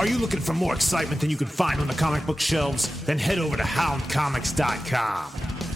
Are you looking for more excitement than you can find on the comic book shelves? Then head over to houndcomics.com.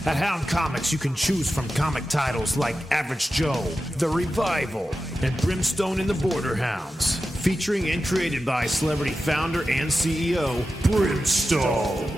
At Hound Comics, you can choose from comic titles like Average Joe, The Revival, and Brimstone and the Border Hounds, featuring and created by celebrity founder and CEO Brimstone.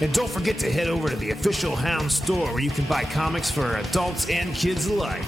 And don't forget to head over to the official Hound store where you can buy comics for adults and kids alike.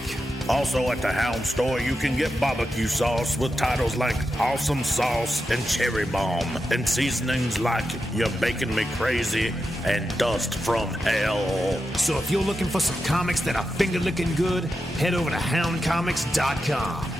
Also at the Hound store, you can get barbecue sauce with titles like Awesome Sauce and Cherry Bomb, and seasonings like You're Baking Me Crazy and Dust from Hell. So if you're looking for some comics that are finger licking good, head over to houndcomics.com.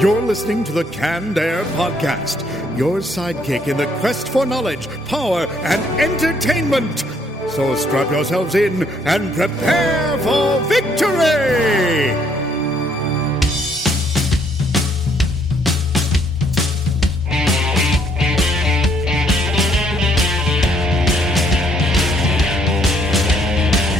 You're listening to the Canned Air Podcast, your sidekick in the quest for knowledge, power, and entertainment. So strap yourselves in and prepare for victory!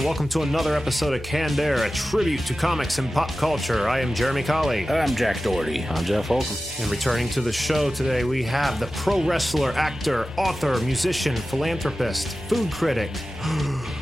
And welcome to another episode of Canned Air, a tribute to comics and pop culture. I am Jeremy Colley. I'm Jack Doherty. I'm Jeff Holcomb. And returning to the show today, we have the pro wrestler, actor, author, musician, philanthropist, food critic,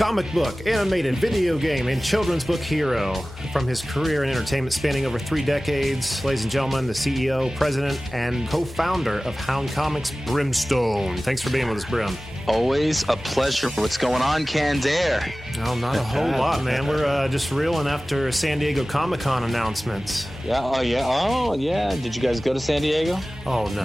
comic book, animated video game, and children's book hero. From his career in entertainment spanning over three decades, ladies and gentlemen, the CEO, president, and co founder of Hound Comics, Brimstone. Thanks for being with us, Brim. Always a pleasure. What's going on, Canned Air? No, not a whole lot, man. We're uh, just reeling after San Diego Comic Con announcements. Yeah. Oh yeah. Oh yeah. Did you guys go to San Diego? Oh, no.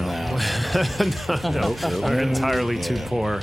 No, no, We're entirely too poor.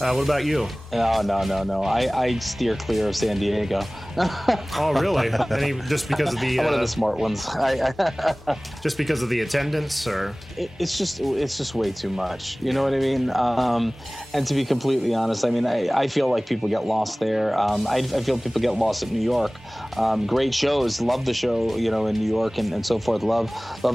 Uh, what about you? No, no, no, no. I, I steer clear of San Diego. Oh, really? Any, just because of the I'm one of uh, the smart ones. I, I, just because of the attendance, or it, it's just it's just way too much. You know what I mean? Um, and to be completely honest, I mean I, I feel like people get lost there. Um, I, I feel people get lost at New York. Um, great shows, love the show, you know, in New York and, and so forth. Love love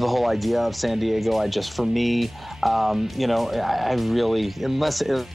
the whole idea of San Diego. I just for me, um, you know, I, I really unless. It,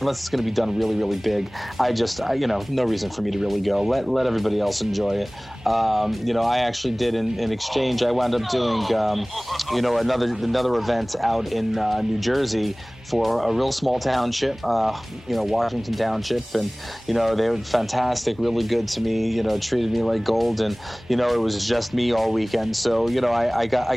unless it's going to be done really, really big. I just, I, you know, no reason for me to really go. Let let everybody else enjoy it. Um, you know, I actually did in, in exchange. I wound up doing, um, you know, another another event out in uh, New Jersey for a real small township, uh, you know, Washington Township, and you know they were fantastic, really good to me. You know, treated me like gold, and you know it was just me all weekend. So you know, I, I got I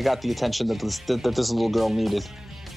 got the attention that this that, that this little girl needed.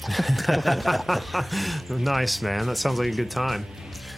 nice, man. That sounds like a good time.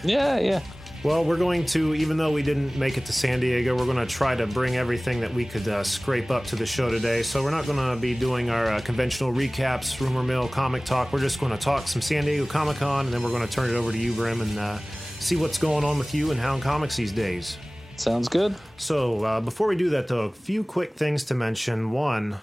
Yeah, yeah. Well, we're going to, even though we didn't make it to San Diego, we're going to try to bring everything that we could uh, scrape up to the show today. So we're not going to be doing our uh, conventional recaps, rumor mill, comic talk. We're just going to talk some San Diego Comic Con, and then we're going to turn it over to you, Brim, and uh, see what's going on with you and Hound Comics these days. Sounds good. So uh, before we do that, though, a few quick things to mention. One,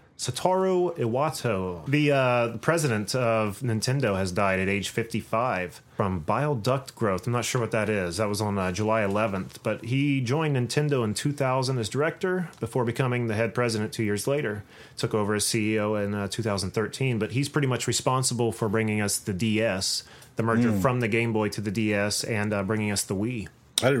Satoru Iwata, the uh, president of Nintendo, has died at age 55 from bile duct growth. I'm not sure what that is. That was on uh, July 11th. But he joined Nintendo in 2000 as director before becoming the head president two years later. Took over as CEO in uh, 2013. But he's pretty much responsible for bringing us the DS, the merger from the Game Boy to the DS, and uh, bringing us the Wii. I didn't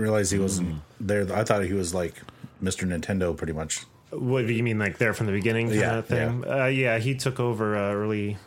realize he wasn't there. I thought he was like Mr. Nintendo, pretty much. What do you mean, like there from the beginning kind Yeah, of thing? Yeah, uh, yeah he took over uh, early,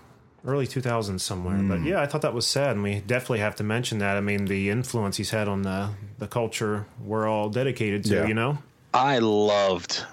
early 2000s somewhere. But yeah, I thought that was sad, and we definitely have to mention that. I mean, the influence he's had on the the culture we're all dedicated to. Yeah. You know, I loved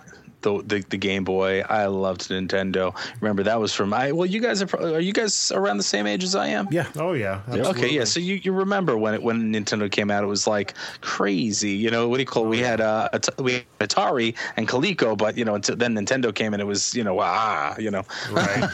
the, the the Game Boy. I loved Nintendo. Remember that was from I. Well, you guys are pro- are you guys around the same age as I am? Yeah. oh yeah, Okay, yeah. So you, you remember when it when Nintendo came out? It was like crazy. You know what do you call? it? We had uh, At- we had Atari and Coleco, but you know until then Nintendo came and it was you know ah you know. Right.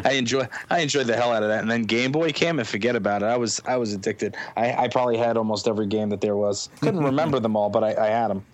I enjoy I enjoyed the hell out of that. And then Game Boy came and forget about it. I was I was addicted. I, I probably had almost every game that there was. Couldn't remember them all, but I, I had them.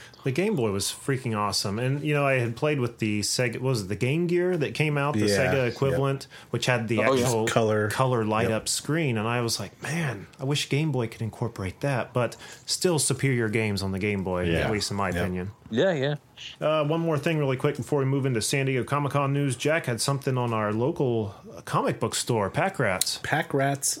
The Game Boy was freaking awesome, and you know I had played with the Sega. What was it the Game Gear that came out, the Yeah, Sega equivalent, which had the Oh, yeah. actual Color. color light Yep. up screen, and I was like, man, I wish Game Boy could incorporate that. But still, superior games on the Game Boy, Yeah. at least in my Yep. opinion. Yeah, yeah. Uh, one more thing, really quick, before we move into San Diego Comic Con news. Jack had something on our local uh, comic book store, Pack Rats. Pack Rats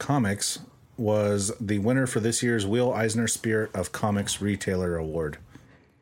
Comics was the winner for this year's Will Eisner Spirit of Comics Retailer Award.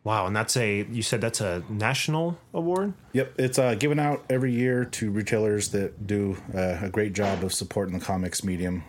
Wow, and that's a you said that's a national award. Yep, it's uh, given out every year to retailers that do uh, a great job of supporting the comics medium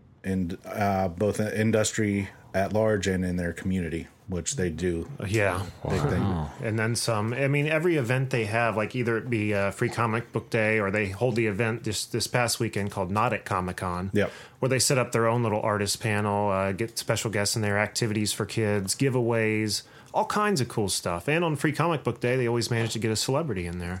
in uh, both the industry at large and in their community, which they do. Yeah, Big thing. and then some. I mean, every event they have, like either it be a free comic book day or they hold the event this this past weekend called Not at Comic Con. Yep. Where they set up their own little artist panel, uh, get special guests in their activities for kids, giveaways, all kinds of cool stuff. And on Free Comic Book Day, they always manage to get a celebrity in there,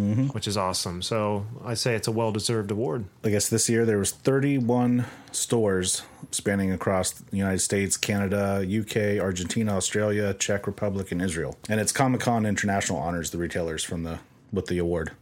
mm-hmm. which is awesome. So I say it's a well deserved award. I guess this year there was 31 stores spanning across the United States, Canada, UK, Argentina, Australia, Czech Republic, and Israel. And it's Comic Con International honors the retailers from the with the award.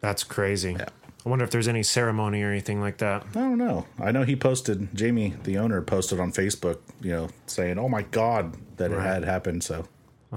That's crazy. I wonder if there's any ceremony or anything like that. I don't know. I know he posted. Jamie, the owner, posted on Facebook, you know, saying, "Oh my God, that it had happened." So,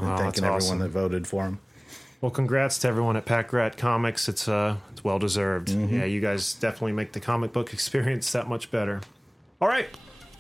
and Oh, thanking everyone awesome. that voted for him. Well, congrats to everyone at Pack Rat Comics. It's uh, it's well deserved. Yeah, you guys definitely make the comic book experience that much better. All right,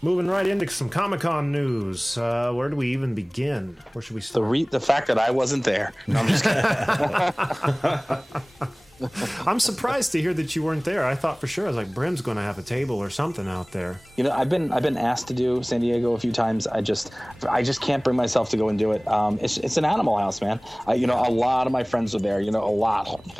moving right into some Comic Con news. Uh, where do we even begin? Where should we The start? re- the fact that I wasn't there. No, I'm just kidding. I'm surprised to hear that you weren't there. I thought for sure I was like Brim's going to have a table or something out there. You know, I've been I've been asked to do San Diego a few times. I just I just can't bring myself to go and do it. Um, it's it's an animal house, man. I, you know, a lot of my friends are there. You know, a lot.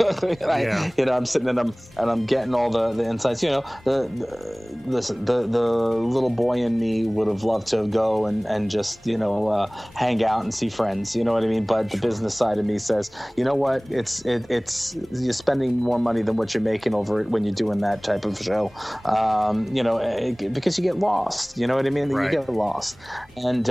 I, Yeah. You know, I'm sitting and I'm and I'm getting all the, the insights. You know, the, the listen, the the little boy in me would have loved to go and and just you know uh, hang out and see friends. You know what I mean? But the business side of me says, you know what? It's it, it's you're spending more money than what you're making over it when you're doing that type of show. Um, you know, eh, because you get lost. You know what I mean? Right. You get lost, and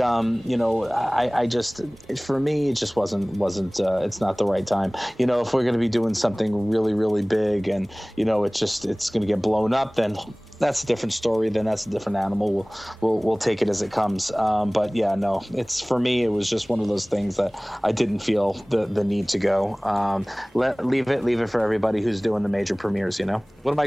um, you know, I, I just for me, it just wasn't wasn't. Uh, it's not the right time. You know, if we're going to be doing something really really big, and you know, it's just it's going to get blown up, then that's a different story. Then that's a different animal. We'll we'll, we'll take it as it comes. Um, but yeah, no, it's for me. It was just one of those things that I didn't feel the the need to go. Um, let leave it leave it for everybody who's doing the major premieres. You know, what am I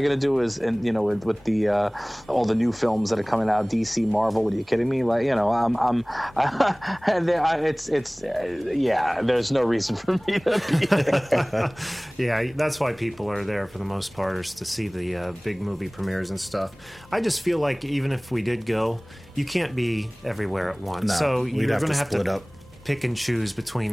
going to do? Is and you know with, with the uh, all the new films that are coming out, DC, Marvel. What are you kidding me? Like you know, I'm I'm I- it's it's uh, yeah. There's no reason for me to be there. Yeah, that's why people are there for the most part, is to see the uh, big movie premieres and stuff. I just feel like even if we did go, you can't be everywhere at once. No, so you're going to to have split to up. pick and choose between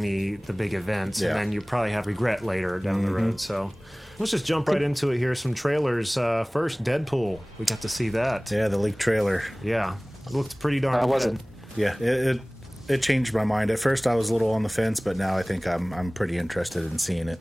the the big events, Yeah. and then you probably have regret later down the road. So let's just jump right into it here. Some trailers. Uh, first, Deadpool. We got to see that. Yeah, the leaked trailer. Yeah, it looked pretty darn. I wasn't. Yeah, it, it it changed my mind. At first, I was a little on the fence, but now I think I'm I'm pretty interested in seeing it.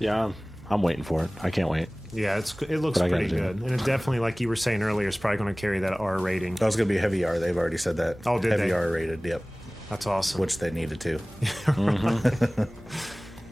Yeah, I'm, I'm waiting for it. I can't wait. Yeah, it's it looks But I gotta pretty do good, it. and it definitely, like you were saying earlier, is probably going to carry that R rating. That was going to be a heavy R. They've already said that. Oh, did heavy they? R rated. Yep, That's awesome. which they needed to.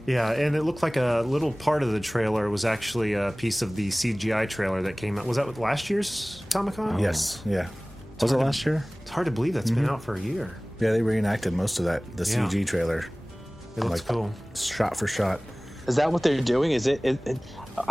Yeah, and it looked like a little part of the trailer was actually a piece of the CGI trailer that came out. Was that with last year's Comic Con? Yes, yeah, Was it last year? It's hard to believe that's Mm-hmm. been out for a year. yeah. They reenacted most of that. The Yeah. CG trailer, It looks Like- cool. shot for shot. Is that what they're doing? Is it?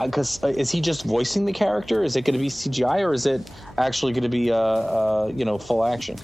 Because uh, is he just voicing the character? Is it going to be CGI or is it actually going to be uh, uh, you know full action?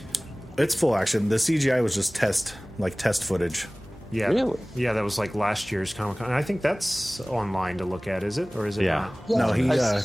It's full action. The CGI was just test, like test footage. Yeah, Really? Yeah, that was like last year's Comic Con. I think that's online to look at, is it, or is it? Yeah. not? no, he uh,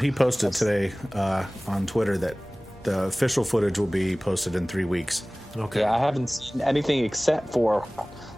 he posted today uh, on Twitter that the official footage will be posted in three weeks. Okay. Yeah, I haven't seen anything except for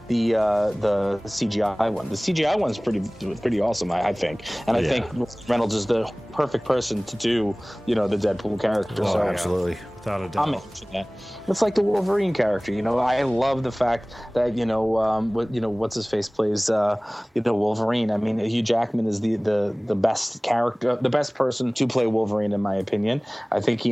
the uh, the CGI one. The CGI one's pretty pretty awesome, I, I think, and I Yeah. think Reynolds is the perfect person to do you know the Deadpool character. Oh, so absolutely. Without a doubt. I'm into that. It's like the Wolverine character, you know. I love the fact that you know, um, what you know, what's his face plays, uh, you know, Wolverine. I mean, Hugh Jackman is the the the best character, the best person to play Wolverine, in my opinion. I think he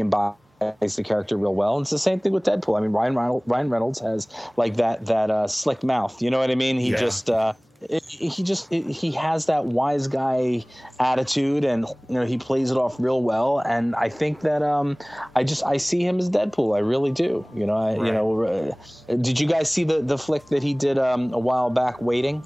embodies the character real well. And it's the same thing with Deadpool. I mean, Ryan Reynolds, Ryan Reynolds has like that that uh, slick mouth. You know what I mean? He Yeah. just. Uh, it- he just he has that wise guy attitude and you know he plays it off real well and i think that um i just i see him as deadpool i really do you know I, you know uh, did you guys see the the flick that he did um a while back waiting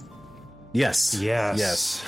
Yes. Yes. Yes.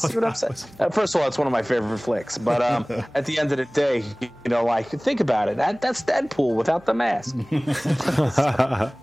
See what I'm saying? Uh, First of all, it's one of my favorite flicks. But um, at the end of the day, you know, like think about it. That that's Deadpool without the mask.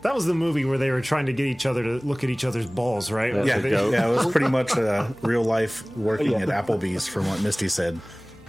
That was the movie where they were trying to get each other to look at each other's balls, right? Yeah, They- yeah, it was pretty much uh, real life working Yeah. at Applebee's, from what Misty said.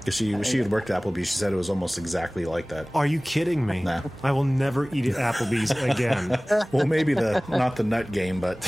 Because she she had worked at Applebee's, she said it was almost exactly like that. Are you kidding me? Nah. I will never eat at Applebee's again. Well, maybe the not the nut game, but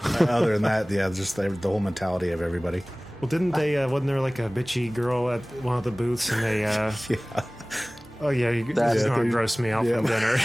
other than that, yeah, just the, the whole mentality of everybody. Well, didn't they? Uh, wasn't there like a bitchy girl at one of the booths, and they? Uh, Yeah. Oh yeah, you, That's- this is Yeah, gonna they- gross me out yeah. from dinner.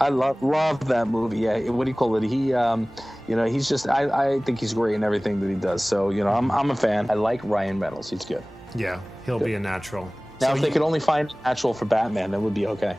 I love love that movie. Yeah, what do you call it? He, um, you know, he's just. I, I think he's great in everything that he does. So you know, I'm I'm a fan. I like Ryan Reynolds. He's good. yeah, he'll be a natural. Now, So if they could only find natural for Batman, that would be okay.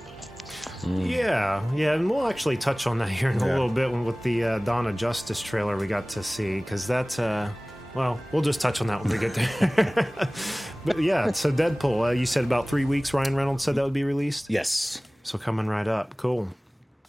Yeah, yeah, and we'll actually touch on that here in a little bit with the uh, Dawn of Justice trailer we got to see, because that's, uh, well, we'll just touch on that when we get there. but yeah, so Deadpool, uh, you said about three weeks. Ryan Reynolds said that would be released, Yes. so coming right up. Cool.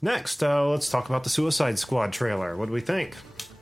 Next, uh, let's talk about the Suicide Squad trailer. What do we think?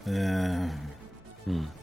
Uh,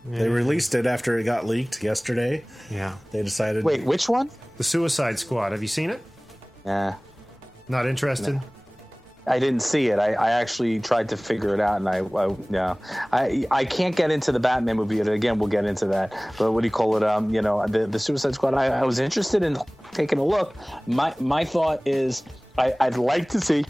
They released it after it got leaked yesterday. Yeah, They decided. Wait, which one? the Suicide Squad. Have you seen it? Yeah. Not interested? I didn't see it. I, I actually tried to figure it out, and I, I yeah, I I can't get into the Batman movie. And again, we'll get into that. But what do you call it? Um, you know, the the Suicide Squad. I, I was interested in taking a look. My my thought is, I, I'd like to see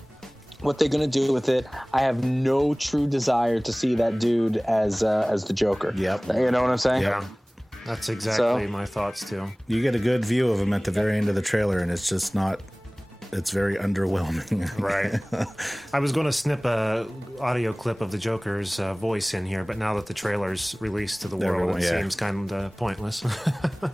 what they're going to do with it. I have no true desire to see that dude as uh, as the Joker. Yep. You know what I'm saying? Yeah. That's exactly So- my thoughts too. You get a good view of him at the very end of the trailer, and it's just not. It's very underwhelming. Right. I was going to snip a audio clip of the Joker's uh, voice in here, but now that the trailer's released to the world, Everyone- it yeah. seems kind of pointless.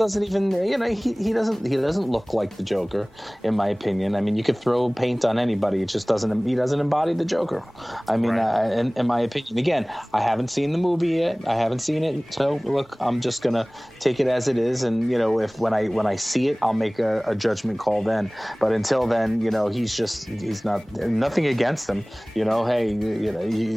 doesn't even you know he, he doesn't he doesn't look like the Joker in my opinion. I mean you could throw paint on anybody, it just doesn't he doesn't embody the Joker. I mean Right. uh, in, in my opinion, again I haven't seen the movie yet. I haven't seen it, so look I'm just gonna take it as it is, and you know if when I when I see it I'll make a, a judgment call then. But until then, you know he's just he's not nothing against him. You know hey you, you know you,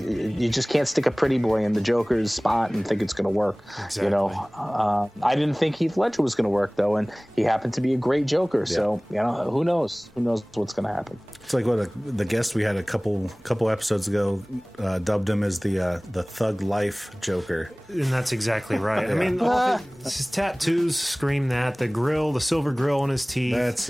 you just can't stick a pretty boy in the Joker's spot and think it's gonna work. You know uh, I didn't think Heath Ledger was going to work though, and he happened to be a great Joker. So you know, who knows? Who knows what's going to happen? It's like what a, the guest we had a couple couple episodes ago uh, dubbed him as the uh, the thug life Joker. and that's exactly right. I mean, all the, his tattoos scream that. The grill, the silver grill on his teeth. That's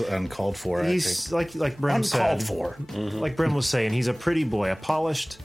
uncalled for. I he's think. like like Brim uncalled said. for. Like Brim was saying, he's a pretty boy, a polished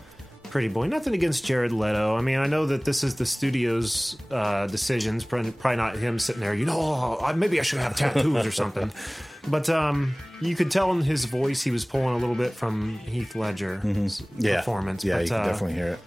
pretty boy. Nothing against Jared Leto. I mean, I know that this is the studio's uh, decisions. Probably not him sitting there. You know, oh, maybe I should have tattoos or something. But um, you could tell in his voice he was pulling a little bit from Heath Ledger's Mm-hmm. Yeah, performance. Yeah, but, you can uh, definitely hear it.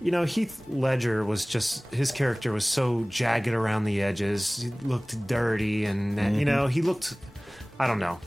you know, Heath Ledger was just his character was so jagged around the edges. He looked dirty, and uh, Mm-hmm. you know, he looked. I don't know.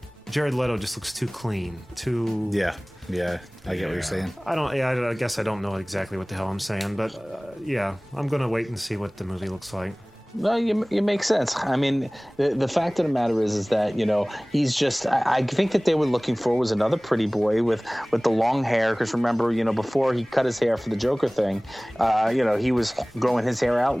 Jared Leto just looks too clean, too. Yeah, yeah, I get what you're saying. I don't. Yeah, I, I guess I don't know exactly what the hell I'm saying, but uh, yeah, I'm gonna wait and see what the movie looks like. No, you, you make sense. I mean, the, the fact of the matter is, is that you know he's just. I, I think that they were looking for was another pretty boy with with the long hair. Because remember, you know, before he cut his hair for the Joker thing, uh, you know, he was growing his hair out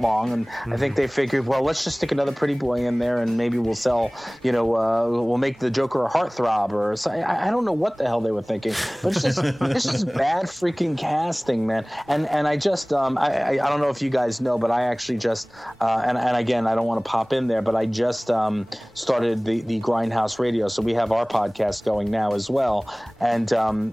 long, and I think they figured, well, let's just stick another pretty boy in there, and maybe we'll sell. You know, uh, we'll make the Joker a heartthrob, or so, I, I don't know what the hell they were thinking, but it's just it's just bad freaking casting, man. And and I just um I I, I don't know if you guys know, but I actually just uh, and and again I don't want to pop in there, but I just um started the the Grindhouse Radio, so we have our podcast going now as well. And um,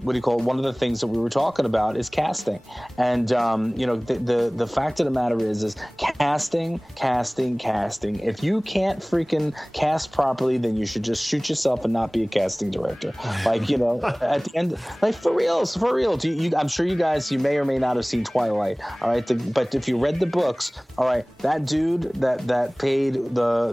what do you call it? One of the things that we were talking about is casting, and um, you know the, the the fact of the matter is is casting, casting, casting. If you can't freaking cast properly, then you should just shoot yourself and not be a casting director. Like you know, at the end, like for reals, for real. Do you, I'm sure you guys, you may or may not have seen Twilight. All right, the, but if you read the books, all right, that dude that that paid the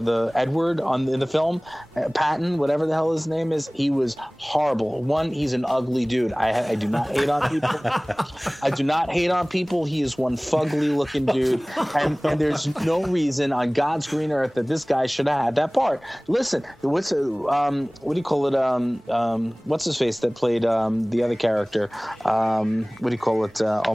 the Edward on in the film, uh, Patton, whatever the hell his name is, he was horrible. One, he's an ugly dude. I I do not hate on people. I do not hate on people. He is one fugly looking dude, and and there's no reason on God's green earth that this guy should have had that part. Listen, what's uh, um what do you call it um um what's his face that played um the other character um what do you call it uh, oh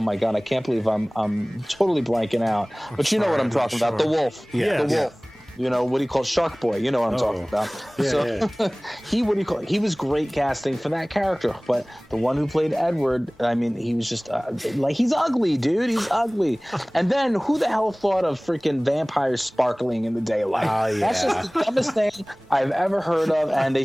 my god I can't believe I'm I'm totally blanking out but you know what I'm talking about the wolf Yeah. the Yeah. wolf you know what do you call? Shark Boy? You know what I'm talking Oh. about. Yeah, so he what do you call? He was great casting for that character, but the one who played Edward, I mean, he was just uh, like he's ugly, dude. He's ugly. And then who the hell thought of freaking vampires sparkling in the daylight? Oh, That's just the dumbest thing I've ever heard of. And they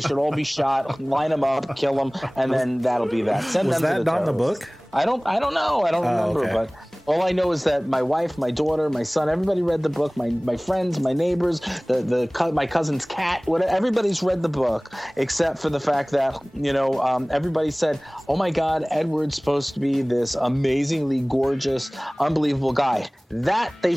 should all be shot. Line them up, kill them, and then that'll be that. Send Was them to that the not in the book? I don't. I don't know. I don't Oh, remember. okay. But all I know is that my wife, my daughter, my son, everybody read the book. My my friends, my neighbors, the the co- my cousin's cat. What everybody's read the book except for the fact that you know um, everybody said, "Oh my God, Edward's supposed to be this amazingly gorgeous, unbelievable guy." That they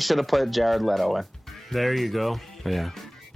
should have put Jared Leto in. There you go. Yeah.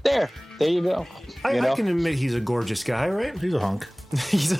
There, there you go. I, you know? I can admit he's a gorgeous guy, right? He's a hunk. He's a,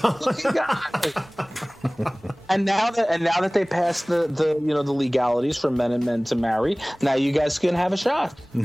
and now that and now that they passed the, the you know the legalities for men and men to marry, now you guys can have a shot.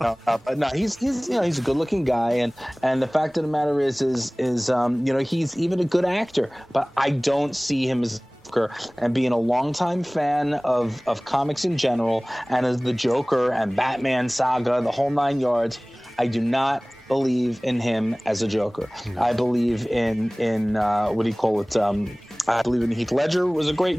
No, uh, but no, he's he's you know he's a good looking guy, and and the fact of the matter is is is um, you know he's even a good actor, but I don't see him as Joker. and being a longtime fan of of comics in general, and as the Joker and Batman saga, the whole nine yards. I do not believe in him as a Joker. I believe in in uh, what do you call it? Um, I believe in Heath Ledger was a great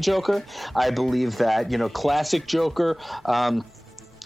Joker. I believe that you know classic Joker. Um,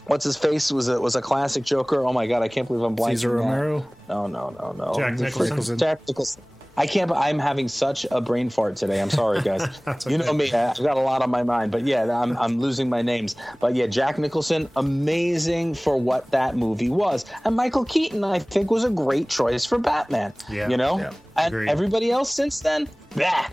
what's his face was a was a classic Joker. Oh my god, I can't believe I'm blanking. Cesar. Romero. No, no, no, no. Jack Nicholson? Jack Nicholson. I can't. I'm having such a brain fart today. I'm sorry, guys. You know me. I've got a lot on my mind. But yeah, I'm I'm losing my names. But yeah, Jack Nicholson, amazing for what that movie was, and Michael Keaton, I think, was a great choice for Batman. Yeah. You know, Yeah. and everybody else since then, bah.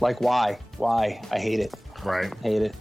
Like why? Why? I hate it. right. Hate it.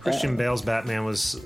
Christian Bale's Batman was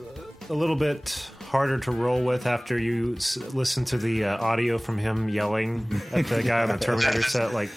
a little bit harder to roll with after you s- listen to the uh, audio from him yelling at the guy on the Terminator set. Like,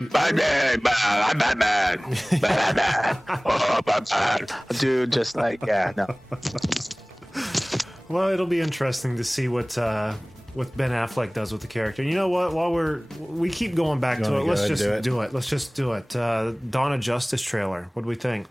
Batman, I'm Batman. Batman. Oh, Batman. Dude, just like yeah, no. well, it'll be interesting to see what uh, what Ben Affleck does with the character. You know what? While we're we keep going back to it, let's just do it? do it. Let's just do it. Uh, Dawn of Justice trailer. What do we think?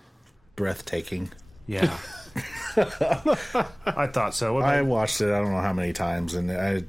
Breathtaking. Yeah. I thought so. What I about, watched it. I don't know how many times, and I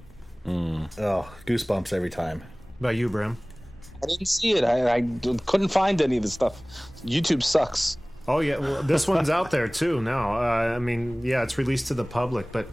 oh goosebumps every time. about you, Bram? I didn't see it. I, I couldn't find any of the stuff. YouTube sucks. Oh yeah, well, this one's out there too now. Uh, I mean, yeah, it's released to the public, but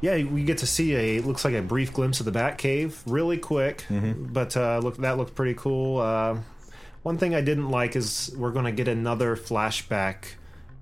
yeah, we get to see a it looks like a brief glimpse of the Batcave, really quick. But uh, look, that looked pretty cool. Uh, one thing I didn't like is we're going to get another flashback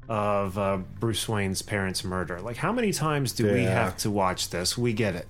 of uh, Bruce Wayne's parents' murder. Like, how many times do we have to watch this? We get it.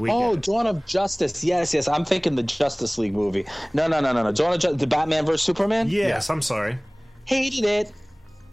We Oh, get. Dawn of Justice. Yes, yes. I'm thinking the Justice League movie. No, no, no, no, no. Dawn of Justice. The Batman versus Superman. Yes, I'm sorry. Hated it.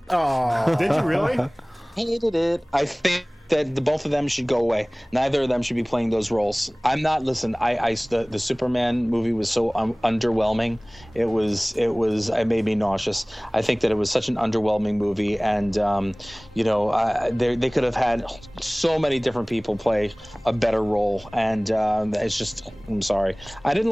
Oh, did you really? Hated it. I think that the both of them should go away. Neither of them should be playing those roles. I'm not. Listen, I, I the, the Superman movie was so um, underwhelming. It was, it was, it made me nauseous. I think that it was such an underwhelming movie, and um, you know, they they could have had so many different people play a better role, and um, it's just, I'm sorry, I didn't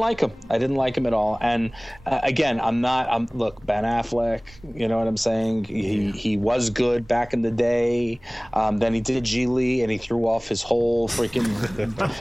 like him. I didn't like him at all. And uh, again, I'm not. I'm look, Ben Affleck. You know what I'm saying? He he was good back in the day. Um, then he did Gigli, and he threw off his whole freaking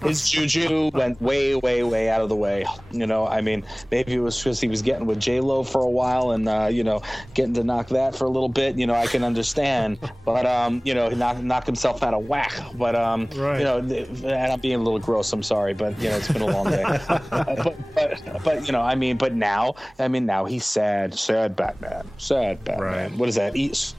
his juju went way, way, way out of the way. You know, I mean, maybe it was because he was getting with J Lo for a while, and uh, you know, getting to knock that for a little bit. You know, I can understand, but um, you know, he knocked knocked himself out of whack. But um, Right. you know, and I'm being a little gross. I'm sorry, but you know, it's been a long day. but, but but you know, I mean, but now, I mean, now he's sad, sad Batman, sad Batman. Right. What is that? E- Super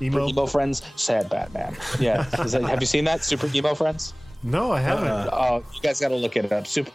Emo? emo friends, sad Batman. Yeah, that, have you seen that? Super emo friends. No, I haven't. Uh, oh, you guys got to look it up. Super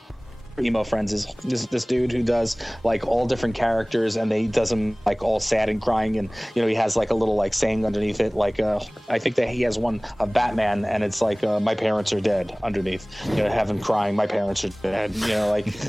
emo friends is this this dude who does like all different characters, and they does them like all sad and crying, and you know he has like a little like saying underneath it, like uh, I think that he has one of Batman, and it's like uh, my parents are dead underneath. You know, have him crying, my parents are dead. You know, like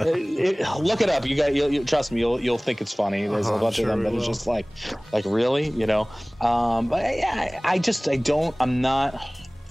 it, it- look it up. You got you, you trust me, you'll you'll think it's funny. There's Uh-huh, a bunch sure of them that is just like like really, you know. Um, but yeah, I, I just I don't. I'm not.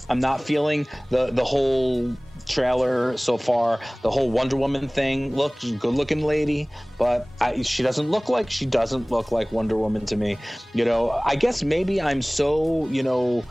I'm not feeling the the whole trailer so far. The whole Wonder Woman thing. Look, she's a good looking lady, but I, she doesn't look like she doesn't look like Wonder Woman to me. You know, I guess maybe I'm so you know.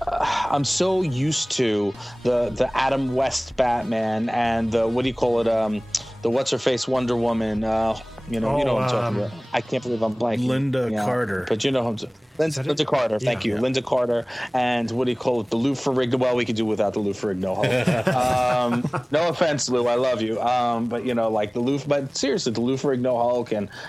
uh, I'm so used to the the Adam West Batman and the what do you call it? Um, the what's her face Wonder Woman. Uh, you know, you know what I'm talking Oh, um, about. I can't believe I'm blanking. Lynda Yeah, Carter. But you know who I'm. Lynda. Lynda Carter, thank Yeah. you. Lynda Carter and what do you call it? The Lou Ferrigno. Well, we could do without the Lou Ferrigno. Hulk. um, no offense, Lou, I love you. Um, but you know, like the Lou, but seriously, the Lou Ferrigno Hulk, and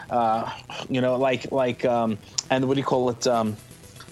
uh, you know, like like um, and what do you call it? Um,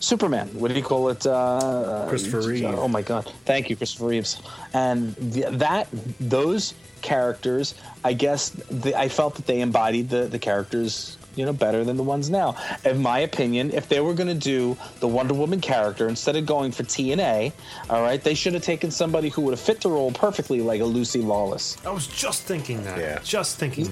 Superman. What do you call it? Uh, Christopher uh, Reeve. Oh my God! Thank you, Christopher Reeves. And the, that those characters, I guess, the, I felt that they embodied the the characters. You know, better than the ones now. In my opinion, if they were going to do the Wonder Woman character instead of going for TNA, all right, they should have taken somebody who would have fit the role perfectly, like a Lucy Lawless. I was just thinking that. Yeah. Just thinking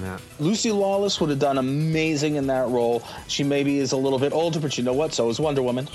that. Lucy Lawless would have done amazing in that role. She maybe is a little bit older, but you know what? So is Wonder Woman.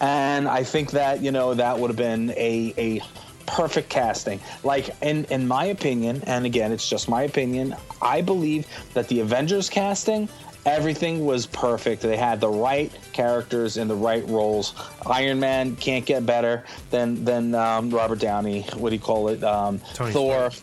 And I think that, you know, that would have been a, a perfect casting. Like, in, in my opinion, and again, it's just my opinion, I believe that the Avengers casting, everything was perfect. They had the right characters in the right roles. Iron Man can't get better than, than um, Robert Downey. What do you call it? Um, Thor. Stark.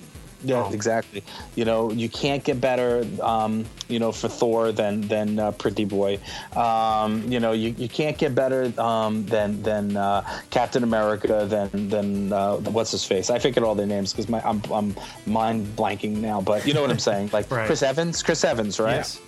Yeah, Oh. exactly. You know, you can't get better, um, you know, for Thor than than uh, Pretty Boy. Um, you know, you, you can't get better um, than than uh, Captain America than than uh, what's his face. I forget all their names because my I'm, I'm mind blanking now. But you know what I'm saying? Like Right. Chris Evans, Chris Evans, right? Yes.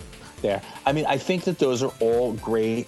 There. I mean, I think that those are all great,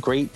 great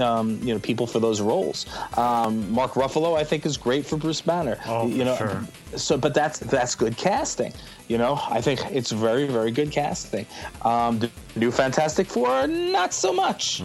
um, you know, people for those roles. Um, Mark Ruffalo, I think, is great for Bruce Banner. Oh, you know, sure. so, but that's that's good casting. You know, I think it's very, very good casting. Um, the new Fantastic Four, not so much.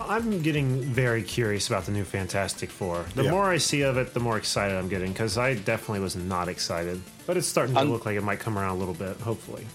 I'm getting very curious about the new Fantastic Four. The Yeah. more I see of it, the more excited I'm getting because I definitely was not excited. But it's starting to I'm- look like it might come around a little bit, hopefully.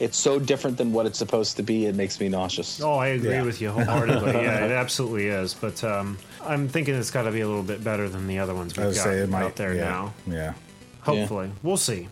It's so different than what it's supposed to be. It makes me nauseous. Oh, I agree Yeah. with you wholeheartedly. yeah, it absolutely is. But um, I'm thinking it's got to be a little bit better than the other ones we've got say it might. out there yeah, now. Yeah. Hopefully, we'll see.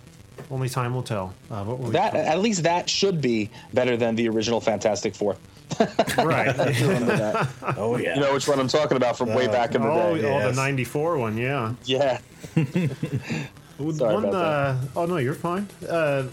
Only time will tell. Uh, what were That at least that should be better than the original Fantastic Four. right? Oh yeah. you know which one I'm talking about from way back in the oh, day. oh, the '94 one, yeah. Yeah. Sorry one, about uh, oh no, you're fine. Uh,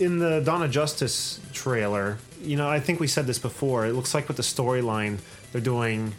in the Dawn of Justice trailer, you know, I think we said this before. It looks like with the storyline, they're doing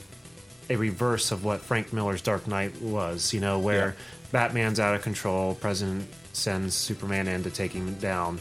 a reverse of what Frank Miller's Dark Knight was. You know, where Yeah. Batman's out of control, President sends Superman in to take him down.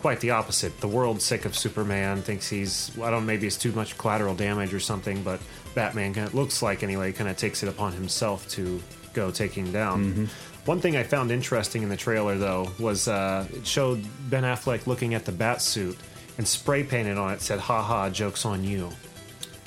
Quite the opposite. The world's sick of Superman, thinks he's, I don't know, maybe it's too much collateral damage or something, but Batman kind of looks like anyway, kind of takes it upon himself to go take him down. Mm-hmm. One thing I found interesting in the trailer, though, was uh, it showed Ben Affleck looking at the bat suit and spray painted on it said, haha, joke's on you.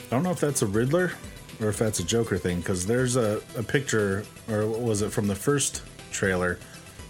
I don't know if that's a Riddler or if that's a Joker thing because there's a, a picture, or was it from the first trailer?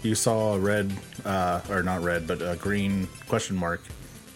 You saw a red, uh, or not red, but a green question mark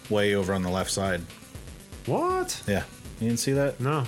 way over on the left side. What? Yeah. You didn't see that? No.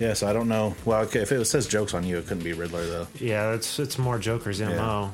Yeah, so I don't know. Well, okay, if it says jokes on you, it couldn't be Riddler, though. Yeah, it's it's more Joker's MO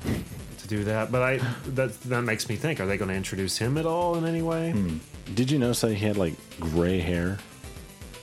to do that. But I that that makes me think: Are they going to introduce him at all in any way? Hmm. Did you notice that he had like gray hair?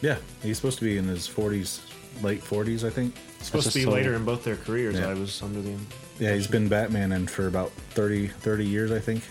Yeah, he's supposed to be in his 40s, late 40s, I think. It's supposed to be so- later in both their careers. Yeah. I was under the Yeah, he's been Batman in for about 30, 30 years, I think.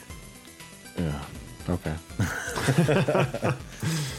Yeah. Okay.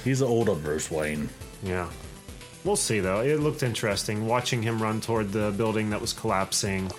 He's the older Bruce Wayne. yeah. We'll see though. It looked interesting watching him run toward the building that was collapsing.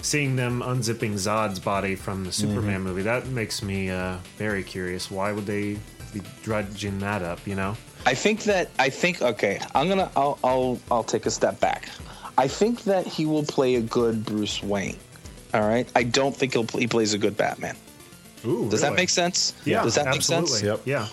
Seeing them unzipping Zod's body from the Superman movie, that makes me uh, very curious. Why would they be drudging that up, you know? I think that I think okay. I'm gonna I'll I'll I'll take a step back. I think that he will play a good Bruce Wayne. All right. I don't think he'll he plays a good Batman. Ooh, Does that make sense? Yeah, Does that absolutely. make sense? Yep. Yeah.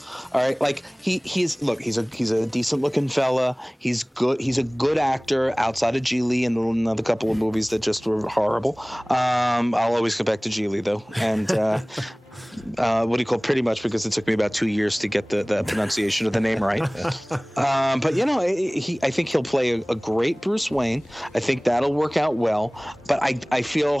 All right, like he he's look he's a he's a decent looking fella. He's good. He's a good actor outside of Gigli and another couple of movies that just were horrible. Um, I'll always go back to Gigli though, and uh, uh, what do you call pretty much because it took me about two years to get the, the pronunciation of the name right. um, but you know, he I think he'll play a, a great Bruce Wayne. I think that'll work out well. But I I feel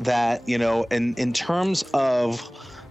that you know in in terms of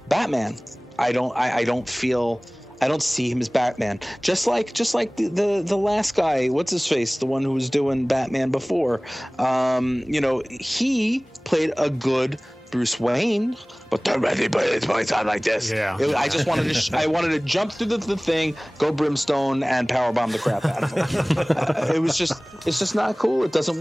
Batman, I don't I, I don't feel I don't see him as Batman. Just like just like the, the the last guy, what's his face, the one who was doing Batman before. Um, you know, he played a good Bruce Wayne, but don't let anybody play time like this. Yeah. It- I just wanted to sh- I wanted to jump through the, the thing, go brimstone, and powerbomb the crap out of him. uh, it was just it's just not cool. It doesn't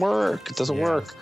work. It doesn't Yeah. work.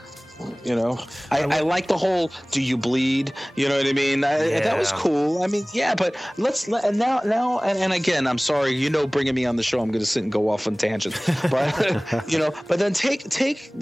You know, I, I like the whole "Do you bleed?" You know what I mean? I, That was cool. I mean, yeah, but let's let, and now now and, and again, I'm sorry, you know, bringing me on the show, I'm going to sit and go off on tangents, but you know, but then take take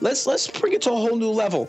let's let's bring it to a whole new level.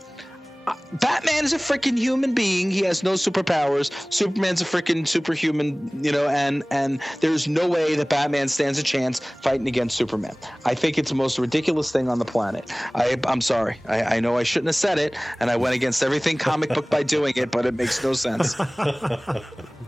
Uh, Batman is a freaking human being. He has no superpowers. Superman's a freaking superhuman, you know, and and there's no way that Batman stands a chance fighting against Superman. I think it's the most ridiculous thing on the planet. I, I'm sorry. I, I know I shouldn't have said it, and I went against everything comic book by doing it, but it makes no sense.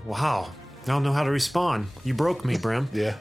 Wow. I don't know how to respond. You broke me, Brim. Yeah.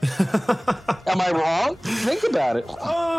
Am I wrong? Think about it.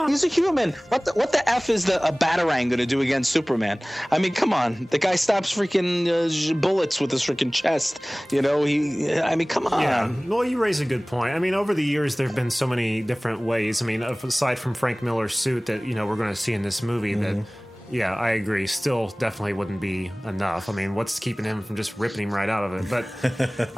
He's a human. What the, what the f is the a batarang going to do against Superman? I mean, come on. The guy stops freaking uh, bullets with his freaking chest. You know, he. I mean, come on. Yeah. Well, you raise a good point. I mean, over the years, there have been so many different ways. I mean, aside from Frank Miller's suit that, you know, we're going to see in this movie, that, yeah, I agree, still definitely wouldn't be enough. I mean, what's keeping him from just ripping him right out of it? But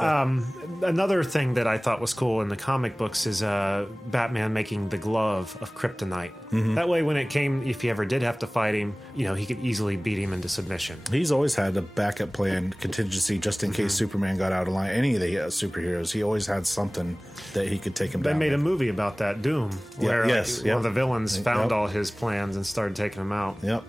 um, another thing that I thought was cool in the comic books is uh, Batman making the glove of kryptonite. That way, when it came, if he ever did have to fight him, you know, he could easily beat him into submission. He's always had a backup plan, contingency, just in case Mm-hmm. Superman got out of line. Any of the uh, superheroes, he always had something that he could take him They down. made a movie about that, Doom, Yeah, where yes, like, yep. one of the villains found Yep. all his plans and started taking him out. Yep.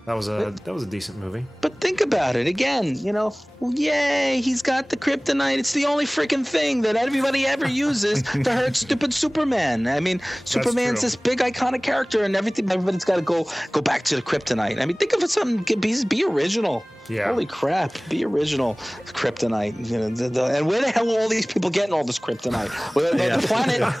That was a that was a decent movie. But think about it again. You know, well, yay, he's got the kryptonite. It's the only freaking thing that everybody ever uses to hurt stupid Superman. I mean, Superman's this big iconic character, and everything. Everybody's got to go go back to the kryptonite. I mean, think of it something. Be, be original. Yeah. Holy crap! Be original, kryptonite. You know, the, the, and where the hell are all these people getting all this kryptonite? Well, the, the planet,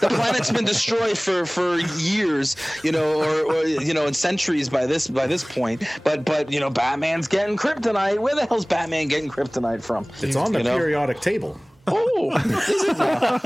the planet's been destroyed for for years. You know, or, or you know, in centuries by this by this point. But but you know, Batman's getting kryptonite. Where the hell's Batman getting kryptonite from? It's on the You know? periodic table. Oh, is it now?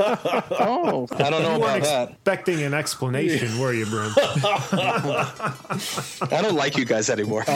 Oh, I don't know You about that. expecting an explanation, were you, Brim? I don't like you guys anymore.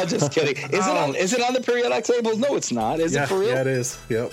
Uh, just kidding. Is it on? Is it on the periodic table? No, it's not. Is Yeah, it for real? yeah, it is. Yep.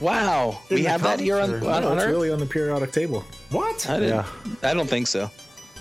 Wow, In we have that here on, or- on, No, on it's Earth? really on the periodic table. what? I, didn't, Yeah. I don't think so.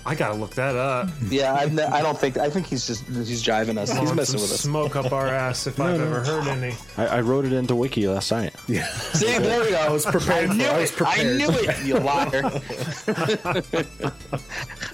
I gotta look that up. Yeah, I've ne- I don't think. I think he's just he's jiving us. He's messing with us. Smoke up our ass if I've ever heard any. I, I wrote it into Wiki last night. Yeah. See, there we go. I was prepared I knew for- I was it. I knew it. You liar.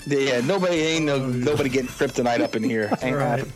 yeah, nobody ain't no nobody getting kryptonite up in here. Ain't Right. happening.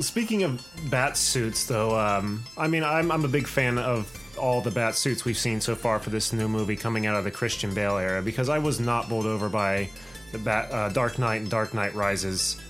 Speaking of bat suits, though, um, I mean, I'm, I'm a big fan of all the bat suits we've seen so far for this new movie coming out of the Christian Bale era because I was not bowled over by the bat, uh, Dark Knight and Dark Knight Rises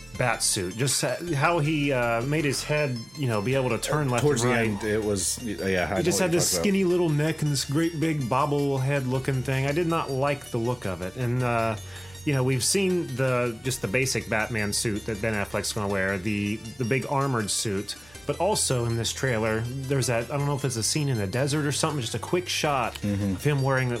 bat suit. Just how he uh, made his head, you know, be able to turn left Towards and the right. end, it was yeah. I He just had this skinny little neck and this great big bobblehead looking thing. I did not like the look of it. And uh, you know, we've seen the just the basic Batman suit that Ben Affleck's going to wear, the the big armored suit. But also in this trailer, there's that I don't know if it's a scene in the desert or something, just a quick shot Mm-hmm. of him wearing that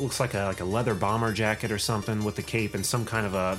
looks like a like a leather bomber jacket or something with the cape and some kind of a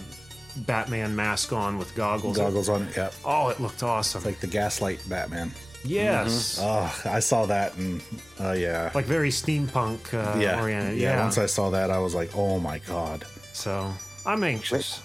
Batman mask on with goggles. Goggles on it. Yeah. Oh, it looked awesome. Like the gaslight Batman. yes. Oh, I saw that and oh yeah. Like very steampunk uh, yeah. oriented. yeah. yeah. Once I saw that, I was like, oh my god. So I'm anxious.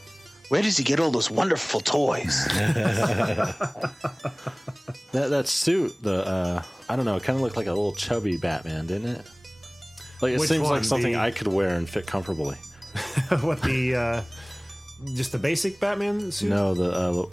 Where does he get all those wonderful toys? That that suit, the uh, I don't know, it kind of looked like a little chubby Batman, didn't it? Like it Which seems one? like something The- I could wear and fit comfortably. what the uh, just the basic Batman suit? No, the uh,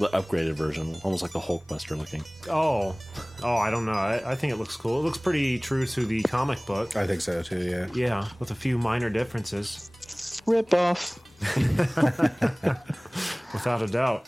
the upgraded version, almost like the Hulkbuster looking. Oh, Oh, I don't know. I, I think it looks cool. It looks pretty true to the comic book. I think so too. Yeah. Yeah, with a few minor differences, Rip off. without a doubt.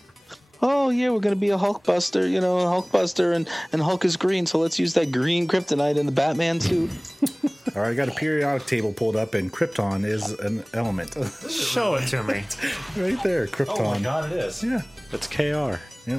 Oh yeah, we're gonna be a Hulkbuster, you know, a Hulkbuster, and and Hulk is green, so let's use that green kryptonite in the Batman suit. All right, I got a periodic table pulled up, and Krypton is an element. Show it to me. right there, Krypton. Oh my god, it is. Yeah. It's KR. Yeah.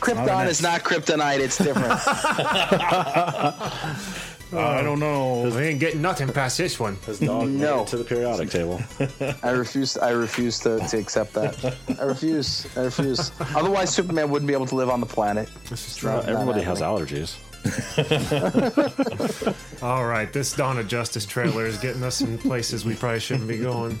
Krypton Not is not kryptonite; it's different. I oh. don't know. We ain't getting nothing past this one. His dog made No. it to the periodic table. I refuse. I refuse to, to accept that. I refuse. I refuse. Otherwise, Superman wouldn't be able to live on the planet. This is true. Not- not Everybody has allergies. All right, this Dawn of Justice trailer is getting us in places we probably shouldn't be going.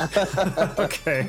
okay.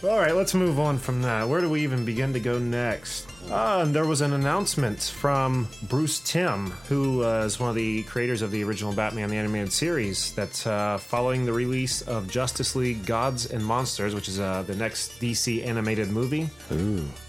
All right, let's move on from that. Where do we even begin to go next? Uh, there was an announcement from Bruce Timm, who uh, is one of the creators of the original Batman the Animated Series, that uh, following the release of Justice League Gods and Monsters, which is uh, the next DC animated movie,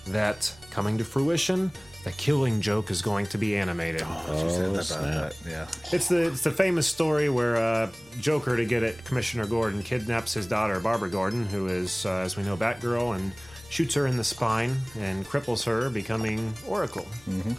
that coming to fruition, the Killing Joke is going to be animated. Oh, snap. Yeah. It's the it's the famous story where uh, Joker, to get at Commissioner Gordon, kidnaps his daughter Barbara Gordon, who is, uh, as we know, Batgirl, and shoots her in the spine and cripples her, becoming Oracle. Mm-hmm.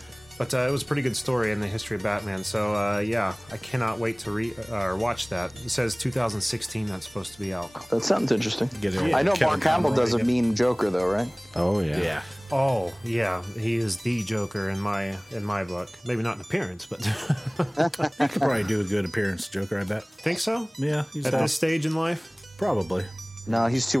But uh, it was a pretty good story in the history of Batman. So uh, yeah, I cannot wait to re- uh, or watch that. It says 2016 that's supposed to be out. That sounds interesting. Get it. I know Kevin Mark Hamill Conroy does a mean Joker, though, right? Oh yeah. Yeah. Oh yeah, he is the Joker in my in my book. Maybe not in appearance, but he Could probably do a good appearance, Joker. I bet. think so. Yeah. He's At this stage in life. probably. No, he's too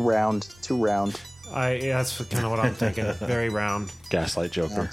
round. Too round. I yeah, that's kind of what I'm thinking. Very round. Gaslight Joker.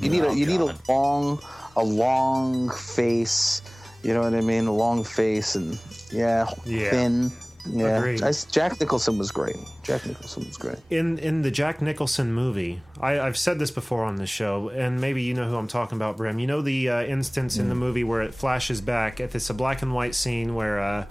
You need a oh, you need a long a long face. You know what I mean? A long face and yeah, Yeah. thin. Yeah, Agreed. I- Jack Nicholson was great. Jack Nicholson was great. in in the Jack Nicholson movie, I, I've said this before on the show, and maybe you know who I'm talking about, Brim. You know the uh, instance in the movie where it flashes back. If it's a black and white scene where uh,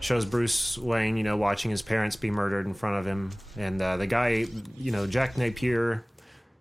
shows Bruce Wayne, you know, watching his parents be murdered in front of him, and uh, the guy, you know, Jack Napier,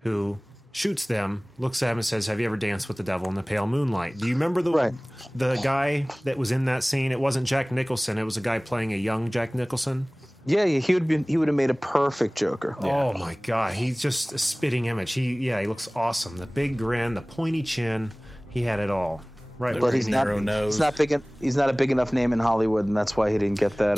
who shoots them, looks at him and says, "Have you ever danced with the devil in the pale moonlight?" Do you remember the Right. the guy that was in that scene? It wasn't Jack Nicholson. It was a guy playing a young Jack Nicholson. Yeah, yeah, he would be he would have made a perfect Joker. Oh my god, he's just a spitting image. He yeah, he looks awesome. The big grin, the pointy chin, he had it all. Right, But he's not narrow nose. he's not big he's not a big enough name in Hollywood, and that's why he didn't get that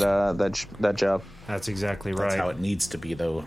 uh, that that job. that's exactly That's right. how it needs to be, though.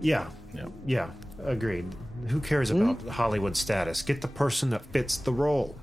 yeah, Yep. yeah, agreed. Who cares about Hollywood status? Get the person that fits the role.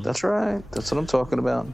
That's right. That's what I'm talking about.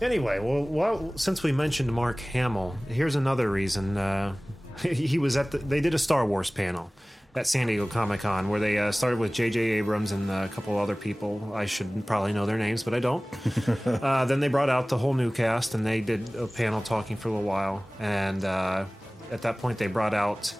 Anyway, well, well, since we mentioned Mark Hamill, here's another reason. Uh, he was at the. They did a Star Wars panel at San Diego Comic Con where they uh, started with J.J. Abrams and a couple other people. I should probably know their names, but I don't. uh, then they brought out the whole new cast and they did a panel talking for a little while. And uh, at that point, they brought out.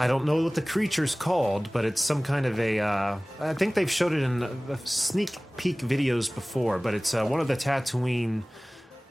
I don't know what the creature's called, but it's some kind of a. Uh, I think they've showed it in uh, sneak peek videos before, but it's uh, one of the Tatooine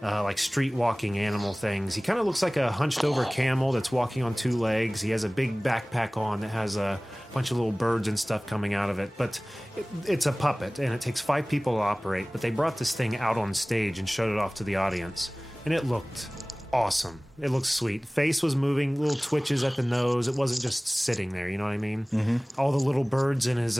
uh, like street walking animal things. He kind of looks like a hunched over camel that's walking on two legs. He has a big backpack on that has a bunch of little birds and stuff coming out of it. But it, it's a puppet and it takes five people to operate. But they brought this thing out on stage and showed it off to the audience. And it looked awesome. It looks sweet. Face was moving, little twitches at the nose. It wasn't just sitting there, you know what I mean? Mm-hmm. All the little birds in his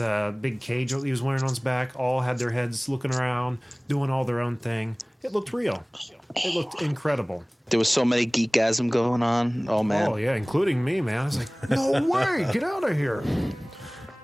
uh, big cage that he was wearing on his back all had their heads looking around, doing all their own thing. It looked real. It looked incredible. There was so many geekasm going on. Oh man. Oh yeah, including me, man. I was like, no way, get out of here.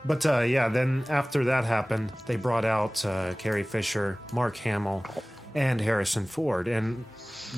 But uh, yeah, then after that happened, they brought out uh, Carrie Fisher, Mark Hamill, and Harrison Ford. And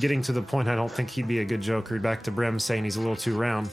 getting to the point, I don't think he'd be a good Joker. Back to Brem saying he's a little too round.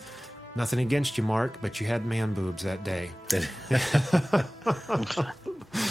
Nothing against you, Mark, but you had man boobs that day.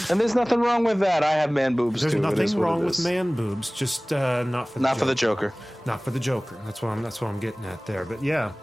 And there's nothing wrong with that. I have man boobs There's too. It nothing wrong with man boobs, just uh, not for the Not for the Joker. Joker. not for the Joker. That's what I'm. That's what I'm getting at there. But yeah,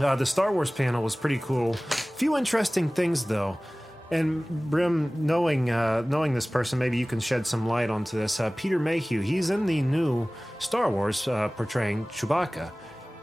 uh, the Star Wars panel was pretty cool. A Few interesting things though. And Brim, knowing uh, knowing this person, maybe you can shed some light onto this. Uh, Peter Mayhew, he's in the new Star Wars uh, portraying Chewbacca.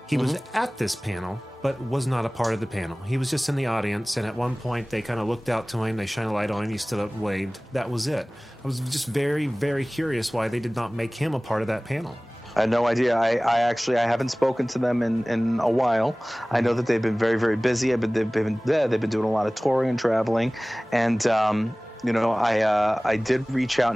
He was at this panel, but was not a part of the panel. He was just in the audience, and at one point they kind of looked out to him, they shined a light on him, he stood up and waved. That was it. I was just very, very curious why they did not make him a part of that panel. I had no idea. I, I actually I haven't spoken to them in, in a while. I know that they've been very very busy. I've been, they've been yeah, they've been doing a lot of touring and traveling, and um, you know I uh, I did reach out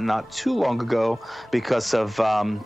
not too long ago because of. Um,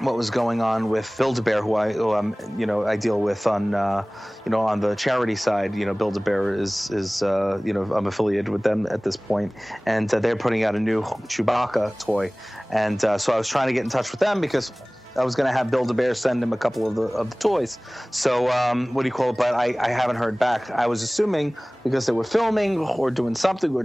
what was going on with Build-A-Bear, who I, who I'm, you know, I deal with on, uh, you know, on the charity side. You know, Build-A-Bear is, is, uh, you know, I'm affiliated with them at this point, and uh, they're putting out a new Chewbacca toy, and uh, so I was trying to get in touch with them because I was going to have Build a Bear send him a couple of the of the toys. So um, what do you call it? But I, I haven't heard back. I was assuming because they were filming or doing something or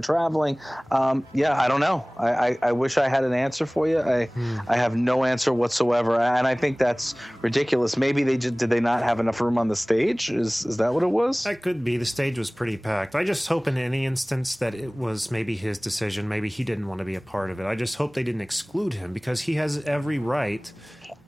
traveling. Um, yeah, I don't know. I, I, I, wish I had an answer for you. I hmm. I have no answer whatsoever, and I think that's ridiculous. Maybe they just did they not have enough room on the stage? Is is that what it was? That could be. The stage was pretty packed. I just hope in any instance that it was maybe his decision. Maybe he didn't want to be a part of it. I just hope they didn't exclude him because he has every right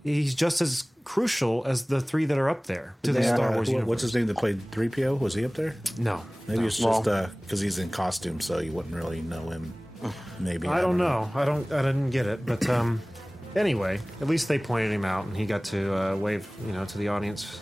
he's just as crucial as the three that are up there to the Yeah, Star Wars who- universe. What's his name that played 3PO? Was he up there? No, Maybe no. it's just because he's in costume, so you wouldn't really know him. Maybe. I don't know. I don't. I didn't get it. But um, anyway, at least they pointed him out, and he got to uh, wave, you know, to the audience.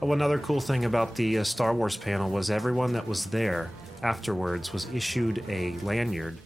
Oh, another cool thing about the uh, Star Wars panel was everyone that was there afterwards was issued a lanyard,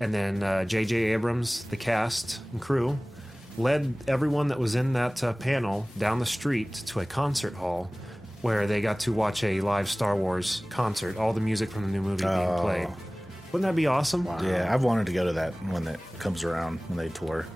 and then uh, J.J. Abrams, the cast and crew, led everyone that was in that uh, panel down the street to a concert hall. Where they got to watch a live Star Wars concert, all the music from the new movie being played. Wouldn't that be awesome? Yeah, I've wanted to go to that when that comes around when they tour.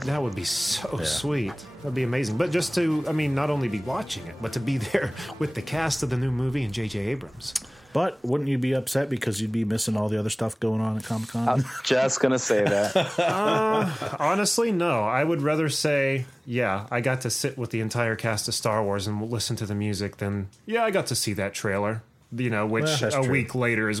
That would be so sweet. That'd be amazing. But just to, I mean, not only be watching it, but to be there with the cast of the new movie and J.J. Abrams. But wouldn't you be upset because you'd be missing all the other stuff going on at Comic Con? I'm just gonna say that. Honestly, no. I would rather say, yeah, I got to sit with the entire cast of Star Wars and listen to the music than, yeah, I got to see that trailer, you know, which Well, a true. week later is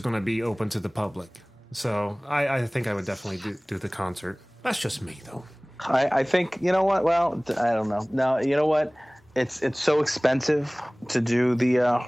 going to be open to the public. So I, I think I would definitely do, do the concert. That's just me, though. I, I think you know what. Well, I don't know. No, you know what? It's it's so expensive to do the uh,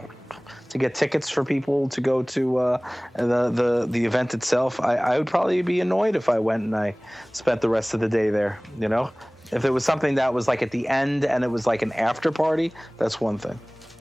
to get tickets for people to go to uh, the the the event itself. I, I would probably be annoyed if I went and I spent the rest of the day there. You know, if it was something that was like at the end and it was like an after party, that's one thing.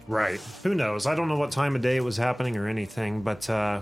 Right. Who knows? I don't know what time of day it was happening or anything, but uh,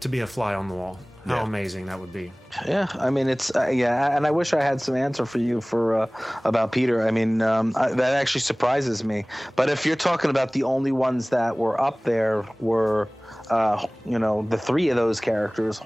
to be a fly on the wall, how Yeah. amazing that would be. Yeah, I mean it's uh, yeah, and I wish I had some answer for you for uh, about Peter. I mean um, I, that actually surprises me. But if you're talking about the only ones that were up there were, uh, you know, the three of those characters,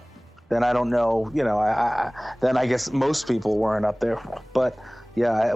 then I don't know. You know, I, I then I guess most people weren't up there. But yeah,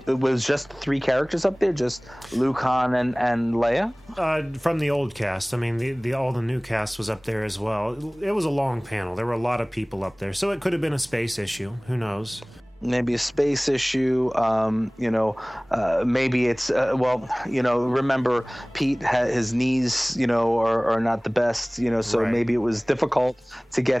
it, was just three characters up there, just Luke, Han, and and Leia. Uh, from the old cast, I mean, the, the all the new cast was up there as well. It was a long panel. There were a lot of people up there, so it could have been a space issue. Who knows? maybe a space issue. Um, you know, uh, maybe it's uh, well, you know. Remember, Pete had his knees, you know, are, are not the best, you know. So Right. maybe it was difficult to get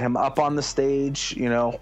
him up on the stage, you know.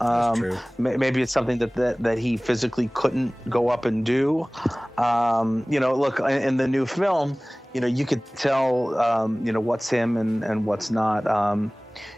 Um, Maybe it's something that, that that he physically couldn't go up and do. Um, you know, look in, in the new film, you know, you could tell, um, you know, what's him and and what's not.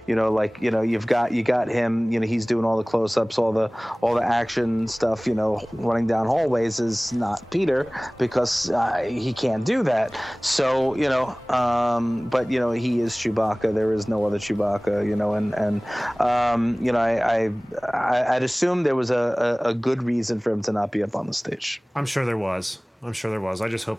You know, like you know, you've got you got him. You know, he's doing all the close-ups, all the all the action stuff. You know, running down hallways is not Peter because uh, he can't do that. So you know, um, but you know, he is Chewbacca. There is no other Chewbacca. You know, and and um, you know, I, I I- I'd assume there was a, a, a good reason for him to not be up on the stage. I'm sure there was. I'm sure there was. I just hope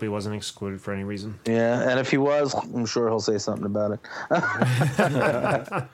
he wasn't excluded for any reason. Yeah, and if he was, I'm sure he'll say something about it.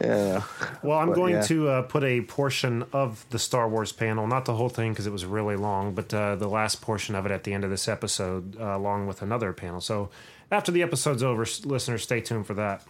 yeah. Well, I'm But, going yeah. to uh, put a portion of the Star Wars panel, not the whole thing because it was really long, but uh, the last portion of it at the end of this episode, uh, along with another panel. So after the episode's over, listeners, stay tuned for that.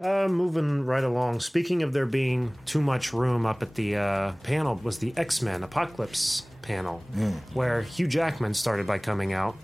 Uh, moving right along. Speaking of there being too much room up at the uh, panel, was the X Men Apocalypse panel, where Hugh Jackman started by coming out,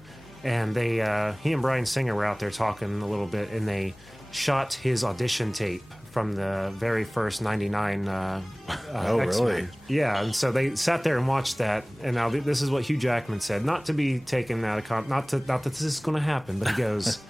and they uh, he and Bryan Singer were out there talking a little bit, and they shot his audition tape from the very first 99 uh, uh, Oh, X-Men. really? Yeah, and so they sat there and watched that. And now th- this is what Hugh Jackman said, not to be taken out of con- not to not that this is going to happen, but he goes,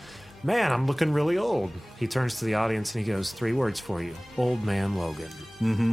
"Man, I'm looking really old." He turns to the audience and he goes, three words for you: Old Man Logan."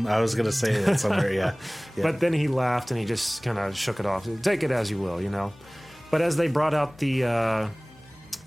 I was gonna say that somewhere. Yeah, yeah. But then he laughed and he just kind of shook it off. Take it as you will, you know. But as they brought out the uh,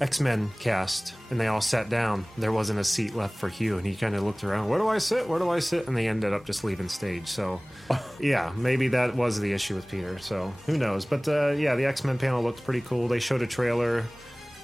X Men cast and they all sat down, there wasn't a seat left for Hugh, and he kind of looked around. Where do I sit? Where do I sit? And they ended up just leaving stage. So, yeah, maybe that was the issue with Peter. So who knows? But uh, yeah, the X Men panel looked pretty cool. They showed a trailer.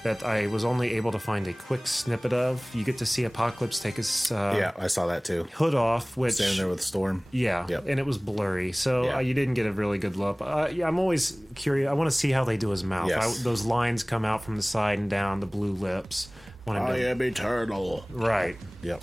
That I was only able to find a quick snippet of. You get to see Apocalypse take his uh, yeah, I saw that too. hood off, which Standing there with Storm. yeah, Yep. and it was blurry, so Yeah. uh, you didn't get a really good look. Uh, yeah, I'm always curious. I want to see how they do his mouth. Yes. I, those lines come out from the side and down, the blue lips. Want him I to- am eternal. right, Yep.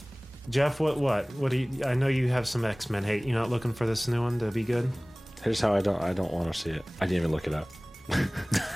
Jeff. What? What? What do you? I know you have some X Men hate. You not looking for this new one to be good? Here's how I don't I don't want to see it. I didn't even look it up.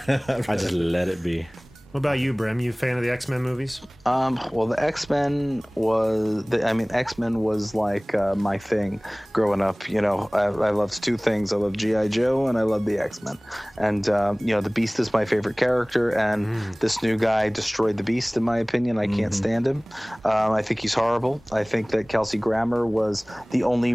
I just let it be. What about you, Brim? You a fan of the X Men movies? Um, well, the X Men was, the, I mean, X Men was like uh, my thing growing up. You know, I, I loved two things. I loved GI Joe and I loved the X Men. And uh, you know, the Beast is my favorite character, and this new guy destroyed the Beast. In my opinion, I can't stand him. Um, I think he's horrible. I think that Kelsey Grammer was the only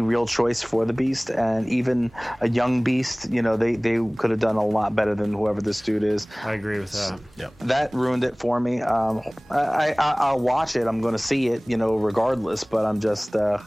real choice for the Beast, and even a young Beast. You know, they they could have done a lot better than whoever this dude is I agree with that. Yep. that ruined it for me. Um, I, I I'll watch it. I'm going to see it, you know, regardless. But I'm just, uh,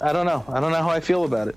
I don't know. I don't know how I feel about it.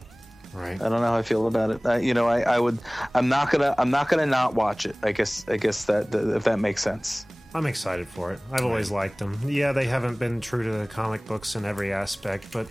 Right. I don't know how I feel about it. Uh, you know, I, I would. I'm not gonna. I'm not gonna not watch it. I guess. I guess that, that if that makes sense. I'm excited for it. I've always liked them. Yeah, they haven't been true to the comic books in every aspect, but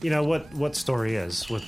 you know what? What story is with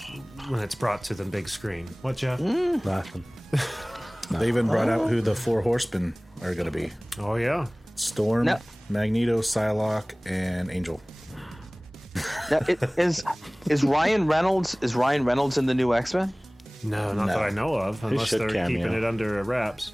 when it's brought to the big screen? What, Jeff? Nothing. They even brought out who the four horsemen are going to be: Oh yeah. Storm, No. Magneto, Psylocke, and Angel. Now, it, is is Ryan Reynolds? Is Ryan Reynolds in the new X Men? No, not No. that I know of, unless they're cameo. keeping it under wraps.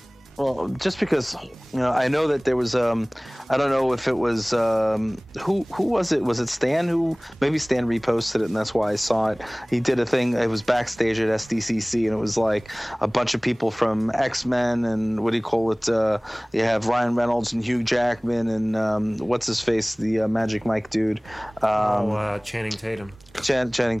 Well, just because you know, I know that there was. Um, I don't know if it was um, who who was it? Was it Stan who maybe Stan reposted it, and that's why I saw it. He did a thing. It was backstage at SDCC, and it was like a bunch of people from X Men and what do you call it? Uh, you have Ryan Reynolds and Hugh Jackman and um, what's his face, the uh, Magic Mike dude. Um, oh, uh, Channing Tatum. Chan- Channing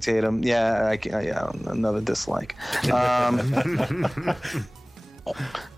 Tatum. Yeah, I, ca- yeah, another dislike.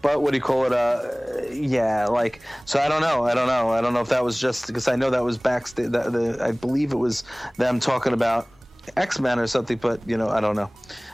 But what do you call it? Uh, yeah, like so. I don't know. I don't know. I don't know if that was just because I know that was backstage. That the I believe it was them talking about X Men or something. But you know, I don't know.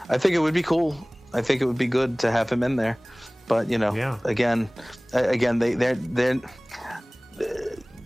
I think it would be cool. I think it would be good to have him in there. But you know, Yeah. again, again, they they're they're.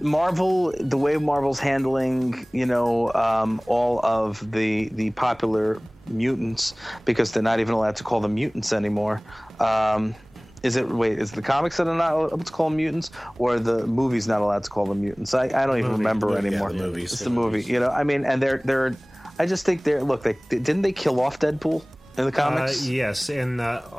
Marvel, the way Marvel's handling, you know, um, all of the the popular mutants because they're not even allowed to call them mutants anymore. Um, is it wait? Is it the comics that are not allowed to call them mutants, or the movies not allowed to call them mutants? I, I don't even Movie. remember Movie, yeah, anymore. the movies. It's the movie. You know, I mean, and they're they're. I just think they're look. They didn't they kill off Deadpool in the Uh, comics? yes, in uh,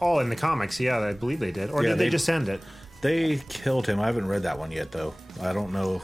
all in the comics. Yeah, I believe they did. Or Yeah, did they, they- just end it? They killed him. I haven't read that one yet, though. I don't know.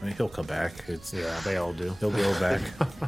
I mean, he'll come back. It's, Yeah, they all do. He'll go back.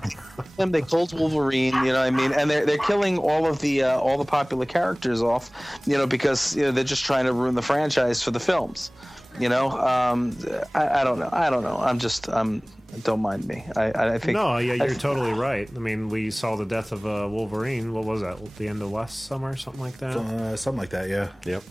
them. They killed Wolverine, you know. what I mean, and they're they're killing all of the uh, all the popular characters off, you know, because you know they're just trying to ruin the franchise for the films. You know, um, I, I don't know. I don't know. I'm just um, don't mind me. I I think No, yeah, you're totally right. I mean, we saw the death of uh, Wolverine. What was that? The end of last summer, something like that. uh, something like that, yeah. Yep.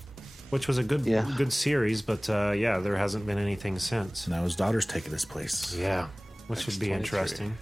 Which was a good, Yeah. good series, but uh, yeah, there hasn't been anything since. Now his daughter's taking his place. Yeah, which would be interesting.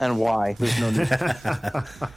and why? There's no need.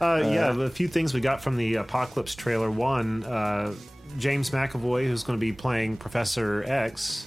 Uh, yeah, the few things we got from the Apocalypse trailer. One, uh, James McAvoy, who's going to be playing Professor X,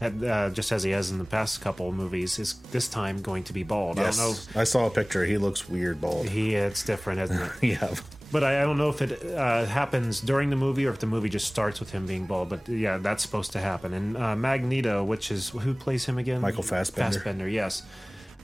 had, uh, just as he has in the past couple of movies, is this time going to be bald. I don't know. Yes. I saw a picture. He looks weird bald. He, it's different, isn't it? yeah. But I, I don't know if it uh, happens during the movie or if the movie just starts with him being bald. But yeah, that's supposed to happen. And uh, Magneto, which is who plays him again? Michael Fassbender. Fassbender, yes.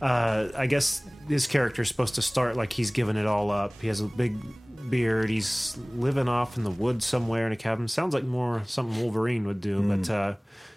Uh, I guess his character is supposed to start like he's given it all up. He has a big beard. He's living off in the woods somewhere in a cabin. Sounds like more something Wolverine would do. But uh,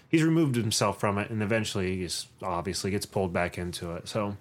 he's removed himself from it, and eventually he's obviously gets pulled back into it. So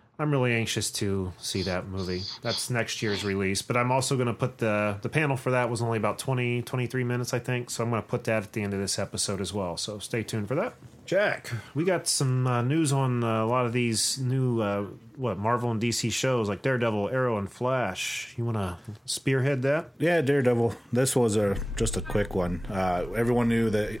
I'm really anxious to see that movie. That's next year's release, but I'm also going to put the the panel for that was only about 20 23 minutes I think, so I'm going to put that at the end of this episode as well. So stay tuned for that. Jack, we got some uh, news on uh, a lot of these new uh, what Marvel and DC shows like Daredevil, Arrow, and Flash. You want to spearhead that? Yeah, Daredevil. This was a just a quick one. Uh, everyone knew that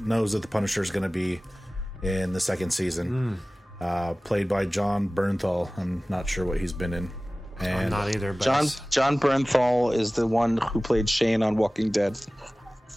knows that the Punisher is going to be in the second season, uh, played by Jon Bernthal. I'm not sure what he's been in. I'm And not either, but John Jon Bernthal is the one who played Shane on Walking Dead.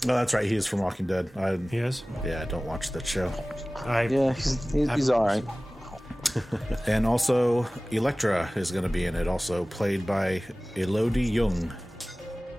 no, that's right. He is from Walking Dead. I, he is. yeah, I don't watch that show. I Yeah, he's, he's, he's all right. And also, Elektra is going to be in it. Also played by Elodie Yung.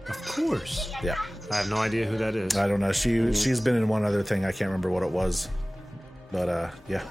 of course. Yeah, I have no idea who that is. I don't know. She she's been in one other thing. I can't remember what it was. But uh, yeah,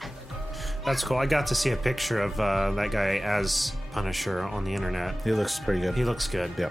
That's cool. I got to see a picture of uh, that guy as Punisher on the internet. he looks pretty good. He looks good. yeah.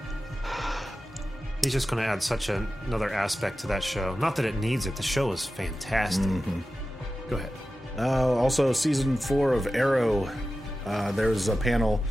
He's just going to add such a, another aspect to that show. Not that it needs it. The show is fantastic. Go ahead. Uh, also, season four of Arrow, uh, there was a panel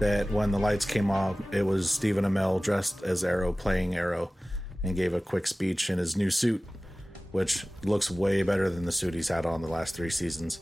that when the lights came off, it was Stephen Amell dressed as Arrow playing Arrow and gave a quick speech in his new suit, which looks way better than the suit he's had on the last three seasons.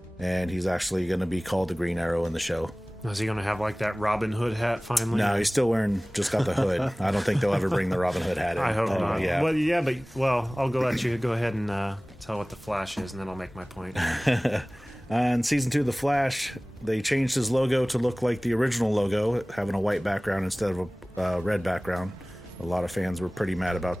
And he's actually going to be called the Green Arrow in the show. Is he going to have like that Robin Hood hat finally? No, he's still wearing just got the hood. I don't think they'll ever bring the Robin Hood hat in. I hope Uh, not. Yeah. Well, yeah, but well, I'll go let you go ahead and uh, tell what the Flash is, and then I'll make my point. And season two of The Flash, they changed his logo to look like the original logo, having a white background instead of a uh, red background. A lot of fans were pretty mad about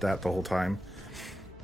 that the whole time.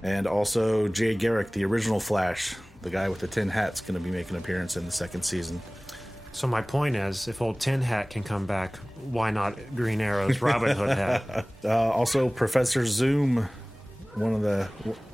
And also, Jay Garrick, the original Flash, the guy with the tin hat's going to be making an appearance in the second season. so my point is, if old Tin Hat can come back, why not Green Arrow's Robin Hood hat? Uh, also, Professor Zoom, one of the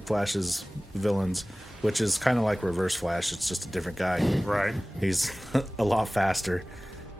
Flash's villains, which is kind of like Reverse Flash. It's just a different guy. right. He's a lot faster.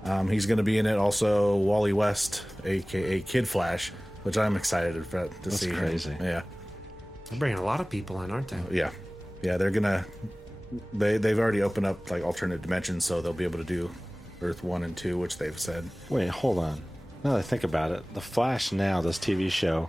Um, he's going to be in it. Also, Wally West, aka Kid Flash, which I'm excited for to see. him. crazy. Yeah, They're bringing a lot of people in, aren't they? yeah, yeah. They're gonna. They they've already opened up like alternate dimensions, so they'll be able to do Earth one and two, which they've said. Wait, hold on. Now that I think about it, the Flash now, this TV show,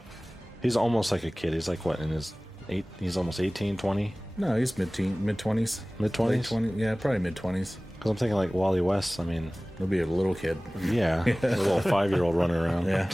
he's almost like a kid. He's like what in his eight? He's almost 18, 20? No, he's mid teen, mid twenties, Mid-twenties? twenty. Yeah, probably mid twenties. Because I'm thinking like Wally West. I mean, He'll be a little kid. yeah, a little five year old running around. Yeah,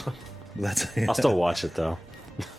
that's I'll still watch it though.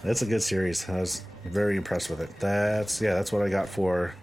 That's a good series. I was very impressed with it. That's yeah, that's what I got for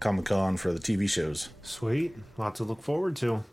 Comic Con for the TV shows. Sweet. Lot to look forward to.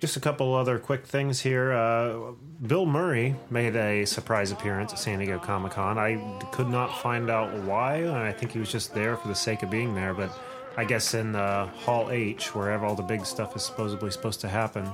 Just a couple other quick things here. Uh, Bill Murray made a surprise appearance at San Diego Comic Con. I could not find out why, and I think he was just there for the sake of being there. But I guess in uh, Hall H, wherever all the big stuff is supposedly supposed to happen,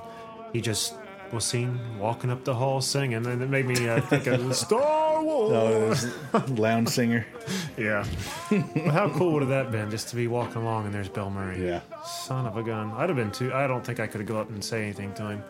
he just was seen walking up the hall singing, and it made me uh, think of Star Wars. Lounge singer. Yeah. but how cool would have that been just to be walking along and there's Bill Murray? Yeah. Son of a gun. I'd have been too. I don't think I could have go up and say anything to him.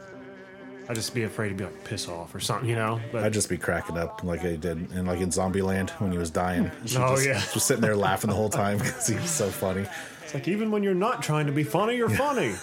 I'd just be afraid to be like piss off or something, you know. But I'd just be cracking up like I did in like in Zombieland when he was dying. She Oh, just, yeah. just sitting there laughing the whole time because he was so funny. it's like even when you're not trying to be funny, you're funny.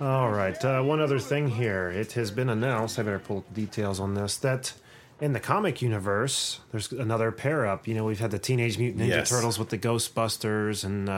All right. Uh, one other thing here. It has been announced. I better pull details on this. That in the comic universe, there's another pair up. You know, we've had the Teenage Mutant Ninja Yes. Turtles with the Ghostbusters, and uh,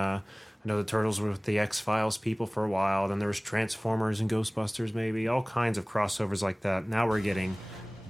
I know the Turtles were with the X Files people for a while. Then there was Transformers and Ghostbusters, maybe all kinds of crossovers like that. Now we're getting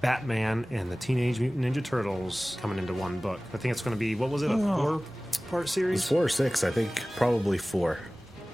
Batman and the Teenage Mutant Ninja Turtles coming into one book. I think it's going to be what was it a four part series? It's four or six, I think. Probably four.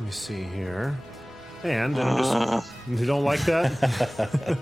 Let me see here. And, and I'm just, you don't like that?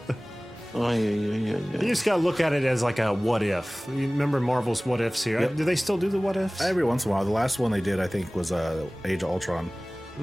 Oh, yeah, yeah, yeah, yeah. You just gotta look at it as like a what if. You remember Marvel's what ifs here? Yep. Do they still do the what ifs? Every once in a while. The last one they did, I think, was uh, Age of Ultron.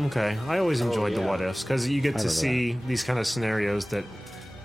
Okay, I always enjoyed the yeah. what ifs because you get to remember see these kind of scenarios that,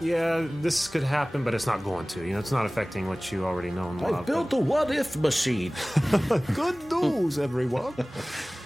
yeah, this could happen, but it's not going to. You know, it's not affecting what you already know and I love. built a what if machine. good news, everyone.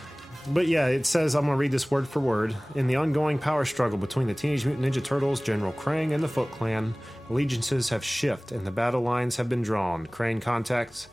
But yeah, it says, I'm going to read this word for word. In the ongoing power struggle between the Teenage Mutant Ninja Turtles, General Krang, and the Foot Clan, allegiances have shifted and the battle lines have been drawn. Krang contacts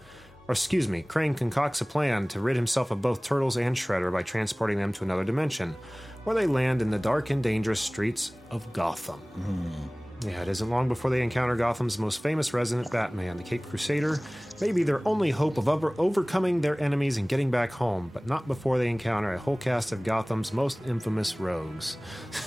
or excuse me, Krang concocts a plan to rid himself of both Turtles and Shredder by transporting them to another dimension, where they land in the dark and dangerous streets of Gotham. Hmm. Yeah, it isn't long before they encounter Gotham's most famous resident, Batman, the Cape Crusader. Maybe their only hope of over- overcoming their enemies and getting back home, but not before they encounter a whole cast of Gotham's most infamous rogues.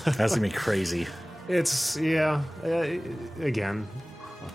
That's gonna be crazy. It's yeah. Uh, again,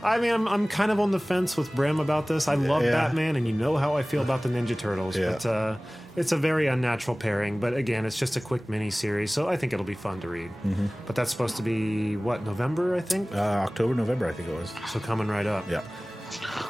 I mean, I'm, I'm kind of on the fence with Brim about this. I love Yeah. Batman, and you know how I feel about the Ninja Turtles, Yeah. but uh, it's a very unnatural pairing. But again, it's just a quick mini series, so I think it'll be fun to read. Mm-hmm. But that's supposed to be what November, I think. Uh, October, November, I think it was. So coming right up. Yeah.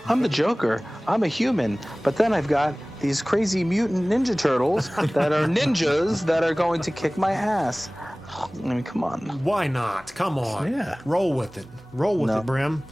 I'm the Joker. I'm a human, but then I've got these crazy mutant Ninja Turtles that are ninjas that are going to kick my ass. I mean, come on. Why not? Come on. Yeah. Roll with it. Roll with No. it, Brim.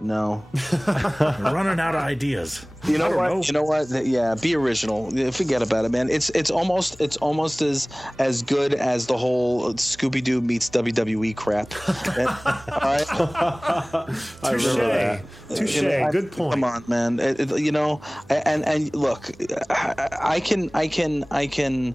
No. I'm running out of ideas. You know what? know. You know what? Yeah, be original. Yeah, Forget about it, man. It's it's almost it's almost as as good as the whole Scooby Doo meets WWE crap. All right. Touche. Touche. You know, Good point. Come on, man. It- it- you know, and and look, I I can I can I can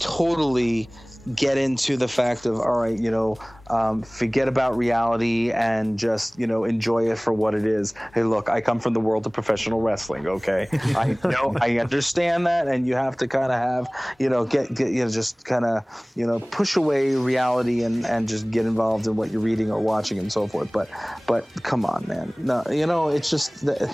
totally get into the fact of all right, you know, um, forget about reality and just you know enjoy it for what it is. Hey, look, I come from the world of professional wrestling. Okay, I know I understand that, and you have to kind of have you know get get you know just kind of you know push away reality and and just get involved in what you're reading or watching and so forth. But but come on, man. No, you know it's just. The, uh,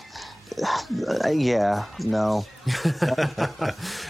yeah, no.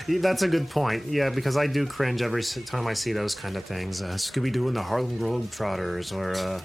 That's a good point. Yeah, because I do cringe every time I see those kind of things. Uh, Scooby Doo and the Harlem Globetrotters, or uh,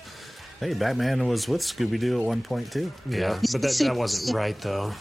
Hey, Batman was with Scooby Doo at one point too. yeah, but that, See- that wasn't right though.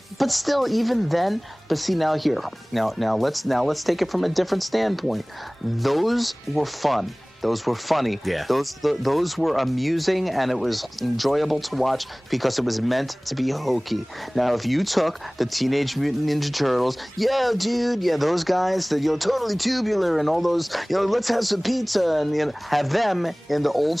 but still even then but see now here now now let's now let's take it from a different standpoint those were fun those were funny Yeah. those th- those were amusing and it was enjoyable to watch because it was meant to be hokey now if you took the teenage mutant ninja turtles yeah dude yeah those guys that you know totally tubular and all those you know let's have some pizza and you know have them in the old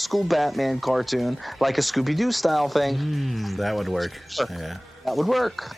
school batman cartoon like a scooby-doo style thing hmm, That would work. Yeah. that would work.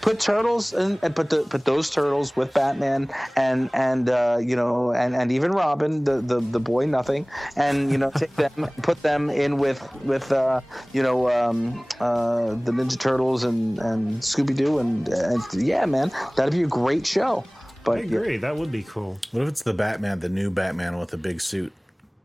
Put turtles and, and put the put those turtles with Batman and and uh, you know and, and even Robin the, the the boy nothing and you know take them put them in with with uh, you know um, uh, the Ninja Turtles and and Scooby Doo and, and yeah man that'd be a great show. I But yeah, agree. That would be cool. What if it's the Batman, the new Batman with a big suit?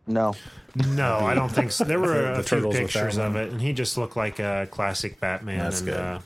no. No, I don't think so. There were The a few pictures of it, and he just looked like a classic Batman. That's and good. Uh,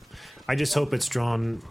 I just hope it's drawn.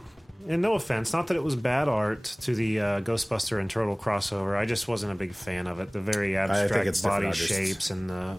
And no offense, not that it was bad art to the uh, Ghostbuster and Turtle crossover. I just wasn't a big fan of it. The very abstract it's body shapes and the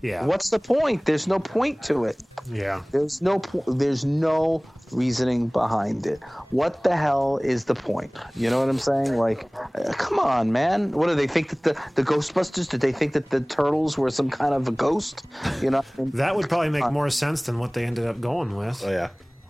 yeah, What's the point? There's no point to it. yeah. There's no po- there's no reasoning behind it. What the hell is the point? You know what I'm saying? Like, uh, come on, man. What do they think that the the Ghostbusters? Did they think that the turtles were some kind of a ghost? You know, That would probably make more sense than what they ended up going with. Oh yeah.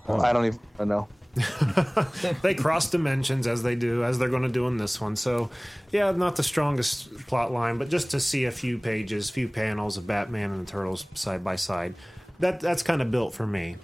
I don't even know. they cross dimensions as they do as they're going to do in this one so yeah not the strongest plot line but just to see a few pages few panels of batman and the turtles side by side that that's kind of built for me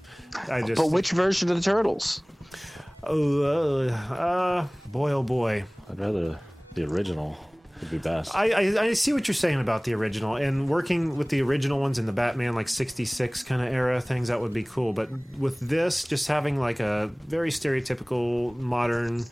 i just But which version of the turtles? oh uh, uh, boy oh boy I'd rather the original would be best. I, I I see what you're saying about the original and working with the original ones in the Batman like 66 kind of era things that would be cool but with this just having like a very stereotypical modern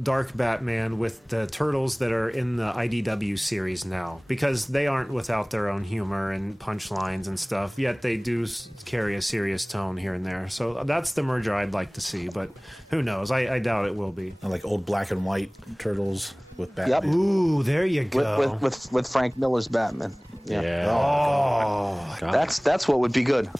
dark Batman with the turtles that are in the IDW series now because they aren't without their own humor and punchlines and stuff yet they do carry a serious tone here and there. So that's the merger I'd like to see but who knows? I, I doubt it will be. And like old black and white turtles with Batman. Yep. Ooh there you go with with with Frank Miller's Batman. Yeah. yeah. oh God. Oh, that's that's what would be good.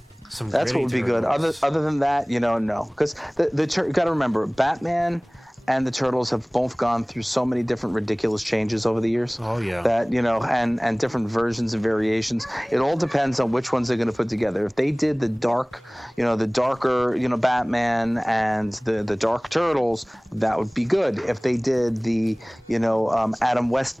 some That's what would gritty be good. Other other than that, you know, no, because the the tur- got to remember, Batman and the Turtles have both gone through so many different ridiculous changes over the years. Oh, yeah. That you know, and and different versions and variations. It all depends on which ones they're going to put together. If they did the dark, you know, the darker, you know, Batman and the the Dark Turtles, that would be good. If they did the, you know, um, Adam West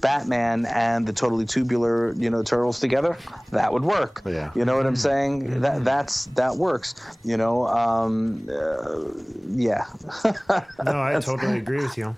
Batman and the totally tubular, you know, Turtles together, that would work. Yeah. You know what I'm saying? That that's that works. You know, um, uh, yeah. No, I totally agree with you.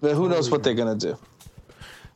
But who knows what they're gonna do?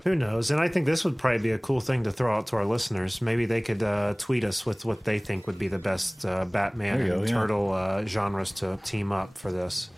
Who knows? And I think this would probably be a cool thing to throw out to our listeners. Maybe they could uh, tweet us with what they think would be the best uh, Batman and go, yeah. Turtle uh, genres to team up for this.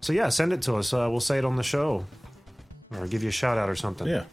So yeah, send it to us. Uh, we'll say it on the show, or give you a shout out or something. Yeah.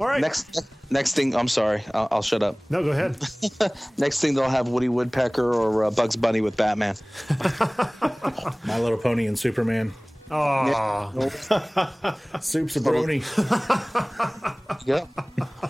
All right. Next next thing. I'm sorry. I'll, I'll shut up. No, go ahead. Next thing they'll have Woody Woodpecker or uh, Bugs Bunny with Batman. My Little Pony and Superman. Oh, Soup's a brony. Yeah,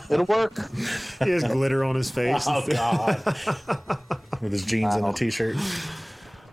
it'll work. he has glitter on his face. Oh, God. With his jeans and a t shirt.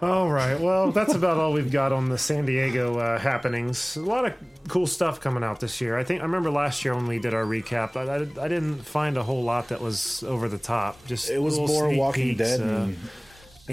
All right. Well, that's about all we've got on the San Diego uh, happenings. A lot of cool stuff coming out this year. I think I remember last year when we did our recap. I, I, I didn't find a whole lot that was over the top. Just It was little more Walking peeks, Dead uh, and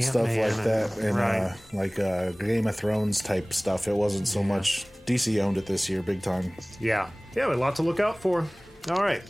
stuff like that. And right. uh, like uh, Game of Thrones type stuff. It wasn't so much. DC owned it this year big time. Yeah. Yeah, a lot to look out for. All right.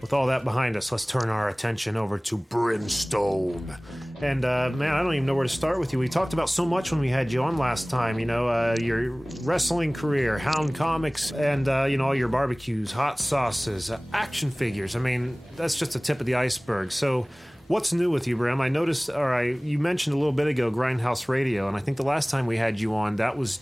With all that behind us, let's turn our attention over to Brimstone. And uh, man, I don't even know where to start with you. We talked about so much when we had you on last time. You know, uh, your wrestling career, Hound Comics, and uh, you know all your barbecues, hot sauces, uh, action figures. I mean, that's just the tip of the iceberg. So. What's new with you, Bram? I noticed, or I, you mentioned a little bit ago, Grindhouse Radio, and I think the last time we had you on, that was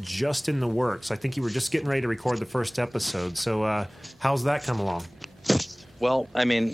just in the works. I think you were just getting ready to record the first episode. So, uh, how's that come along? Well, I mean,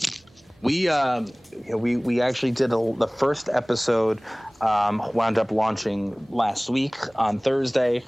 we um, we we actually did a, the first episode. Um, wound up launching last week on Thursday.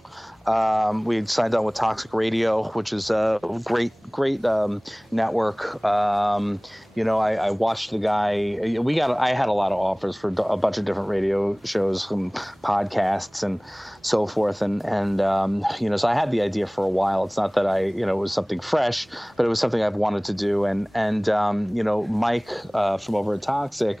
Um, we signed on with Toxic Radio, which is a great, great um, network. Um, you know, I, I watched the guy. We got. I had a lot of offers for a bunch of different radio shows, and podcasts, and so forth. And and um, you know, so I had the idea for a while. It's not that I, you know, it was something fresh, but it was something I've wanted to do. And and um, you know, Mike uh, from over at Toxic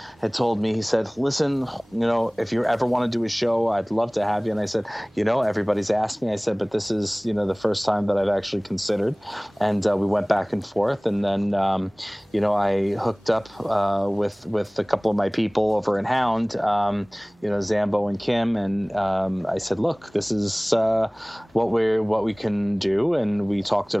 had told me. He said, "Listen, you know, if you ever want to do a show, I'd love to have you." And I said, "You know, everybody's asked me." I said, "But this is, you know, the first time that I've actually considered." And uh, we went back and forth, and then, um, you know, I hooked up uh, with with a couple of my people over in Hound, um, you know, Zambo and Kim, and um, I said, "Look, this is uh, what we're what we can do," and we talked it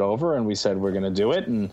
over, and we said we're going to do it, and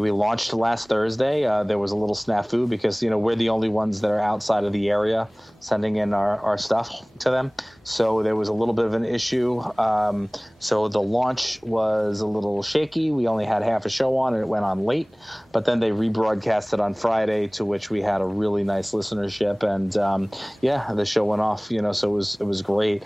we launched last Thursday. Uh, there was a little snafu because you know we're the only ones that are outside of the area sending in our, our stuff to them. So there was a little bit of an issue. Um, so the launch was a little shaky. We only had half a show on, and it went on late. But then they rebroadcast it on Friday, to which we had a really nice listenership, and um, yeah, the show went off. You know, so it was it was great.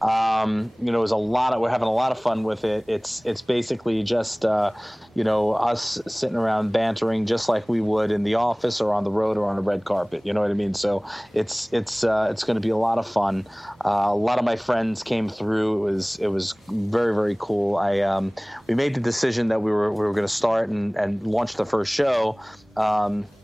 Um, you know, it was a lot of we're having a lot of fun with it. It's it's basically just uh, you know us sitting around bantering just like we would in the office or on the road or on a red carpet. You know what I mean? So it's it's uh, it's going to be a lot of fun. Uh, a lot of my friends came through. It was it was very very cool. I um, we made the decision that we were we were going to start and, and launch the first show um,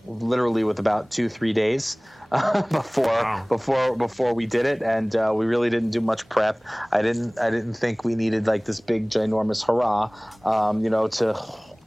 literally with about two three days. before before before we did it, and uh, we really didn't do much prep. I didn't I didn't think we needed like this big ginormous hurrah, um, you know, to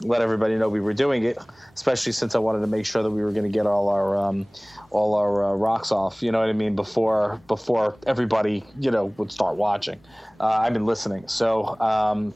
let everybody know we were doing it. Especially since I wanted to make sure that we were going to get all our um, all our uh, rocks off. You know what I mean? Before before everybody you know would start watching. Uh, I've been listening, so. Um,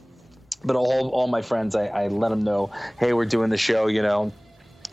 but all, all my friends, I, I let them know, hey, we're doing the show, you know,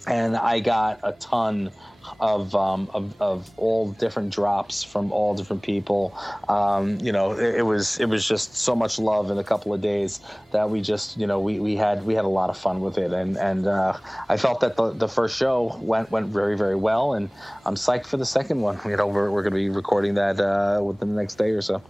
and I got a ton of um, of, of all different drops from all different people. Um, you know, it, it was it was just so much love in a couple of days that we just you know we, we had we had a lot of fun with it, and and uh, I felt that the, the first show went went very very well, and I'm psyched for the second one. You know, we're we're going to be recording that uh, within the next day or so.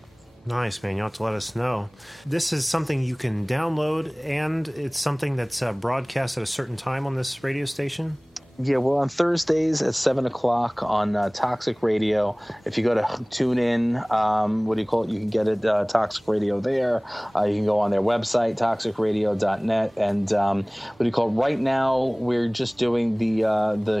Nice, man. You'll have to let us know. This is something you can download, and it's something that's uh, broadcast at a certain time on this radio station. Yeah, well, on Thursdays at seven o'clock on uh, Toxic Radio. If you go to tune in, um, what do you call it? You can get it uh, Toxic Radio there. Uh, you can go on their website toxicradio.net, and um, what do you call it? Right now, we're just doing the uh, the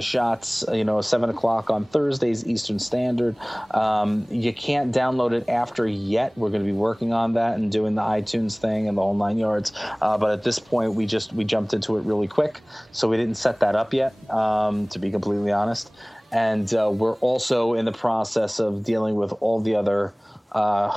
shots. You know, seven o'clock on Thursdays Eastern Standard. Um, you can't download it after yet. We're going to be working on that and doing the iTunes thing and the whole nine yards. Uh, but at this point, we just we jumped into it really quick, so we didn't set that up yet. Um, to be completely honest, and uh, we're also in the process of dealing with all the other uh,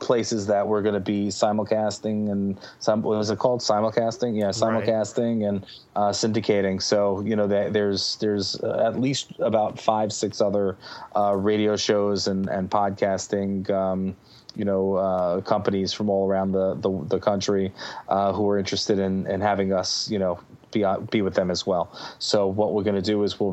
places that we're going to be simulcasting and some what was it called? Simulcasting? Yeah simulcasting and uh, syndicating. So you know that there's there's uh, at least about five six other uh, radio shows and and podcasting um, you know uh, companies from all around the the, the country uh, who are interested in in having us you know be be with them as well. So what we're going to do is we'll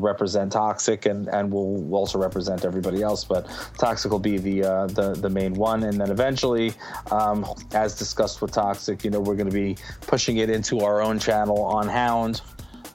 represent Toxic and and we'll also represent everybody else. But Toxic will be the uh, the the main one, and then eventually, um, as discussed with Toxic, you know we're going to be pushing it into our own channel on Hound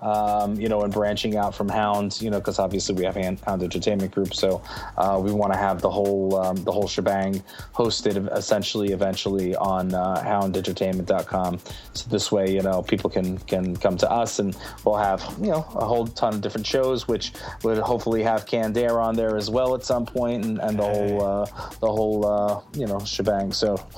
um, you know, and branching out from Hound, you know, because obviously we have Hound Entertainment Group, so uh, we want to have the whole um, the whole shebang hosted essentially eventually on uh, HoundEntertainment.com. So this way, you know, people can can come to us, and we'll have you know a whole ton of different shows, which would hopefully have Canned Air on there as well at some point, and, and the whole uh, the whole uh, you know shebang. So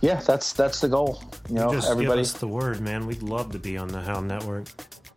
yeah, that's that's the goal. You know, Just everybody. give us the word, man. We'd love to be on the Hound Network.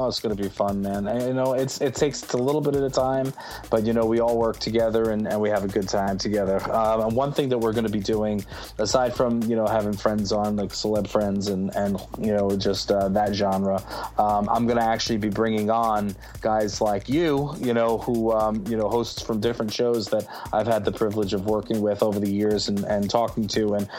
Oh, it's going to be fun, man. And, you know, it's it takes a little bit at a time, but you know, we all work together and, and we have a good time together. Um, and one thing that we're going to be doing, aside from you know having friends on like celeb friends and and you know just uh, that genre, um, I'm going to actually be bringing on guys like you, you know, who um, you know hosts from different shows that I've had the privilege of working with over the years and, and talking to, and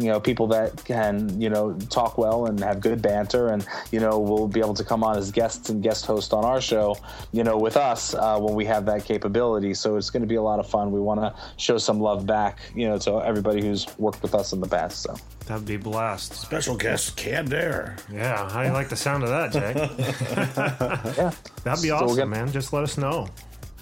you know people that can you know talk well and have good banter, and you know we'll be able to come on as guests and guest host on our show, you know, with us uh, when we have that capability. So it's going to be a lot of fun. We want to show some love back, you know, to everybody who's worked with us in the past. So That'd be a blast. Special guest Canned Air. Yeah, how do you like the sound of that, Jay? yeah, That'd be So we're awesome, gonna- man. Just let us know.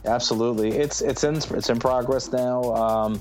Absolutely, it's it's in it's in progress now. Um,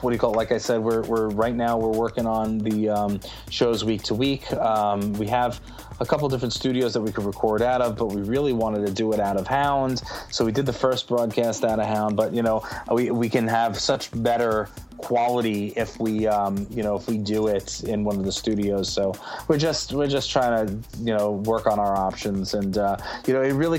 what do you call it? Like I said, we're we're right now we're working on the um, shows week to week. Um, we have a couple different studios that we could record out of, but we really wanted to do it out of Hound. So we did the first broadcast out of Hound, but you know we we can have such better quality if we um, you know if we do it in one of the studios so we're just we're just trying to you know work on our options and uh, you know it really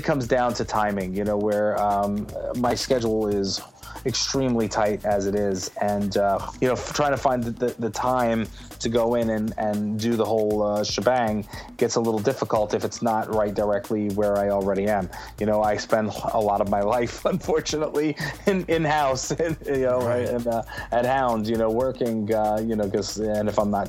comes down to timing you know where um, my schedule is extremely tight as it is. And uh, you know trying to find the, the, the time to go in and, and do the whole uh, shebang gets a little difficult if it's not right directly where I already am. You know, I spend a lot of my life, unfortunately, in in house, and you know, and, uh, at Hound, you know, working, uh, you know, because and if I'm not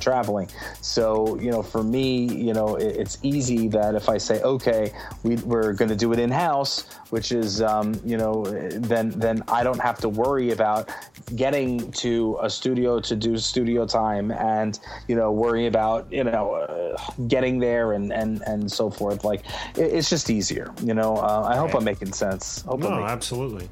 traveling, so you know, for me, you know, it, it's easy that if I say, okay, we, we're going to do it in house, which is, um, you know, then then I don't have to worry about getting to a studio to do studio time and you know worry about you know uh, getting there and and and so forth. Like it, it's just easier you know? Uh, i hope i'm making sense. Hope No, making absolutely.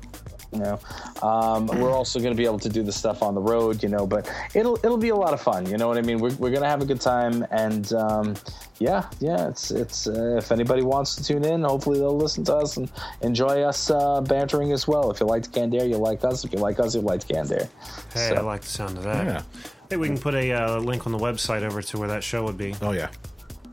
you know? Um, we're also going to be able to do the stuff on the road you know but it'll it'll be a lot of fun you know what i mean? We're, we're going to have a good time and um, yeah yeah it's it's uh, if anybody wants to tune in hopefully they'll listen to us and enjoy us uh, bantering as well. If you liked Canned Air you like us. If you like us you liked Canned Air. Hey, I like the sound of that. Yeah. Hey, we can put a uh, link on the website over to where that show would be. Oh yeah.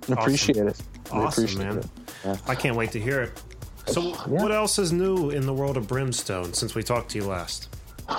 appreciate it we Awesome, appreciate man. it yeah. I can't wait to hear it. So, what else is new in the world of Brimstone since we talked to you last?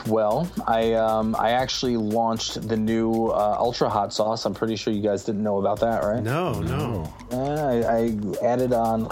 Well, I um, I actually launched the new uh, ultra hot sauce. I'm pretty sure you guys didn't know about that, right? No, no. Uh, I, I added on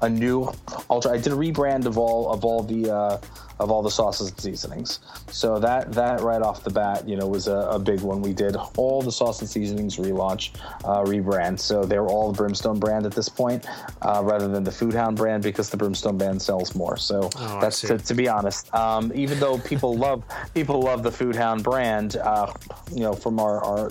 a new ultra. I did a rebrand of all of all the uh, of all the sauces and seasonings. So that that right off the bat, you know, was a, a big one. We did all the sauce and seasonings relaunch, uh, rebrand. So they're all the Brimstone brand at this point, uh, rather than the Food Hound brand because the Brimstone brand sells more. So Oh, that's to, to be honest. Um, even though people love people love the Food Hound brand, uh, you know, from our, our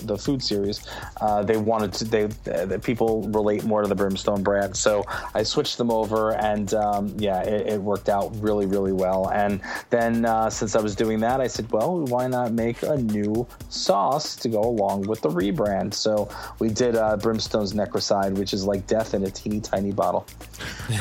the food series, uh, they wanted to they the people relate more to the Brimstone brand. So I switched them over, and um, yeah, it, it worked out really really well. And then uh, since I was doing that, I said, well, why not make a new sauce to go along with the rebrand? So we did uh, Brimstone's Necrocide, which is like death in a teeny tiny bottle.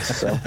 So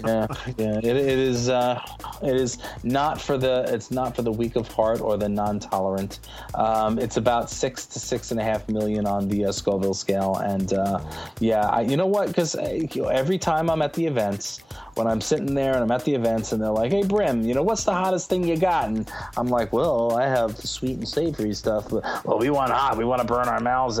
yeah, yeah, it, it is. Uh, it is not for the. It's not for the weak of heart or the non-tolerant. Um, it's about six to six and a half million on the uh, Scoville scale, and uh, yeah, I, you know what? Because every time I'm at the events, when I'm sitting there and I'm at the events, and they're like, "Hey, Brim, you know what's the hottest thing you got?" And I'm like, "Well, I have the sweet and savory stuff, but well, we want hot. We want to burn our mouths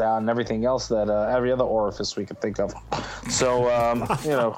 out and everything else that uh, every other orifice we could think of." So um, you know.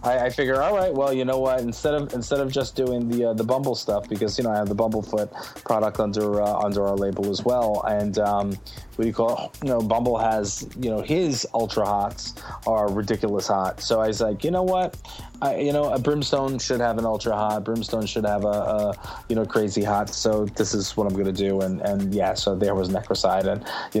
I, I figure, all right, well, you know what? Instead of instead of just doing the uh, the Bumble stuff, because you know I have the Bumblefoot product under uh, under our label as well, and um, what do you call it? You know, Bumble has you know his ultra hots are ridiculous hot. So I was like, you know what? I, you know, a Brimstone should have an ultra hot. Brimstone should have a, a you know crazy hot. So this is what I'm going to do, and and yeah, so there was Necrocide, and you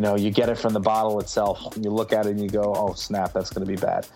know you get it from the bottle itself. You look at it and you go, oh snap, that's going to be bad.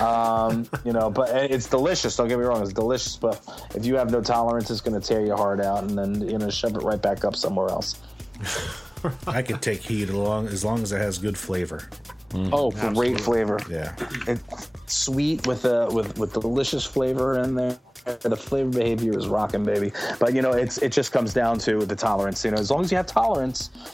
Um, you know, but it's delicious. Don't get me wrong, it's delicious. But if you have no tolerance, it's going to tear your heart out, and then you know shove it right back up somewhere else. I could take heat along as long as it has good flavor. Mm. Oh, great flavor. Yeah. It's sweet with a with with delicious flavor in there. The flavor behavior is rocking, baby. But you know, it's it just comes down to the tolerance. You know, as long as you have tolerance,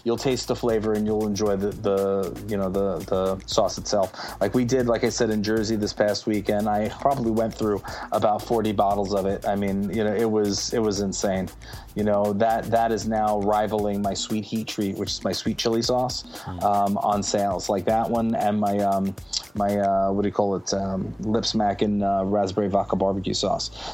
you'll taste the flavor and you'll enjoy the the you know the the sauce itself. Like we did, like I said in Jersey this past weekend, I probably went through about forty bottles of it. I mean, you know, it was it was insane. You know that that is now rivaling my sweet heat treat, which is my sweet chili sauce, um, on sales. Like that one and my um, my uh, what do you call it? Um, lip smacking uh, raspberry vodka barbecue sauce.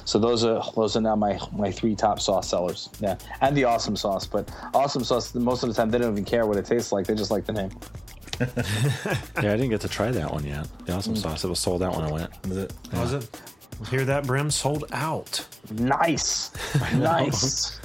So those are those are now my my three top sauce sellers. Yeah, and the awesome sauce. But awesome sauce, most of the time they don't even care what it tastes like. They just like the name. Yeah, I didn't get to try that one yet. The awesome mm. sauce. It was sold out when I went. Was it? Was it? Hear that, Brim? Sold out. Nice, nice.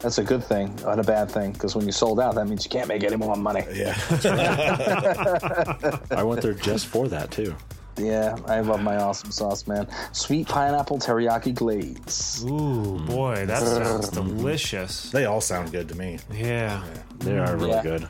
That's a good thing not a bad thing because when you sold out, that means you can't make any more money. Yeah. I went there just for that too. Yeah, I love my awesome sauce, man. Sweet pineapple teriyaki glaze. Ooh, mm. boy, that sounds mm. delicious. they all sound good to me. Yeah. They are really Yeah. good.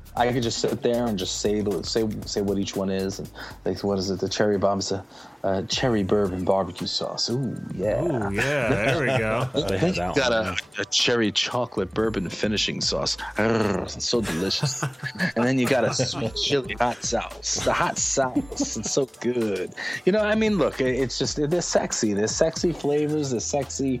I could just sit there and just say say say what each one is, and like what is it? The cherry bomb's a uh, cherry bourbon barbecue sauce. Ooh, yeah. Ooh, yeah, there we go. They have that Got one. a, a cherry chocolate bourbon finishing sauce. Urgh, it's so delicious. and then you got a sweet chili hot sauce. The hot sauce. It's so good. You know, I mean, look, it's just, they're sexy. They're sexy flavors. They're sexy.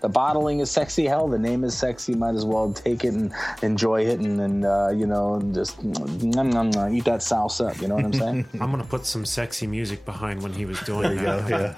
The bottling is sexy. Hell, the name is sexy. Might as well take it and enjoy it and, and uh, you know, just nom, nom, nom, eat that sauce up. You know what I'm saying? I'm gonna put some sexy music behind when he was doing you go, that.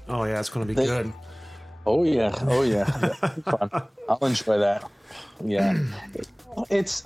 oh yeah, it's gonna be good. Oh yeah, oh yeah, Fun. I'll enjoy that. Yeah, it's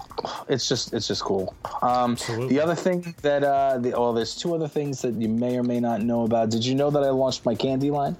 it's just it's just cool. Um, Absolutely. the other thing that uh, the, oh, there's two other things that you may or may not know about. Did you know that I launched my candy line?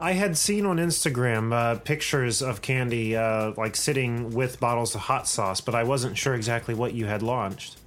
I had seen on Instagram uh, pictures of candy uh, like sitting with bottles of hot sauce, but I wasn't sure exactly what you had launched.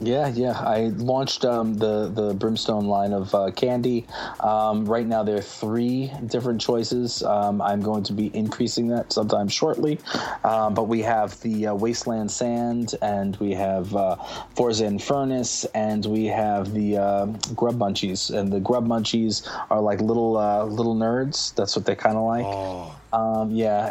Yeah, yeah. I launched um, the the Brimstone line of uh, candy. Um, right now, there are three different choices. Um, I'm going to be increasing that sometime shortly. Um, but we have the uh, Wasteland Sand, and we have uh, Forza Infernus, and we have the uh, Grub Munchies. And the Grub Munchies are like little uh, little nerds. That's what they're kind of like. Um, yeah,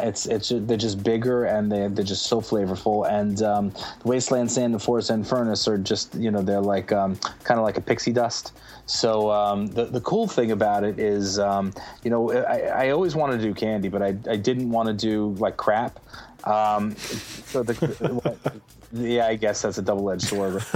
it's it's they're just bigger and they they're just so flavorful. And um, the Wasteland Sand and Forza Infernus are just you know they're like um, kind of like a pixie dust. So um, the the cool thing about it is um, you know I, I always wanted to do candy, but I I didn't want to do like crap. Um, so the, yeah, I guess that's a double-edged sword.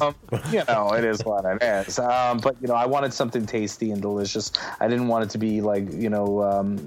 um, you know, it is what it is. Um, but you know, I wanted something tasty and delicious. I didn't want it to be like you know, um,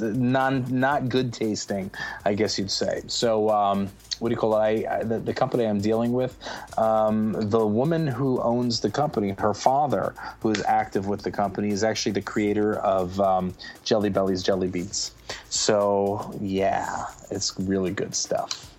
non not good tasting. I guess you'd say. So. Um, what do you call it? I, I the, the, company I'm dealing with, um, the woman who owns the company, her father, who is active with the company, is actually the creator of um, Jelly Belly's Jelly Beans. So yeah, it's really good stuff.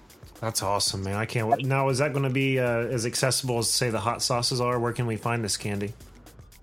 That's awesome, man! I can't. wait. Now, is that going to be uh, as accessible as say the hot sauces are? Where can we find this candy?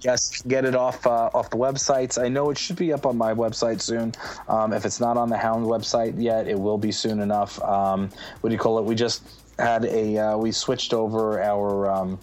Yes, get it off uh, off the websites. I know it should be up on my website soon. Um, if it's not on the Hound website yet, it will be soon enough. Um, what do you call it? We just had a uh, we switched over our um,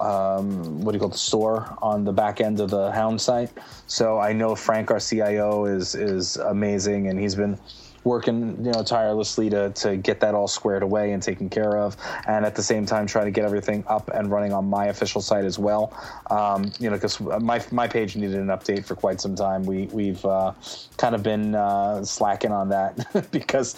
um, what do you call it, the store on the back end of the Hound site. So I know Frank, our CIO, is is amazing, and he's been working you know tirelessly to to get that all squared away and taken care of, and at the same time try to get everything up and running on my official site as well. Um, you know, because my my page needed an update for quite some time. We we've uh, kind of been uh, slacking on that because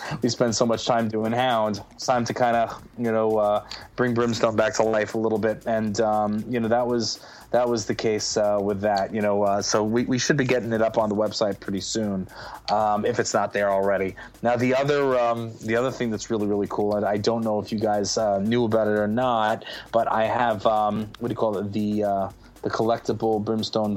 we spend so much time doing Hound. It's time to kind of you know uh, bring Brimstone back to life a little bit, and um, you know that was that was the case uh, with that. You know, uh, so we, we should be getting it up on the website pretty soon, um, if it's not there already. Now, the other um, the other thing that's really really cool, and I don't know if you guys uh, knew about it or not, but I have um, what do you call it the uh, the collectible Brimstone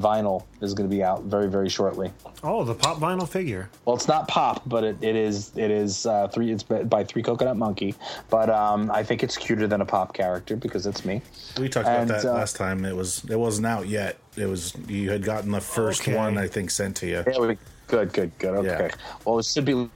vinyl is going to be out very very shortly. Oh, the pop vinyl figure. Well, it's not pop, but it, it is it is uh, three. It's by Three Coconut Monkey, but um, I think it's cuter than a pop character because it's me. We talked and, about that uh, last time. It was it wasn't out yet. It was you had gotten the first okay. one I think sent to you. Yeah, we, Good, good, good. Okay. Yeah. Well, it should be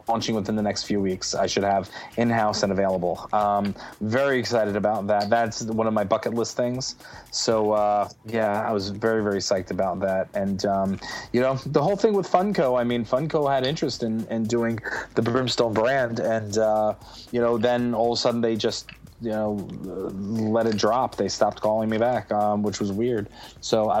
launching within the next few weeks. I should have in house and available. Um, very excited about that. That's one of my bucket list things. So, uh, yeah, I was very, very psyched about that. And, um, you know, the whole thing with Funko, I mean, Funko had interest in, in doing the Brimstone brand. And, uh, you know, then all of a sudden they just you know let it drop. They stopped calling me back, um, which was weird. So I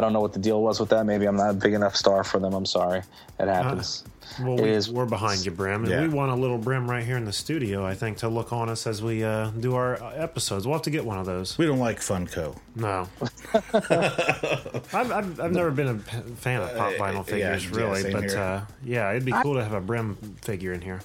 don't know what the deal was with that. Maybe I'm not a big enough star for them. I'm sorry. It happens. Uh, well, we, is, we're behind you, Brim, and yeah. we want a little Brim right here in the studio. I think to look on us as we uh, do our episodes. We'll have to get one of those. We don't like Funko. No, I've, I've, I've, never been a fan of pop uh, vinyl figures, yeah, really. Yeah, but uh, yeah, it'd be cool I, to have a Brim figure in here.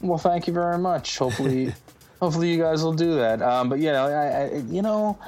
Well, thank you very much. Hopefully, Hopefully, you guys will do that. Um, but you know, I, I, you know,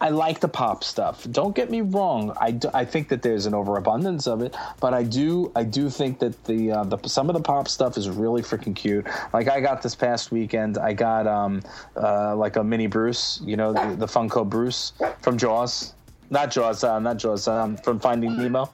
I like the pop stuff. Don't get me wrong. I, do, I think that there's an overabundance of it, but I do I do think that the, uh, the some of the pop stuff is really freaking cute. Like I got this past weekend. I got um, uh, like a mini Bruce. You know, the, the Funko Bruce from Jaws. Not Jaws. Uh, not Jaws. Um, from Finding Nemo.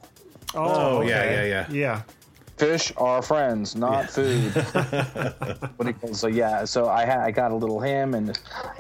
Oh, okay. yeah, yeah, yeah, yeah fish are friends, not food. what you, so yeah, so I ha- I got a little him, and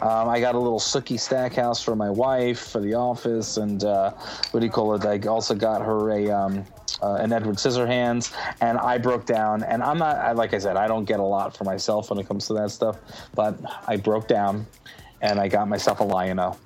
um, I got a little Sookie Stackhouse for my wife for the office, and uh, what do you call it? I also got her a. Um, uh, an Edward Scissorhands, and I broke down. And I'm not, I, like I said, I don't get a lot for myself when it comes to that stuff, but I broke down and I got myself a Lion-O.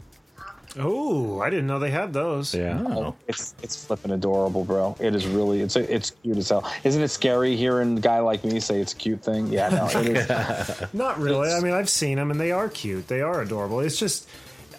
Oh, I didn't know they had those. Yeah, oh, it's it's flipping adorable, bro. It is really it's it's cute as hell. Isn't it scary hearing a guy like me say it's a cute thing? Yeah, no, it is. Not really. I mean, I've seen them and they are cute. They are adorable. It's just.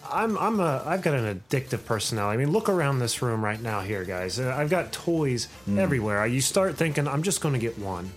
I'm I'm a I've got an addictive personality. I mean, look around this room right now here, guys. Uh, I've got toys mm. everywhere. You start thinking I'm just going to get one.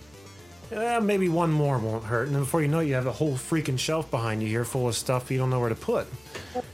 Uh, maybe one more won't hurt, and then before you know it, you have a whole freaking shelf behind you here full of stuff you don't know where to put.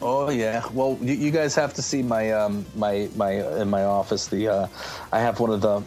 Oh yeah. Well, you, you guys have to see my um, my my in my office. The uh, I have one of the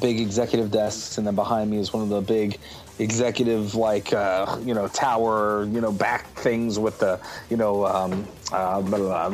big executive desks, and then behind me is one of the big executive like uh, you know tower you know back things with the you know um, uh,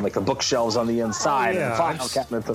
like the bookshelves on the inside oh, yeah. and file cabinet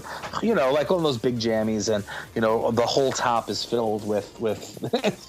you know like one of those big jammies and you know the whole top is filled with with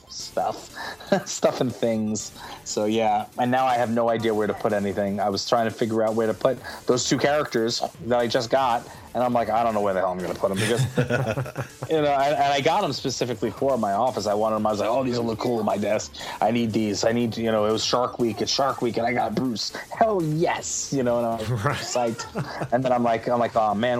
stuff stuff and things so yeah and now i have no idea where to put anything i was trying to figure out where to put those two characters that i just got and I'm like, I don't know where the hell I'm going to put them because, you know, and, and, I got them specifically for my office. I wanted them. I was like, oh, these will look cool on my desk. I need these. I need, you know, it was Shark Week. It's Shark Week, and I got Bruce. Hell yes, you know, and I was right. psyched. and then I'm like, I'm like, oh man,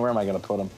where am I to put him?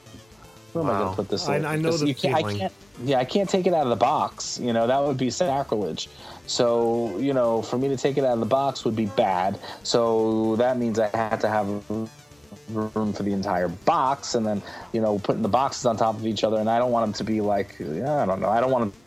Where am I gonna put this? I- in? I know the you can't, I can't. Yeah, I can't take it out of the box. You know, that would be sacrilege. So, you know, for me to take it out of the box would be bad. So that means I had to have room for the entire box, and then you know, putting the boxes on top of each other. And I don't want them to be like, yeah, I don't know. I don't want them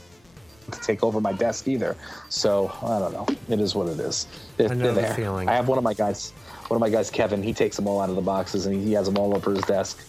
to take over my desk either. So I don't know. It is what it is. They're, I know the feeling. I have one of my guys, one of my guys, Kevin. He takes them all out of the boxes and he, has them all over his desk.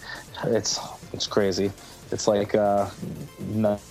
It's it's crazy. It's like uh, nuts.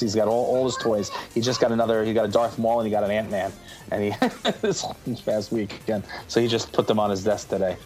He's got all, all his toys. He just got another. He got a Darth Maul and he got an Ant Man. And he this past weekend, so he just put them on his desk today.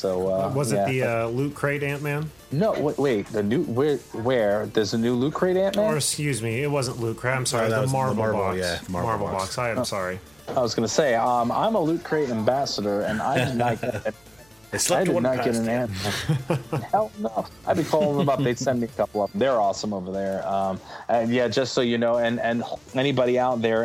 So uh, Was it yeah. the uh, Loot Crate Ant Man? no? Wait, wait, the new where where there's a new Loot Crate Ant Man? Or excuse me, it wasn't Loot Crate. I'm sorry, Oh, the, was the Marvel Marvel, box. yeah, the Marvel Marvel box. box. I am sorry. I was gonna say, um, I'm a Loot Crate ambassador, and I did not get. They I did not get an ant. answer. Hell no. I'd be calling them up. They'd send me a couple of them. They're awesome over there. Um, and yeah, just so you know, and and anybody out there,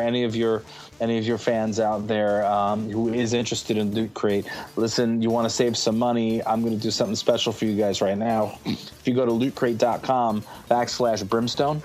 any of your any of your fans out there um, who is interested in Loot Crate, listen, you want to save some money? I'm going to do something special for you guys right now. If you go to lootcrate.com backslash brimstone.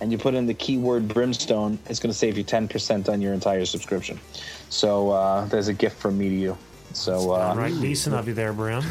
And you put in the keyword brimstone, it's going to save you 10% on your entire subscription. So uh, there's a gift from me to you. So uh, All right, decent of you there, Brim.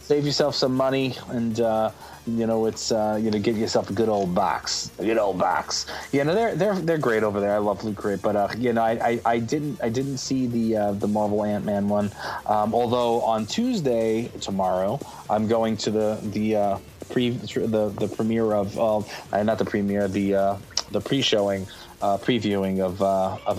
save yourself some money and uh, you know it's uh, you know get yourself a good old box. A good old box. You know they're they're they're great over there. I love loot crate but uh, you know I, I, I didn't i didn't see the uh, the marvel ant-man one. Um, although on tuesday tomorrow i'm going to the the uh, pre the the premiere of uh, not the premiere the uh, the pre-showing uh, previewing of uh, of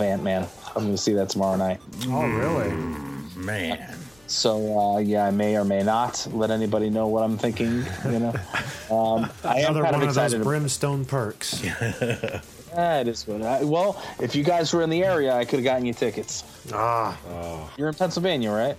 ant-man. I'm going to see that tomorrow night. Oh, really? Man. so uh, yeah, I may or may not let anybody know what I'm thinking. You know, um, I am kind one of of those brimstone perks. Ah, it is what. I, well, if you guys were in the area, I could have gotten you tickets. Ah, You're in Pennsylvania, right?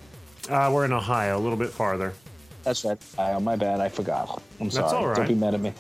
uh, we're in Ohio, a little bit farther. That's right. Oh, my bad. I forgot. I'm That's sorry. all right. Don't be mad at me.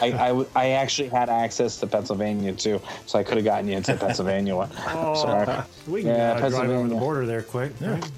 I, I, w- I actually had access to Pennsylvania too, so I could have gotten you into Pennsylvania one. sorry. We can Yeah, uh, drive over the Pennsylvania. border there quick. right?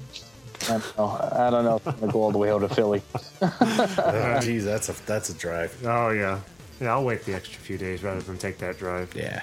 I don't know. I don't know if I'm gonna go all the way out to Philly. Oh, geez, that's a that's a drive. Oh, yeah. Yeah, I'll wait the extra few days rather than take that drive. Yeah.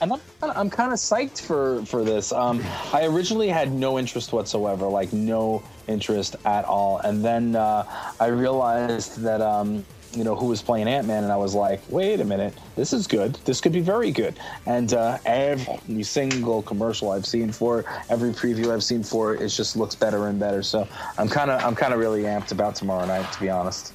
And I'm, I'm kind of psyched for for this. Um, I originally had no interest whatsoever, like no interest at all. And then uh, I realized that um, you know who was playing Ant Man, and I was like, wait a minute, this is good. This could be very good. And uh, every single commercial I've seen for it, every preview I've seen for it, it just looks better and better. So I'm kind of I'm kind of really amped about tomorrow night, to be honest.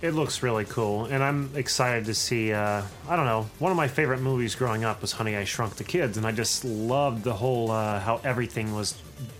It looks really cool, and I'm excited to see. Uh, I don't know. One of my favorite movies growing up was Honey, I Shrunk the Kids, and I just loved the whole uh, how everything was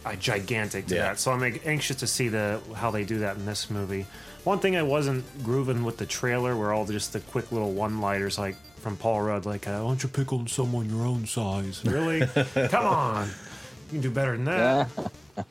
uh, gigantic to Yeah. that. So I'm like, anxious to see the how they do that in this movie. One thing I wasn't grooving with the trailer were all just the quick little one-liners, like from Paul Rudd, like, uh, "Why don't you pick on someone your own size?" Really? Come on, you can do better than that.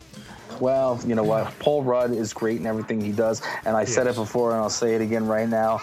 Well, you know what? Paul Rudd is great in everything he does, and I said it before, and I'll say it again right now.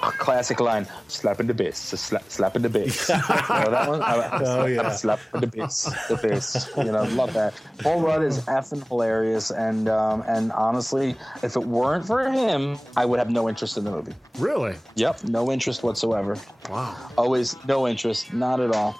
Classic line: "Slap in the bass, slap, slap in the bass." you know that one? I- Oh, yeah. slap in the bass, the bass. You know, love that. Paul Rudd is effing hilarious, and um, and honestly, if it weren't for him, I would have no interest in the movie. Really? Yep, no interest whatsoever. Wow. Always no interest, not at all.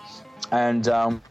And um,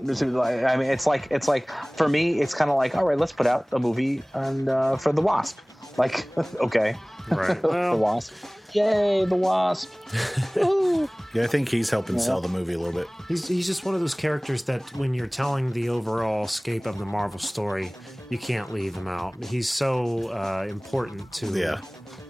I mean, it's like it's like for me, it's kind of like all right, let's put out a movie and uh, for the Wasp. Like, okay, Right. the Wasp. Yay, the Wasp. Yeah, I think he's helping sell the movie a little bit. He's, he's just one of those characters that when you're telling the overall scape of the Marvel story, you can't leave him out. He's so uh, important to Yeah.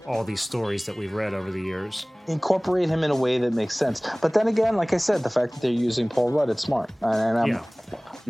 all these stories that we've read over the years. Incorporate him in a way that makes sense. But then again, like I said, the fact that they're using Paul Rudd, it's smart, and I'm Yeah.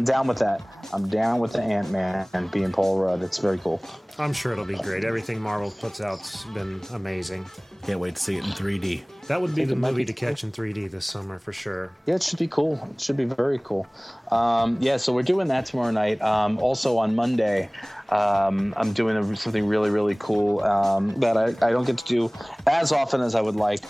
down with that. I'm down with the Ant Man and being Paul Rudd. It's very cool. I'm sure it'll be great. Everything Marvel puts out's been amazing. Can't wait to see it in 3D. That would be the it might movie be to catch in 3D this summer for sure. Yeah, it should be cool. It should be very cool. Um, yeah, so we're doing that tomorrow night. Um, also on Monday, um, I'm doing a, something really, really cool um, that I, I don't get to do as often as I would like.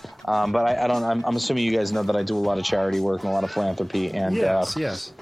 Um, but I, I don't. I'm, I'm assuming you guys know that I do a lot of charity work and a lot of philanthropy. And Yes, uh, yes.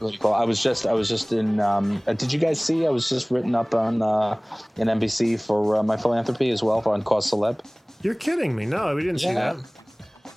really cool. I was just I was just in. Um, uh, did you guys see? I was just written up on uh, in NBC for uh, my philanthropy as well on Cause Celeb. You're kidding me. No, we didn't see that.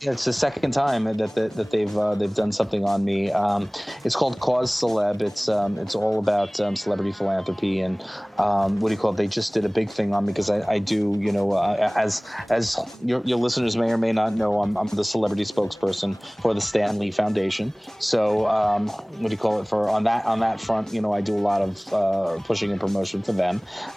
It's the second time that that, that they've uh, they've done something on me. Um, it's called Cause Celeb. It's um, it's all about um, celebrity philanthropy and um, what do you call it? They just did a big thing on me because I, I do you know uh, as as your, your listeners may or may not know I'm, I'm the celebrity spokesperson for the Stanley Foundation. So um, what do you call it for on that on that front? You know I do a lot of uh, pushing and promotion for them.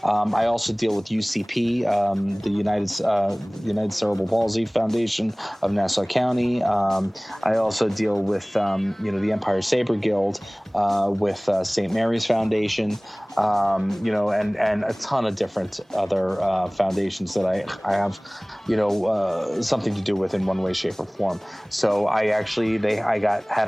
Um, I also deal with UCP, the United uh, United Cerebral Palsy Foundation of Nassau County. Um, I also deal with um, you know the Empire Saber Guild, uh, with uh, St. Mary's Foundation, um, you know, and and a ton of different other uh, foundations that I I have, you know, uh, something to do with in one way, shape, or form. So I actually they I got had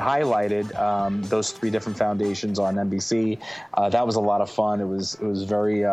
highlighted um, those three different foundations on NBC. Uh, that was a lot of fun. It was it was very.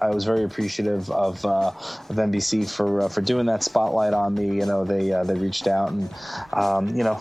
I was very appreciative of, uh, of NBC for uh, for doing that spotlight on me. You know, they uh, they reached out and um, you know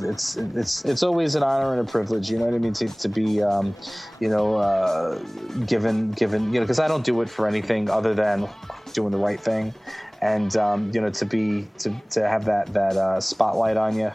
it's it's it's always an honor and a privilege. You know what I mean to, to be um, you know uh, given given you know because I don't do it for anything other than doing the right thing, and um, you know to be to, to have that that uh, spotlight on you.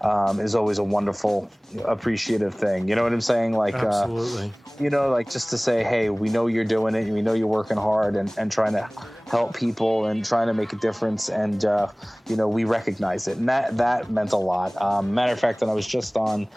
Um, is always a wonderful, appreciative thing. You know what I'm saying? Like, uh, Absolutely. You know, like just to say, hey, we know you're doing it, and we know you're working hard and, and trying to help people and trying to make a difference, and uh, you know, we recognize it, and that that meant a lot. Um, matter of fact, and I was just on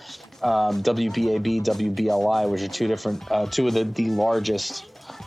um, WBAB, WBLI, which are two different, uh, two of the the largest.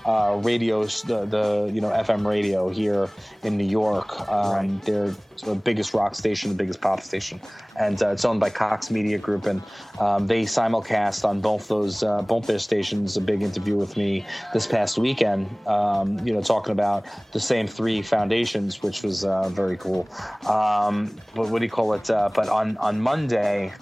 Uh, radios, the, the you know FM radio here in New York. Um, They're the biggest rock station, the biggest pop station, and uh, it's owned by Cox Media Group. And um, they simulcast on both those uh, both their stations a big interview with me this past weekend. Um, you know, talking about the same three foundations, which was uh, very cool. Um, what, what do you call it? Uh, but on on Monday.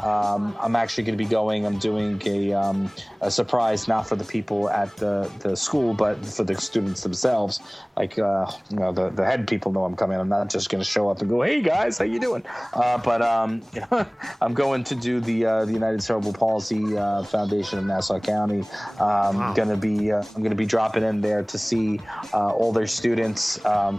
Um, I'm actually going to be going. I'm doing a, um, a surprise, not for the people at the, the school, but for the students themselves. Like, uh, you know, the, the head people know I'm coming. I'm not just going to show up and go, "Hey guys, how you doing?" Uh, but um, I'm going to do the uh, the United Cerebral Palsy uh, Foundation of Nassau County. Um, Going to be uh, I'm going to be dropping in there to see uh, all their students um,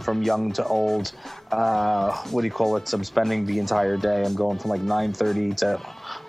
from young to old. Uh, what do you call it? I'm spending the entire day. I'm going from like 9:30 to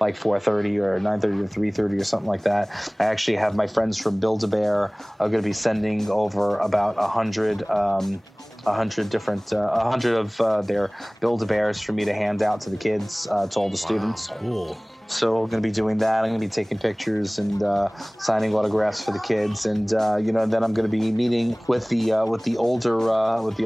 like 4:30 or 9:30 to 3:30 or something like that. I actually have my friends from Build-A-Bear are going to be sending over about a hundred. Um, a hundred different, uh, a hundred of uh, their Build-A-Bears for me to hand out to the kids, uh, to all the students. Cool. So I'm going to be doing that. I'm going to be taking pictures and uh, signing autographs for the kids, and uh, you know, then I'm going to be meeting with the uh, with the older uh, with the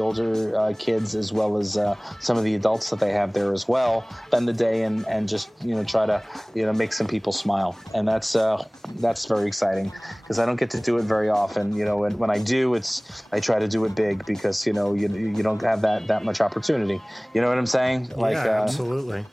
older uh, kids as well as uh, some of the adults that they have there as well. Spend the day and and just you know try to you know make some people smile, and that's uh, that's very exciting because I don't get to do it very often. You know, and when I do, it's I try to do it big because you know you you don't have that that much opportunity. You know what I'm saying? Like yeah, uh, absolutely.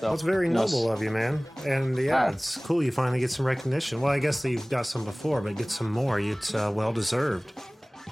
So, That's very noble of you, man. And yeah, Ah. it's cool you finally get some recognition. Well, I guess that you've got some before, but get some more. It's uh, well deserved.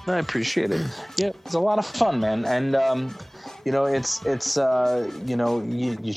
I appreciate it. Yeah, it's a lot of fun, man. And um, you know, it's it's uh, you know, you, you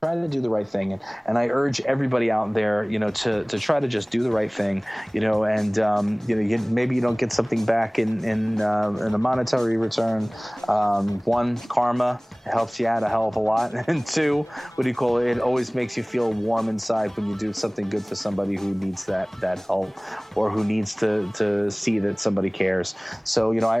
try to do the right thing, and, and I urge everybody out there, you know, to, to try to just do the right thing, you know, and um, you know, you, maybe you don't get something back in in, uh, in a monetary return. Um, one, karma helps you out a hell of a lot, and two, what do you call it? It always makes you feel warm inside when you do something good for somebody who needs that that help or who needs to to see that somebody cares. So you know, I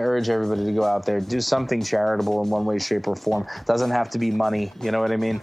urge everybody to go out there, do something charitable in one way, shape, or form. Doesn't have to be money. You know what I mean?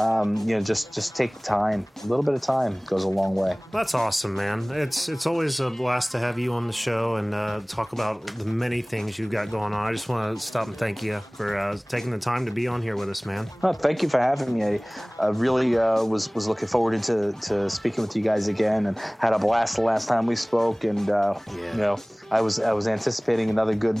Um, you know, just just take time. A little bit of time goes a long way. That's awesome, man. It's it's always a blast to have you on the show and uh, talk about the many things you've got going on. I just want to stop and thank you for uh, taking the time to be on here with us, man. Oh, thank you for having me. I uh, really uh, was was looking forward to, to speaking with you guys again, and had a blast the last time we spoke. And uh, you know, I was I was anticipating another good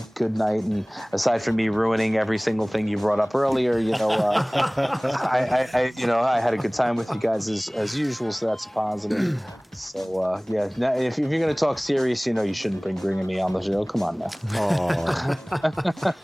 good night. And aside from me ruining every single thing you brought up earlier, you know, uh, I, I, I you know I had a good time with you guys as, as usual, so that's a positive. So uh, yeah, now, if, if you're gonna talk serious, you know, you shouldn't bring bringing me on the show. Come on now.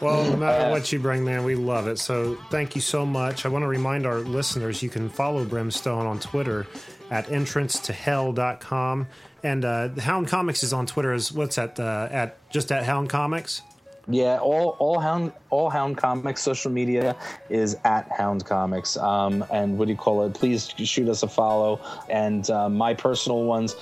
Well, no matter what you bring, man, we love it. So thank you so much. I want to remind our listeners you can follow Brimstone on Twitter at entrancetohell.com. And uh, Hound Comics is on Twitter as what's that? Uh, at just at Hound Comics. Yeah, all all Hound all Hound Comics social media is at Hound Comics. Um, and what do you call it? Please shoot us a follow. And uh, my personal ones,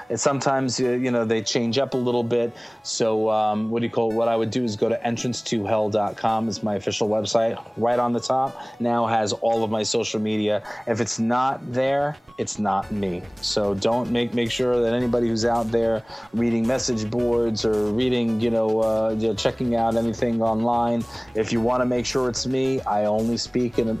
and sometimes uh, you know they change up a little bit. So um, what do you call it? What I would do is go to entrancetohell.com. It's my official website. Right on the top now has all of my social media. If it's not there, it's not me. So don't make make sure that anybody who's out there reading message boards or reading, you know, uh, checking out anything online, if you want to make sure it's me, I only speak in,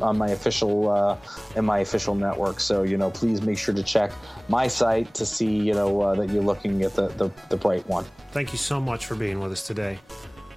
on my official uh, in my official network. So you know, please make sure to check my site to see you know uh, that you're looking at the, the the bright one. Thank you so much for being with us today.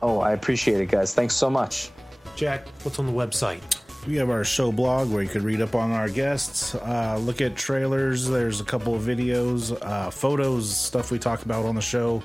Oh, I appreciate it, guys. Thanks so much. Jack, what's on the website? We have our show blog where you could read up on our guests, uh, look at trailers. There's a couple of videos, uh, photos, stuff we talk about on the show.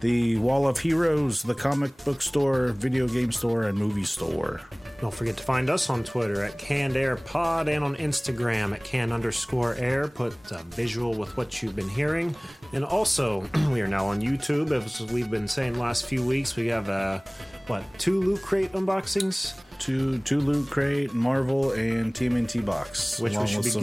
The Wall of Heroes, the comic book store, video game store, and movie store. Don't forget to find us on Twitter at Canned Air Pod and on Instagram at can underscore air. Put a visual with what you've been hearing. And also, we are now on YouTube. As we've been saying the last few weeks, we have, uh, what, two Loot Crate unboxings? Two, two Loot Crate, Marvel, and TMNT box. Which we should be some-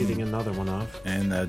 getting another one of. And a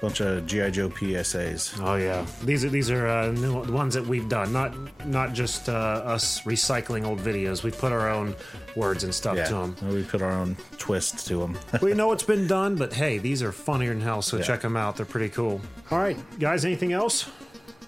bunch of G.I. Joe PSAs. Oh yeah, these are these are uh, new the ones that we've done. Not not just uh, us recycling old videos. We put our own words and stuff Yeah, to them. we put our own twist to them. we know it's been done, but hey, these are funnier than hell. So Yeah. check them out. They're pretty cool. All right, guys. Anything else?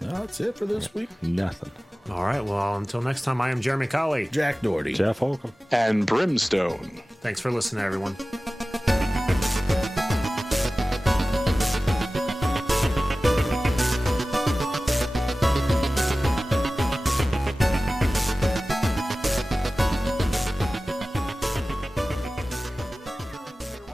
That's it for this week. Nothing. All right. Well, until next time, I am Jeremy Colley. Jack Doherty. Jeff Holcomb. And Brimstone. Thanks for listening, everyone.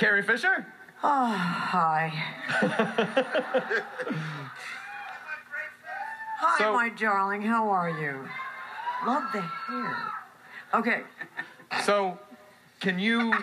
Carrie Fisher. Oh, Hi. Hi, So- my darling. How are you? Love the hair. Okay. So, can you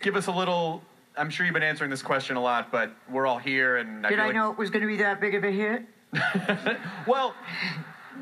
give us a little? I'm sure you've been answering this question a lot, but we're all here, and I Did I like, know it was going to be that big of a hit? Well,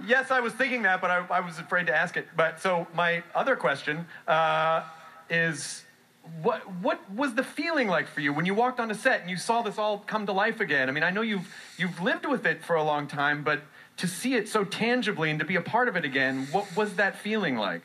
yes, I was thinking that, but I, I was afraid to ask it. But so my other question uh, is, what what was the feeling like for you when you walked on onto set and you saw this all come to life again? I mean, I know you've you've lived with it for a long time, but to see it so tangibly and to be a part of it again, what was that feeling like?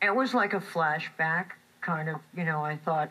It was like a flashback, kind of. You know, I thought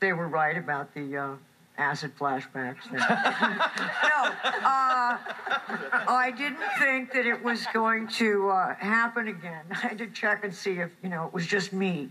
they were right about the uh, acid flashbacks. No, uh, I didn't think that it was going to uh, happen again. I had to check and see if you know it was just me.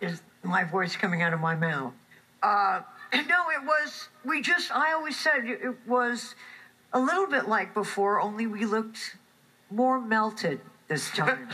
Is my voice coming out of my mouth? Uh, no, it was. We just. I always said it was a little bit like before, only we looked more melted this time.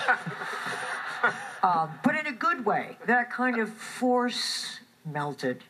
um, but in a good way. That kind of force melted.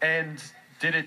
And did it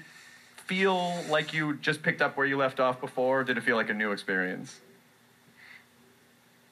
feel like you just picked up where you left off before? Or did it feel like a new experience?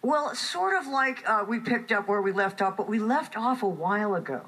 Well, sort of like uh, we picked up where we left off, but we left off a while ago.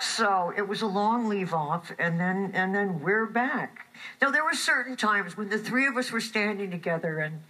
So it was a long leave off, and then and then we're back. Now there were certain times when the three of us were standing together, and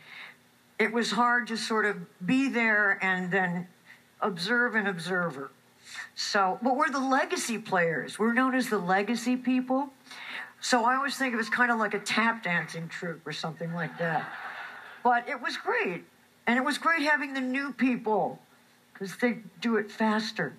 it was hard to sort of be there and then observe an observer. So, but we're the legacy players. We're known as the legacy people. So I always think it was kind of like a tap dancing troupe or something like that. But it was great. And it was great having the new people because they do it faster.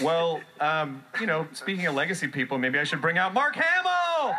Well, um, you know, speaking of legacy people, maybe I should bring out Mark Hamill.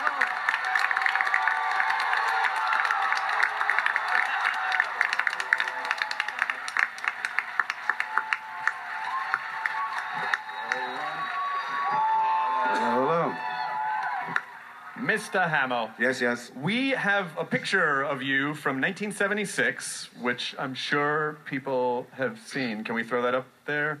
Mr. Hamill. Yes, yes. We have a picture of you from 1976, which I'm sure people have seen. Can we throw that up there?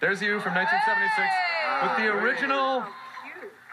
There's you from 1976 with the original.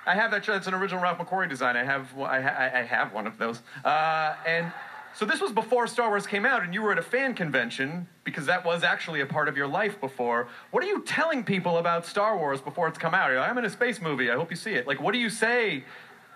I have that. That's an original Ralph McQuarrie design. I have. I, ha- I have one of those. Uh, and So this was before Star Wars came out, and you were at a fan convention because that was actually a part of your life before. What are you telling people about Star Wars before it's come out? You're like, I'm in a space movie. I hope you see it. Like, what do you say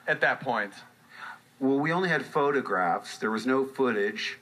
at that point? Well, we only had photographs. There was no footage.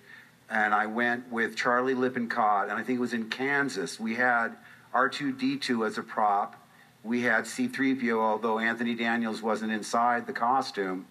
And I went with Charlie Lippincott, and I think it was in Kansas. We had R2D2 as a prop. We had C3PO, although Anthony Daniels wasn't inside the costume.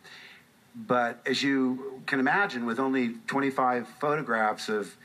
But as you can imagine, with only 25 photographs of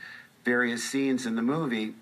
various scenes in the movie,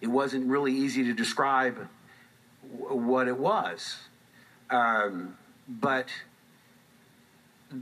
it wasn't really easy to describe w- what it was. Um, but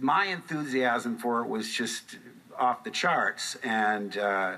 my enthusiasm for it was just off the charts. And uh,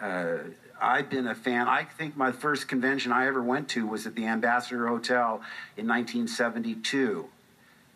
uh, I've been a fan. I think my first convention I ever went to was at the Ambassador Hotel in 1972.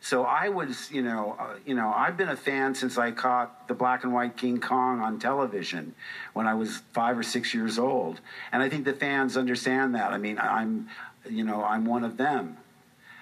So I was, you know, uh, you know, I've been a fan since I caught the black and white King Kong on television when I was five or six years old, and I think the fans understand that. I mean, I'm, you know, I'm one of them,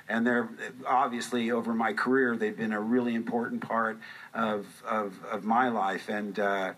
and they're obviously over my career they've been a really important part of of, of my life, and uh,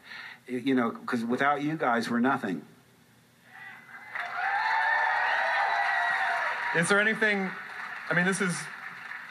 you know, because without you guys, we're nothing. Is there anything? I mean, this is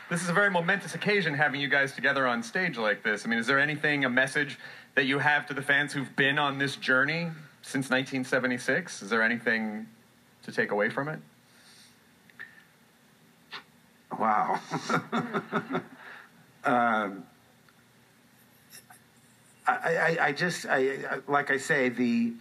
this is a very momentous occasion having you guys together on stage like this. I mean, is there anything, a message that you have to the fans who've been on this journey since 1976? Is there anything to take away from it? Wow. um, I, I, I just, I, like I say, the,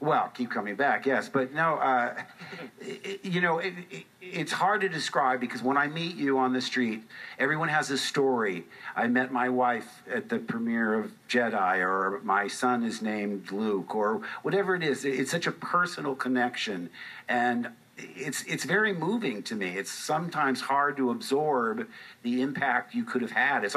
well, keep coming back, yes, but no, uh, it, you know, it, it, it's hard to describe because when I meet you on the street, everyone has a story. I met my wife at the premiere of Jedi, or my son is named Luke, or whatever it is. It's such a personal connection, and it's it's very moving to me. It's sometimes hard to absorb the impact you could have had. It's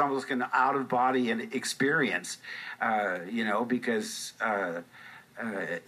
almost like an out of body experience, uh, you know, because. Uh, uh,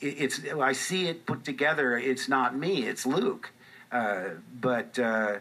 it's I see it put together. It's not me. It's Luke. Uh, but uh,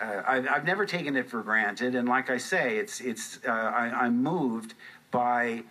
uh, I've, I've, never taken it for granted. And like I say, it's it's I, am moved by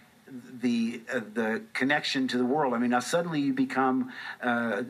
the uh, the connection to the world. I mean, now suddenly you become uh,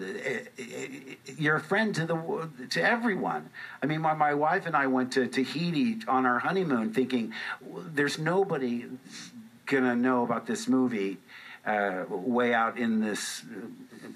you're a friend to the to everyone. I mean, my, my wife and I went to Tahiti on our honeymoon, thinking there's nobody gonna know about this movie uh, way out in this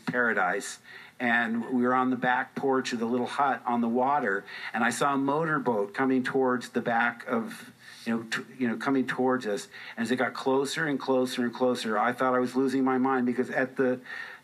paradise. And we were on the back porch of the little hut on the water, and I saw a motorboat coming towards the back of you know, t- you know, coming towards us. As it got closer and closer and closer, I thought I was losing my mind because at the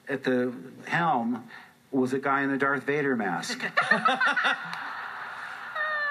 at the helm was a guy in a Darth Vader mask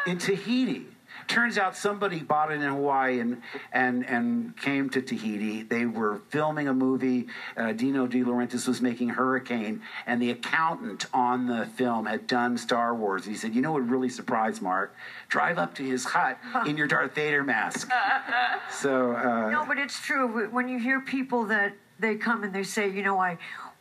in Tahiti. Turns out somebody bought it in Hawaii and and and came to Tahiti. They were filming a movie. Uh, Dino De Laurentiis was making Hurricane, and the accountant on the film had done Star Wars. He said, "You know what really surprised Mark? Drive up to his hut in your Darth Vader mask." so uh, no, but it's true. When you hear people that they come and they say, "You know, I."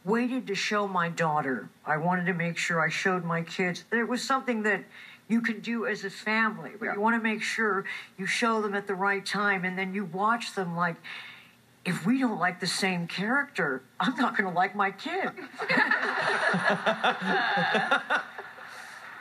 Waited to show my daughter. I wanted to make sure I showed my kids. There was something that you can do as a family, but yeah. you want to make sure you show them at the right time and then you watch them like if we don't like the same character, I'm not going to like my kid.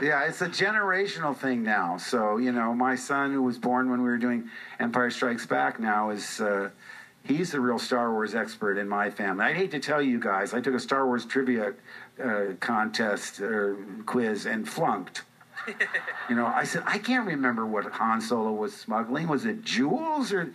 yeah, it's a generational thing now. So, you know, my son, who was born when we were doing Empire Strikes Back, now is. Uh, he's the real Star Wars expert in my family. I hate to tell you guys, I took a Star Wars trivia uh, contest or quiz and flunked you know, I said, I can't remember what Han Solo was smuggling. Was it jewels or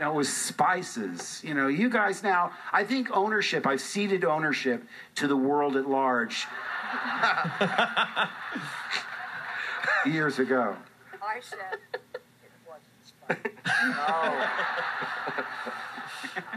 no, it was spices. You know, you guys now, I think ownership, I've ceded ownership to the world at large years ago. I said it wasn't spices. Oh.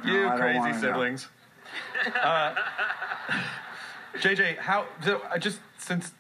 you no, crazy siblings. Uh, JJ, how, so, uh, just since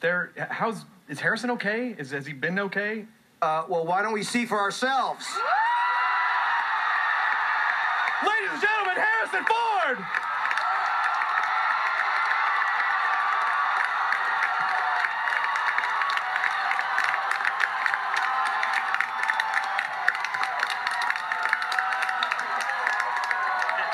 there, how's is Harrison okay? Is, has he been okay? Uh, well, why don't we see for ourselves? Ladies and gentlemen, Harrison Ford!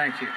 Thank you.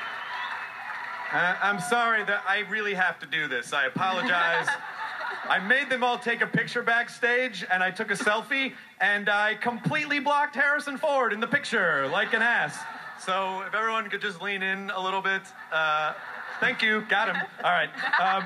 Uh, I'm sorry that I really have to do this. I apologize. I made them all take a picture backstage, and I took a selfie, and I completely blocked Harrison Ford in the picture like an ass. So if everyone could just lean in a little bit. Uh, thank you. Got him. All right. Um,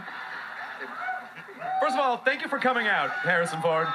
first of all, thank you for coming out, Harrison Ford.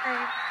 How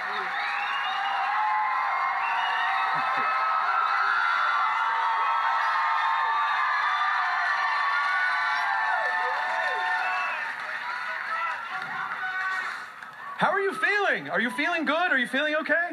Are you feeling good? Are you feeling okay?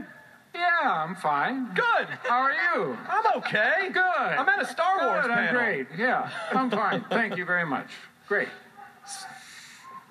Yeah, I'm fine. Good. How are you? I'm okay. Good. I'm at a Star Wars Good, I'm panel. great. Yeah, I'm fine. Thank you very much. Great.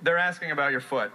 They're asking about your foot.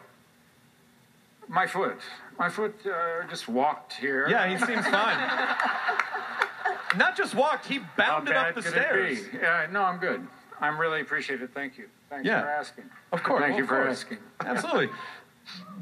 My foot. My foot uh, just walked here. Yeah, he seems fine. Not just walked, he bounded up the could stairs. it be? Yeah, no, I'm good. I'm really appreciative. Thank you. Thanks Yeah. for asking. Of course. Thank well, you for course. asking. Absolutely.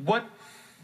What,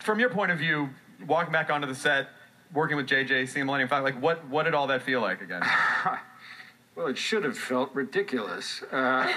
from your point of view, walking back onto the set, working with JJ, seeing Millennium Falcon, like what, what did all that feel like again? Well, it should have felt ridiculous. Uh,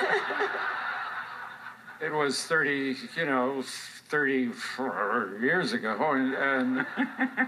it was 30, you know, 34 years ago, and and,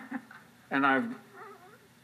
and I've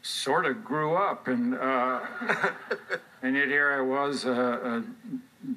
sort of grew up, and uh, and yet here I was uh, uh,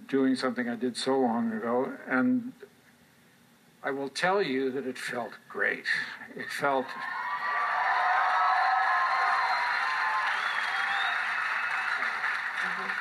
doing something I did so long ago, and I will tell you that it felt great. It felt.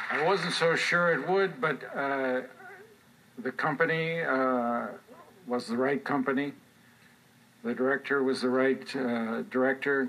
I wasn't so sure it would, but uh, the company uh, was the right company. The director was the right uh, director.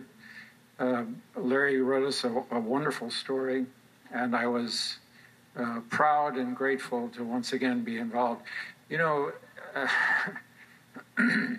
Uh, Larry wrote us a, a wonderful story, and I was uh, proud and grateful to once again be involved. You know, uh,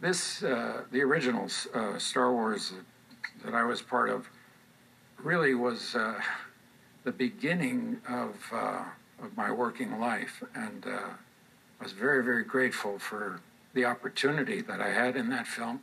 this, uh, the original uh, Star Wars that, I was part of, really was uh, the beginning of, uh, of my working life. And uh, I was very, very grateful for the opportunity that I had in that film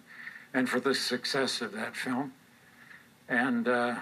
and for the success of that film. And uh,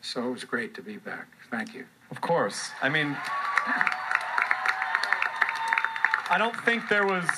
so it was great to be back. Thank you. Of course. I mean, I don't think there was.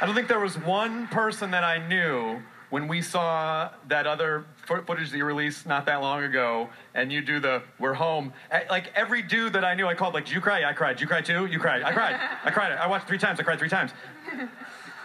I don't think there was one person that I knew when we saw that other footage that you released not that long ago, and you do the "We're home." Like every dude that I knew, I called like, "Did you cry? I cried. Did you cry too? You cried. I cried. I cried. I watched three times. I cried three times."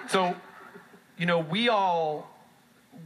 So, you know, we all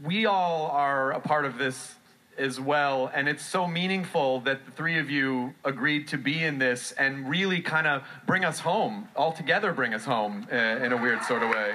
we all are a part of this as well. And it's so meaningful that the three of you agreed to be in this and really kind of bring us home all together bring us home uh, in a weird sort of way.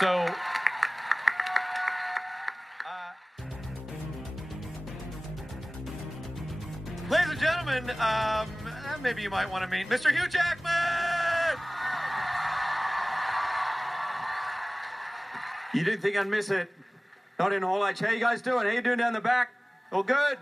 So uh, ladies and gentlemen um, uh, maybe you might want to meet mr hugh jackman! You didn't think I'd miss it? Not in Hall H. How you guys doing? How you doing down the back? All good?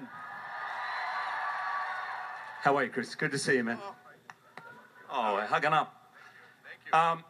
How are you, Chris? Good to see you, man. Oh, we're hugging up. Thank Um,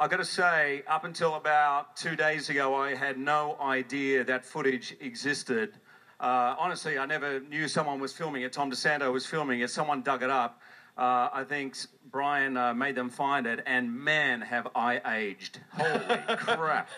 I got to say, up until about two days ago, I had no idea that footage existed. Uh, honestly, I never knew someone was filming it. Tom DeSanto was filming it. Someone dug it up. Uh, I think Bryan uh, made them find it, and man, have I aged. Holy crap.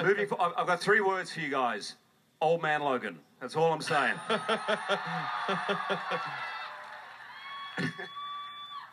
Moving for, I've got three words for you guys Old Man Logan. That's all I'm saying.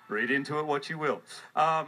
Read into it what you will. Um,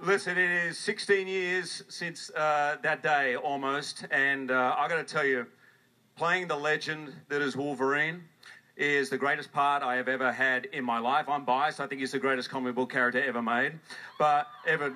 listen, it is 16 years since uh, that day almost, and uh, I got to tell you, playing the legend that is Wolverine is the greatest part I have ever had in my life. I'm biased. I think he's the greatest comic book character ever made, but ever.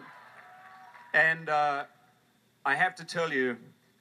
And uh, I have to tell you,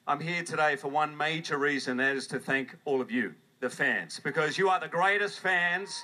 I'm here today for one major reason, that is to thank all of you, the fans, because you are the greatest fans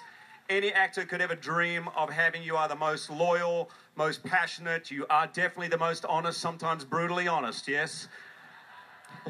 any actor could ever dream of having. You are the most loyal, most passionate. You are definitely the most honest, sometimes brutally honest, yes?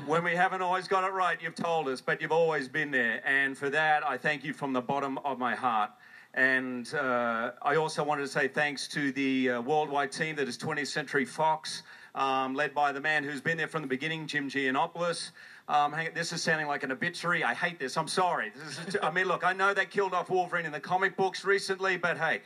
When we haven't always got it right, you've told us, but you've always been there. And for that, I thank you from the bottom of my heart. And uh, I also wanted to say thanks to the uh, worldwide team that is 20th Century Fox. um, led by the man who's been there from the beginning, Jim Gianopulos. Um, hang, this is sounding like an obituary. I hate this. I'm sorry. This is, I mean, look, I know they killed off Wolverine in the comic books recently, but hey,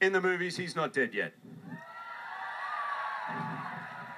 in the movies, he's not dead yet.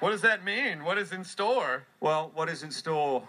What does that mean? What is in store? Well, what is in store?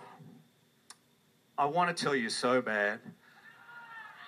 I want to tell you so bad.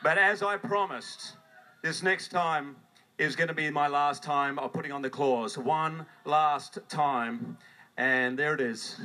But as I promised, this next time is going to be my last time of putting on the claws. One last time. And there it is.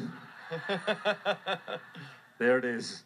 there it is.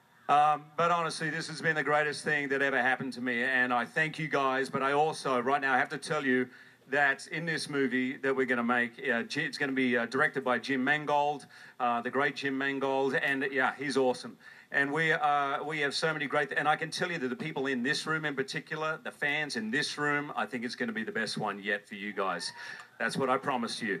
Um, but honestly, this has been the greatest thing that ever happened to me. And I thank you guys. But I also, right now, I have to tell you that in this movie that we're going to make, uh, it's going to be uh, directed by Jim Mangold, uh, the great Jim Mangold. And yeah, he's awesome. And we, uh, we have so many great, and I can tell you that the people in this room in particular, the fans in this room, I think it's going to be the best one yet for you guys. That's what I promised you.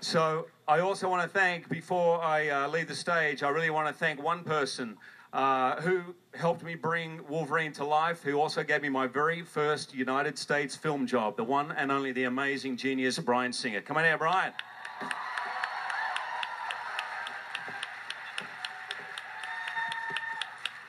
So I also want to thank, before I uh, leave the stage, I really want to thank one person uh, who helped me bring Wolverine to life, who also gave me my very first United States film job, the one and only the amazing genius Bryan Singer. Come on here, Bryan.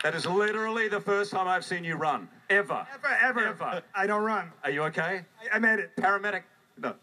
That is literally the first time I've seen you run. Ever. Ever, ever. Ever. I don't run. Are you okay? I, I made it. Paramedic? No.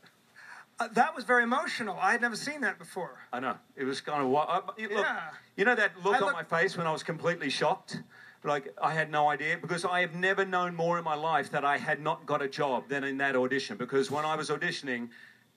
Uh, that was very emotional. I had never seen that before. I know. It was kind of what. Uh, you- look, Yeah. you know that look I on look- my face when I was completely shocked? Like, I had no idea because I have never known more in my life that I had not got a job than in that audition. Because when I was auditioning,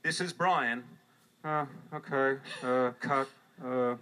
this is Bryan. Uh, okay, uh, cut. Uh,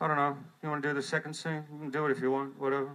I don't know. You want to do the second scene? You can do it if you want, whatever.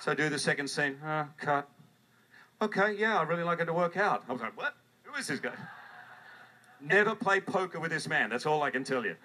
So I do the second scene. Uh, cut. Okay, yeah, I really like it to work out. I was like, what? This guy? Never play poker with this man. That's all I can tell you.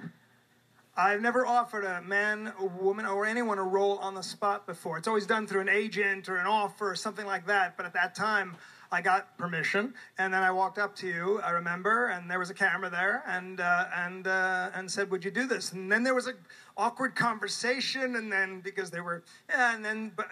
I've never offered a man, a woman, or anyone a role on the spot before. It's always done through an agent or an offer or something like that. But at that time, I got permission, and then I walked up to you. I remember, and there was a camera there, and uh, and uh, and said, "Would you do this?" And then there was a awkward conversation, and then because they were, yeah, and then but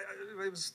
it was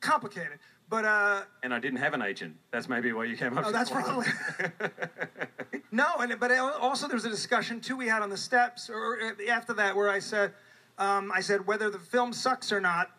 complicated. But uh, And I didn't have an agent. That's maybe why you came up. Oh, that's probably. no, and but also there was a discussion too we had on the steps, or uh, after that, where I said, um, I said whether the film sucks or not,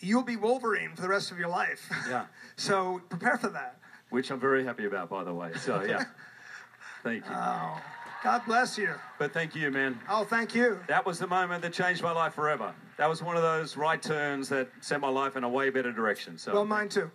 you'll be Wolverine for the rest of your life. Yeah. so prepare for that. Which I'm very happy about, by the way. So yeah, thank you. Oh, God bless you. But thank you, man. Oh, thank you. That was the moment that changed my life forever. That was one of those right turns that sent my life in a way better direction. So Well, mine too.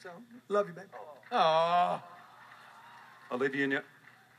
So love you, babe. Oh. I'll leave you in your,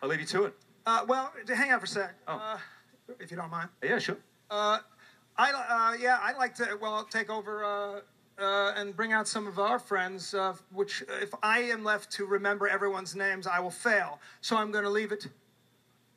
I'll leave you to it. Uh, well, hang out for a sec, Oh. uh, if you don't mind. Yeah, sure. Uh, I uh, yeah, I'd like to well take over uh, uh, and bring out some of our friends. Uh, which, if I am left to remember everyone's names, I will fail. So I'm going to leave it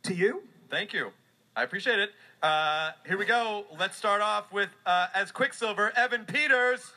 to you. Thank you. I appreciate it. Uh, here we go. Let's start off with, uh, as Quicksilver, Evan Peters.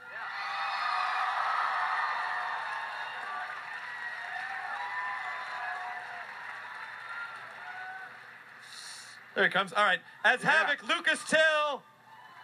There he comes. All right. As Havoc, Lucas Till.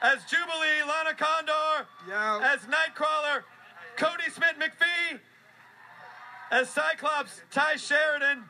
As Jubilee, Lana Condor. As Nightcrawler, Kodi Smit-McPhee. As Cyclops, Tye Sheridan.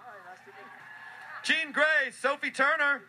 Jean Grey, Sophie Turner.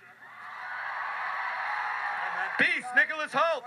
Beast, Nicholas Hoult.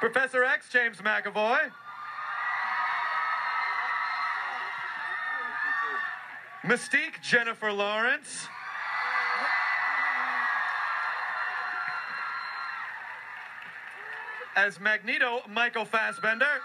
Professor X, James McAvoy. Mystique, Jennifer Lawrence. As Magneto, Michael Fassbender.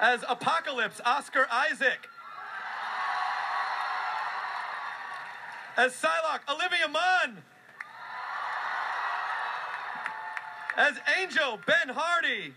As Apocalypse, Oscar Isaac. As Psylocke, Olivia Munn. As Angel, Ben Hardy.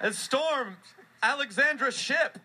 As Storm, Alexandra Shipp.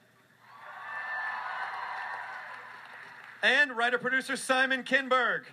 And writer producer Simon Kinberg.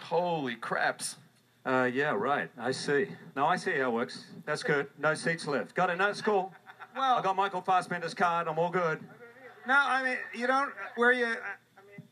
Holy craps. Uh, yeah, right. I see. No, I see how it works. That's good. No seats left. Got it. No, it's cool. Well, I got Michael Fassbender's card. I'm all good. No, I mean you don't. Where you? I mean,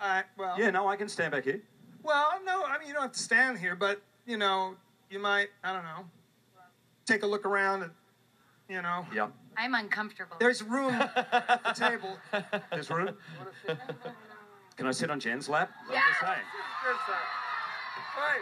I Well. Yeah, no, I can stand back here. Well, no, I mean you don't have to stand here, but you know, you might, I don't know, take a look around and you know. Yep. I'm uncomfortable. There's room at the table. There's room. Can I sit on Jen's lap? I'm Yeah. just saying. Right.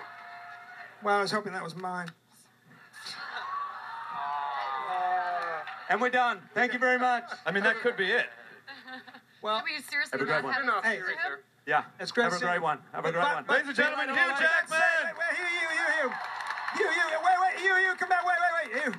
Well, I was hoping that was mine. And we're done. Thank you very much. I mean, that could be it. Well, we seriously Have a great one. Enough, Hey. Yeah. It's great Have a great one. Have a great But- one. but- Ladies and gentlemen, Hugh Jackman. Wait, wait, Hugh, Hugh, Hugh, Hugh, Hugh, Hugh, wait, wait, Hugh, Hugh, come back, wait, wait, wait, Hugh.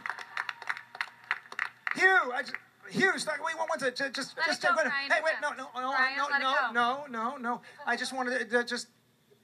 Hugh, I just, Hugh, stop, wait, one, one, two, just, just, Let just, go, wait, Bryan, hey, wait, no, no, no, Bryan, no, let it no, no, no, no. I just wanted to just,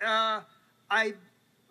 uh, I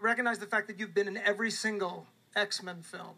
recognize the fact that you've been in every single X-Men film,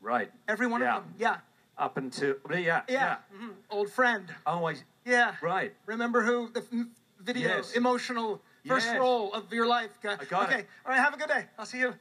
Right. every one Yeah. of them. Yeah, Up until yeah, yeah. yeah, mhm. old friend. Oh, I, Yeah. right. Remember who the f- video Yes. emotional first Yes. role of your life guy. I got okay. it. All right. Have a good day. I'll see you.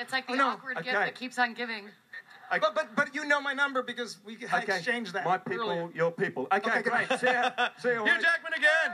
It's like the Oh, no. awkward gift that keeps on giving. but but but you know my number because we Okay. exchanged that. My people, earlier. your people. Okay, Okay, great. See ya. See you. Hugh Jackman again.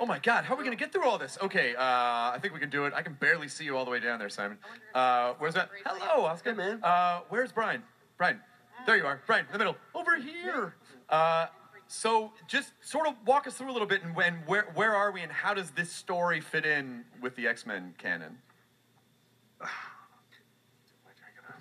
Oh my God, how are we gonna get through all this? Okay, uh, I think we can do it. I can barely see you all the way down there, Simon. Uh, where's that? Hello, Oscar. Hey, man. Uh, where's Bryan? Bryan, there you are. Bryan, in the middle. Over here. Uh, so just sort of walk us through a little bit and when where where are we and how does this story fit in with the X Men canon?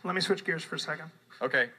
Let me switch gears for a second. Okay.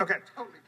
Okay.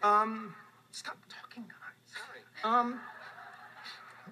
Um, stop talking, guys. Um,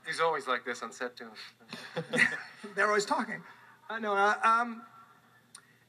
He's always like this on set too. they're always talking. No. Uh, um,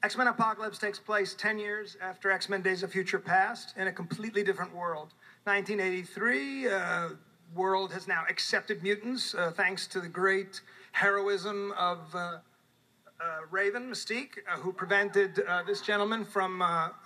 X Men Apocalypse takes place 10 years after X Men Days of Future Past in a completely different world. 1983, uh, world has now accepted mutants uh, thanks to the great heroism of uh, uh, Raven Mystique, uh, who prevented uh, this gentleman from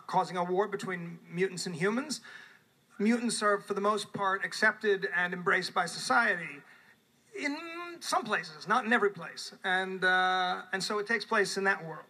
causing a war between mutants and humans. Mutants are, for the most part, accepted and embraced by society in some places, not in every place. And, uh, and so it takes place in that world.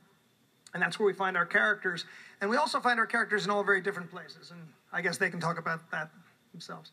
And that's where we find our characters. And we also find our characters in all very different places. And I guess they can talk about that themselves.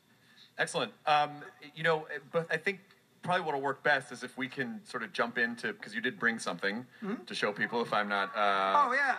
Excellent. Um, you know, but I think probably what'll work best is if we can sort of jump into because you did bring something Mhm. to show people. If I'm not, uh, oh, yeah.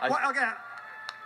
I- well, okay.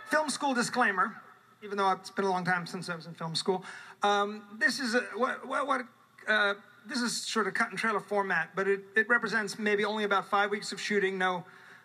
Film school disclaimer, even though it's been a long time since I was in film school. Um, this is a, what, what, what uh, this is sort of cut and trailer format, but it, it represents maybe only about five weeks of shooting, no,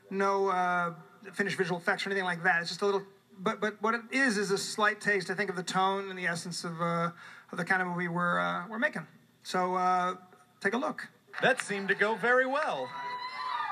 no uh, finished visual effects or anything like that. It's just a little, but but what it is is a slight taste, I think, of the tone and the essence of uh, of the kind of movie we're uh, we're making. So uh, take a look. that seemed to go very well.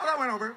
Oh, that went over.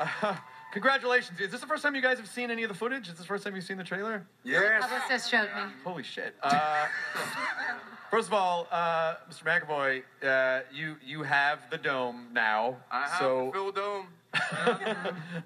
Congratulations! Is this the first time you guys have seen any of the footage? Is this the first time you've seen the trailer? Yes. Publicist showed me. Holy shit! Uh, first of all, uh, Mr. McAvoy, uh, you you have the dome now. I have so the full dome.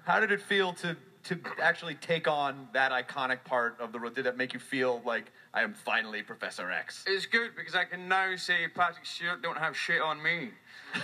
how did it feel to to actually take on that iconic part of the? role? Did that make you feel like I am finally Professor X? It's good because I can now say Patrick Stewart don't have shit on me.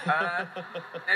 Uh,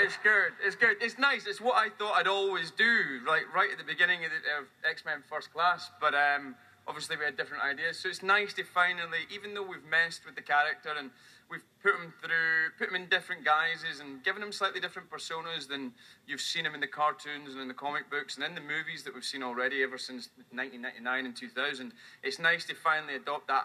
it's good. It's good. It's nice. It's what I thought I'd always do, like right at the beginning of, the, of X Men First Class. But um, obviously we had different ideas. So it's nice to finally, even though we've messed with the character and we've put him through, put him in different guises and given him slightly different personas than you've seen him in the cartoons and in the comic books and in the movies that we've seen already ever since 1999 and 2000. It's nice to finally adopt that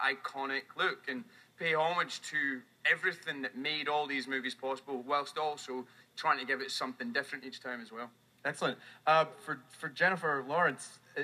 iconic look and pay homage to everything that made all these movies possible, whilst also trying to give it something different each time as well. Excellent. Uh, for for Jennifer Lawrence, uh,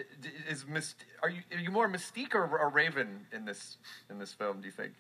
is Myst- are you are you more Mystique or, or Raven in this in this film? Do you think?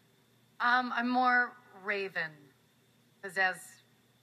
Um, I'm more Raven, because as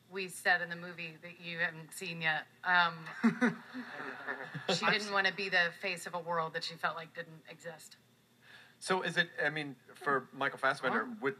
we said in the movie that you haven't seen yet, um, she didn't want to be the face of a world that she felt like didn't exist. So is it? I mean, for Michael Fassbender, which,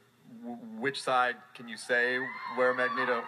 which side can you say where Magneto?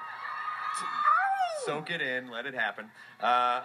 Soak it in, let it happen. Uh,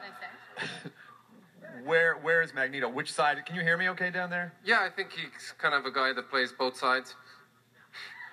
where where is Magneto? Which side? Can you hear me? Okay, down there. Yeah, I think he's kind of a guy that plays both sides.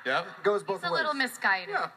Yeah. Goes both It's a little misguided. Yeah.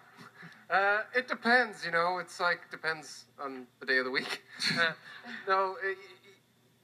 Uh, it depends, you know. It's like depends on the day of the week. Uh, no, y- y-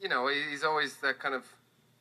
you know, he's always that kind of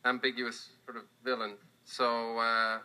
ambiguous sort of villain. So uh,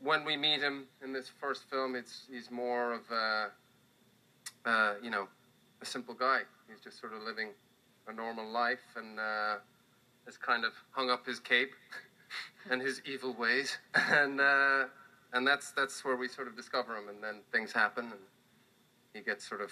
when we meet him in this first film, it's he's more of a, uh, you know, a simple guy. He's just sort of living a normal life and uh, has kind of hung up his cape and his evil ways, and uh, and that's that's where we sort of discover him, and then things happen, and he gets sort of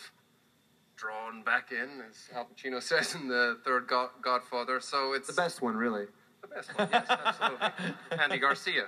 drawn back in, as Al Pacino says in the third God- Godfather. So it's The best one, really. the best one, yes, absolutely. Andy Garcia.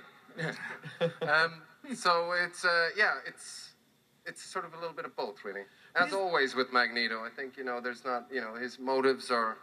Um, so it's uh, yeah, it's it's sort of a little bit of both, really. As always with Magneto, I think you know there's not you know his motives are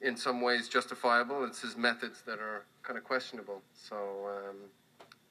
in some ways justifiable. It's his methods that are kind of questionable. So um,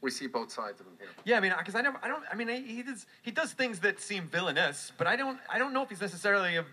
we see both sides of him here. Yeah, I mean, because I never, I don't, I mean, he does, he does things that seem villainous, but I don't, I don't know if he's necessarily a.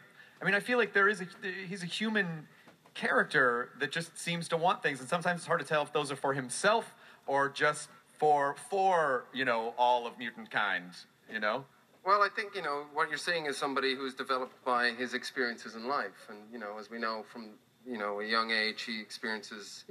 I mean, I feel like there is a, he's a human character that just seems to want things, and sometimes it's hard to tell if those are for himself or just for, for you know, all of mutant kind. You know. Well, I think you know what you're seeing is somebody who's developed by his experiences in life, and you know, as we know from you know a young age, he experiences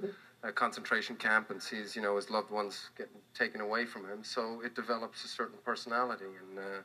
a concentration camp and sees you know his loved ones getting taken away from him. So it develops a certain personality, and uh,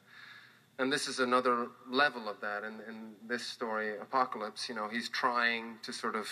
and this is another level of that. And in this story, Apocalypse, you know, he's trying to sort of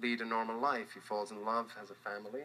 lead a normal life. He falls in love, has a family,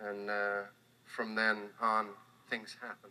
and uh, from then on, things happen.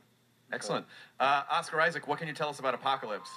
Excellent. Uh, Oscar Isaac, what can you tell us about Apocalypse?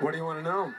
What do you want to know?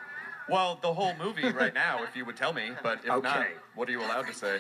Well, the whole movie right now, if you would tell me, but if not, what are you allowed to say?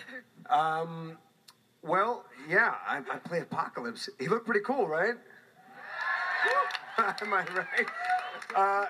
Um, well, yeah, I, I play Apocalypse. He looked pretty cool, right? Am I right? Uh,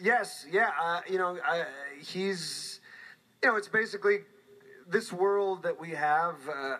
yes, yeah. Uh, you know, uh, he's, you know, it's basically this world that we have. Uh,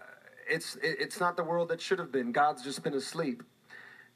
it's it, it's not the world that should have been. God's just been asleep,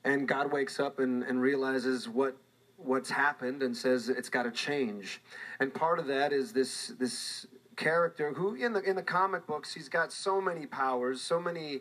and God wakes up and, and realizes what what's happened and says it's got to change. And part of that is this this character who in the in the comic books he's got so many powers, so many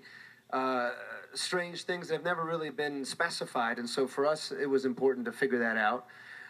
uh, strange things that have never really been specified. And so for us, it was important to figure that out.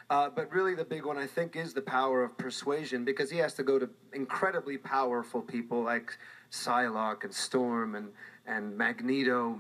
Uh, but really, the big one I think is the power of persuasion because he has to go to incredibly powerful people like Psylocke and Storm and and Magneto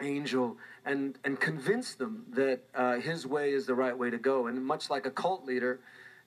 angel and and convince them that uh, his way is the right way to go. And much like a cult leader,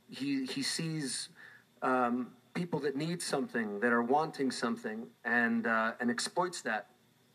he he sees um, people that need something, that are wanting something, and uh, and exploits that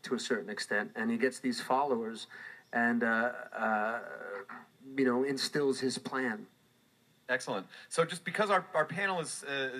to a certain extent. And he gets these followers, and uh, uh, you know instills his plan. Excellent. So, just because our, our panel is uh,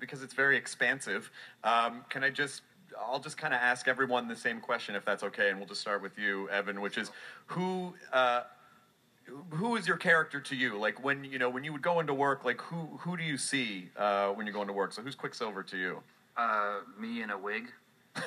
because it's very expansive, um, can I just I'll just kind of ask everyone the same question if that's okay, and we'll just start with you, Evan, which is who uh, who is your character to you? Like when you know when you would go into work, like who who do you see uh, when you go into work? So, who's Quicksilver to you? Uh, me in a wig.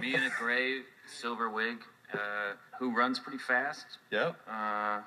me in a gray silver wig, uh, who runs pretty fast. Yeah. Uh,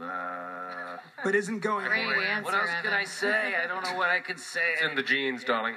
uh, But isn't going Great anywhere. answer, What else could I say? I don't know what I could say. It's in the genes, darling.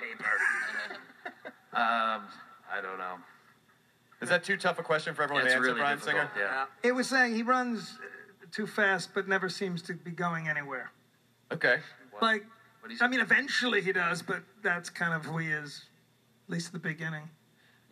Um, I don't know. Is that too tough a question for everyone It's to answer, really Bryan difficult, Singer? yeah. It was saying he runs uh, too fast, but never seems to be going anywhere. Okay. Like, I mean, eventually he does, but that's kind of who he is, at least at the beginning.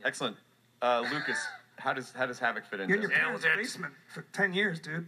Excellent. Uh, Lucas, how does how does Havoc fit in? You're in your this? parents' basement for ten years, dude.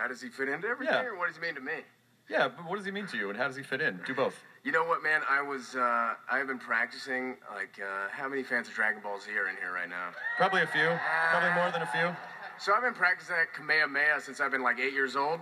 How does he fit into everything, Yeah. or what does he mean to me? Yeah, but what does he mean to you, and how does he fit in? Do both. You know what, man? I was, uh, I've been practicing. Like, uh, how many fans of Dragon Ball Z are in here right now? Probably a few. Probably more than a few. So I've been practicing that Kamehameha since I've been like eight years old,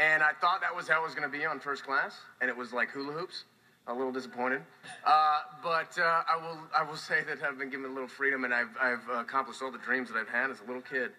and I thought that was how it was going to be on first class, and it was like hula hoops. A little disappointed, uh, but uh, I will, I will say that I've been given a little freedom, and I've, I've accomplished all the dreams that I've had as a little kid.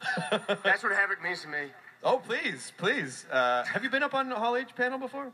That's what Havoc means to me. Oh, please, please. Uh, have you been up on the Hall H panel before?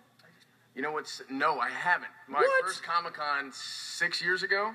You know what's? No, I haven't. My What? first Comic Con six years ago,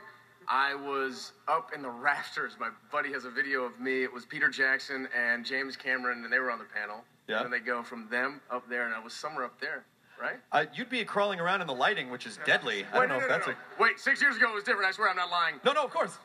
I was up in the rafters. My buddy has a video of me. It was Peter Jackson and James Cameron, and they were on the panel. Yeah. And they go from them up there, and I was somewhere up there, right? Uh, you'd be crawling around in the lighting, which is deadly. I don't know no, if no, that's no. a. Wait, six years ago it was different. I swear I'm not lying. No, no, of course.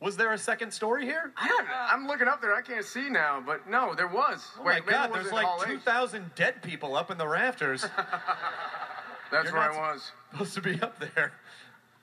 Was there a second story here? I don't. I'm looking up there. I can't see now, but no, there was. Oh Wait, my God! There's like 2,000 dead people up in the rafters. That's You're where not I was. Supposed to be up there.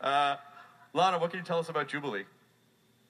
Uh, Lana, what can you tell us about Jubilee?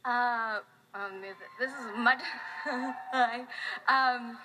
Uh, um, this is much. Hi. Um,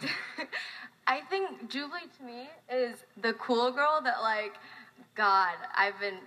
I think Jubilee to me is the cool girl that, like, God, I've been.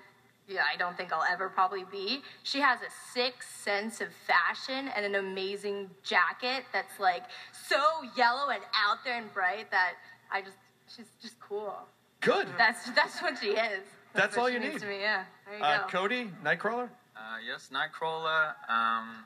Yeah, I don't think I'll ever probably be. She has a sick sense of fashion and an amazing jacket that's like so yellow and out there and bright that I just she's just cool. Good. That's that's what she is. That's what all she you means need. To me. Yeah. There you Uh, go. Kodi, Nightcrawler? Uh, yes, Nightcrawler. Um,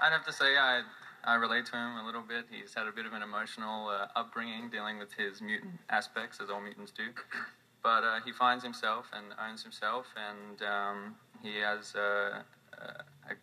I'd have to say I, I relate to him a little bit. He's had a bit of an emotional uh, upbringing dealing with his mutant aspects, as all mutants do. But uh, he finds himself and owns himself, and um, he has uh, uh, a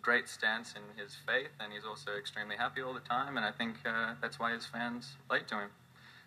great stance in his faith, and he's also extremely happy all the time, and I think uh, that's why his fans relate to him.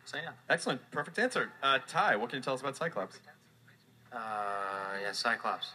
So, yeah. Excellent. Perfect answer. Uh, Ty, what can you tell us about Cyclops? Uh, yeah, Cyclops.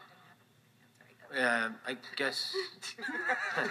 Uh, I guess.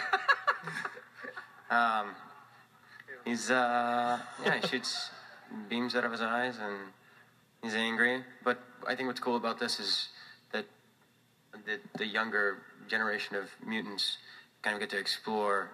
um, he's uh, yeah, he shoots beams out of his eyes and he's angry. But I think what's cool about this is that the the younger generation of mutants kind of get to explore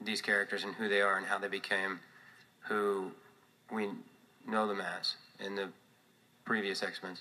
these characters and who they are and how they became who we know them as in the previous X Men.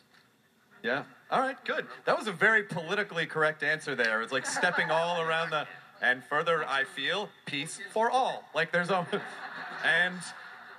Yeah. All right, good. That was a very politically correct answer there. It's like stepping all around the. And further, I feel peace for all. Like there's a. And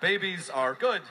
babies are good.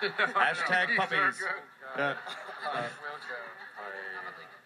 Hashtag puppies. Uh, uh,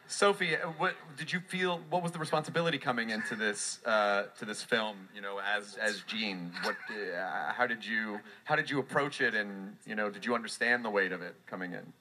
Sophie, uh, what did you feel? What was the responsibility coming into this uh, to this film? You know, as as Jean, what? Uh, how did you how did you approach it? And you know, did you understand the weight of it coming in?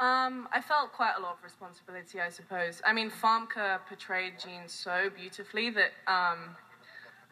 Um, I felt quite a lot of responsibility, I suppose. I mean, Famke portrayed Jean so beautifully that um,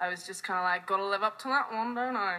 I was just kind of like, gotta live up to that one, don't I?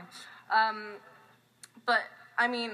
Um, but I mean,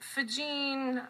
for Jean,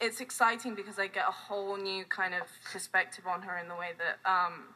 it's exciting because I get a whole new kind of perspective on her in the way that um,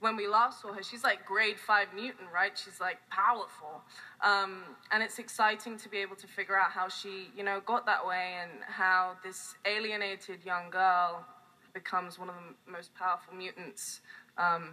when we last saw her, she's like grade five mutant, right? She's like powerful. Um, and it's exciting to be able to figure out how she, you know, got that way and how this alienated young girl becomes one of the most powerful mutants um,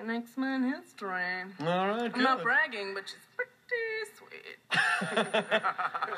in X Men history. All right, I'm not bragging, but she's pretty sweet.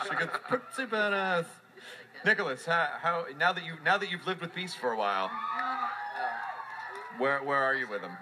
She gets pretty badass. Nicholas, how, how now that you now that you've lived with Beast for a while, where where are you with him?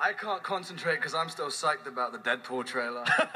I can't concentrate because I'm still psyched about the Deadpool trailer. that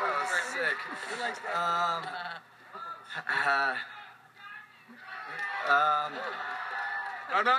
was sick. Um, uh, um, uh,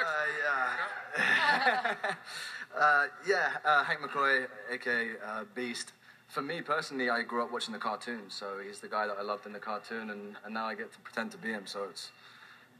yeah. uh, yeah, uh, Hank McCoy, aka uh, Beast. For me personally, I grew up watching the cartoon, so he's the guy that I loved in the cartoon, and, and now I get to pretend to be him, so it's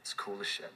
it's cool as shit.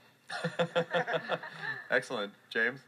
Excellent, James.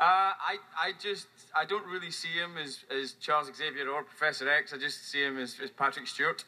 Uh, I, I just I don't really see him as, as Charles Xavier or Professor X. I just see him as, as Patrick Stewart,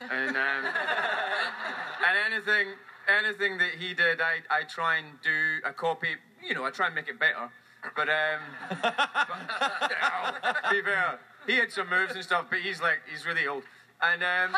and um, and anything anything that he did, I, I try and do a copy. You know, I try and make it better. But um, but, be fair, he had some moves and stuff, but he's like he's really old. And um,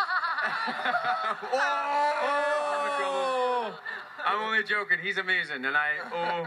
oh, I'm only joking. He's amazing, and I oh,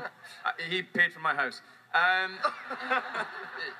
he paid for my house. Um,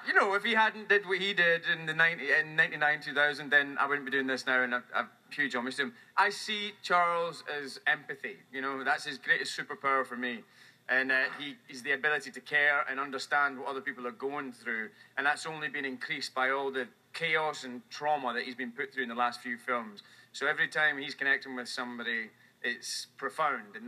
you know, if he hadn't did what he did in the 90, in 99, 2000, then I wouldn't be doing this now, and I've, I've huge homage to him. I see Charles as empathy. You know, that's his greatest superpower for me. And uh, he is the ability to care and understand what other people are going through. And that's only been increased by all the chaos and trauma that he's been put through in the last few films. So every time he's connecting with somebody, it's profound. And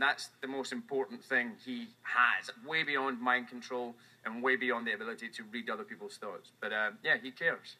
that's the most important thing he has, way beyond mind control and way beyond the ability to read other people's thoughts. But uh, yeah, he cares.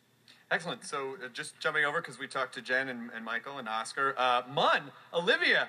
Excellent. So uh, just jumping over because we talked to Jen and, and Michael and Oscar. Uh, Munn, Olivia,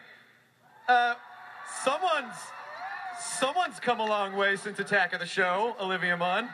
uh, someone's someone's come a long way since Attack of the Show. Olivia Munn. Yeah.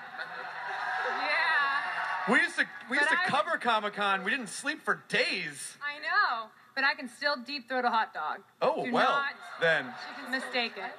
We used to we used to I- cover Comic Con. We didn't sleep for days. I know, but I can still deep throat a hot dog. Oh Do well, not then mistake it.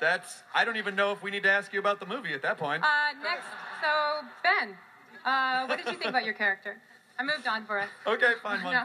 that's. I don't even know if we need to ask you about the movie at that point. Uh, next, so Ben, uh, what did you think about your character? I moved on for it. Okay, fine, Mon. No.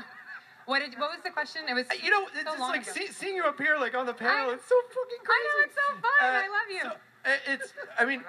What did? What was the question? It was. You know, it's so just long like see, seeing you up here, like on the panel. it's so fucking crazy. I know it's so fun. Uh, I love you. so, uh, it's. I mean,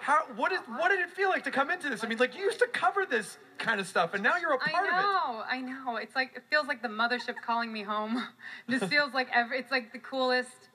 how? What is? What did it feel like to come into this? I mean, like you used to cover this kind of stuff, and now you're a part I of it. I know, I know. It's like it feels like the mothership calling me home. This feels like every. It's like the coolest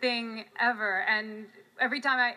thing ever, and every time I,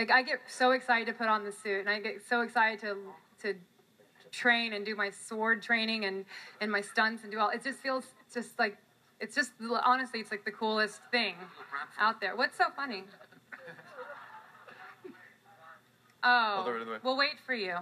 like, I get so excited to put on the suit, and I get so excited to to train and do my sword training and and my stunts and do all. It just feels just like. It's just honestly, it's like the coolest thing out there. What's so funny? Oh, all the way Oh, to the way. we'll wait for you.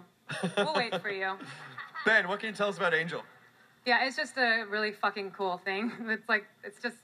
We'll wait for you. Ben, what can you tell us about Angel? Yeah, it's just a really fucking cool thing. It's like it's just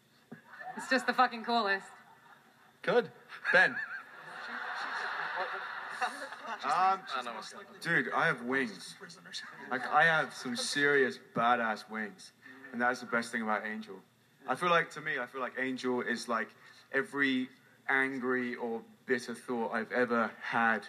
it's just the fucking coolest. Good, Ben. Um, dude, I have wings. Like I have some serious badass wings, and that's the best thing about Angel. I feel like to me, I feel like Angel is like every angry or bitter thought I've ever had,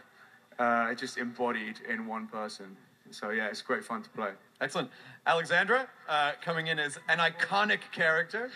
uh, just embodied in one person. So yeah, it's great fun to play. Excellent, Alexandra, uh, coming in as an iconic character.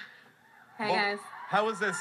Hey, guys. How was this?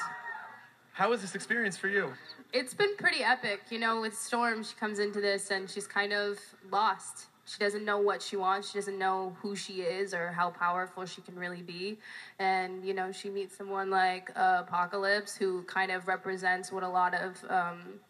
How was this experience for you? It's been pretty epic. You know, with Storm, she comes into this and she's kind of lost. She doesn't know what she wants. She doesn't know who she is or how powerful she can really be. And, you know, she meets someone like uh, Apocalypse, who kind of represents what a lot of um,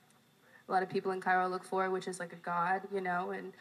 a lot of people in Cairo look for, which is like a god, you know. And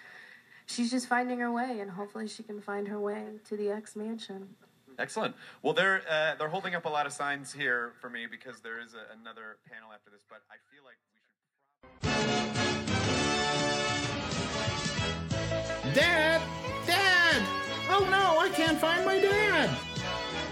she's just finding her way, and hopefully she can find her way to the X Mansion. Excellent. Well, they're uh, they're holding up a lot of signs here for me because there is a, another panel after this. But I feel like we should. Dad! Dad! Oh no, I can't find my dad!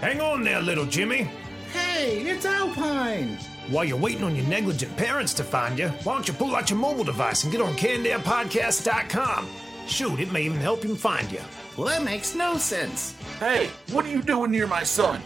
Hang on there, little Jimmy. Hey, it's Alpine! While you're waiting on your negligent parents to find you, why don't you pull out your mobile device and get on CannedAirPodcast.com? Shoot, it may even help him find you. Well, that makes no sense. Hey, what are you doing near my son?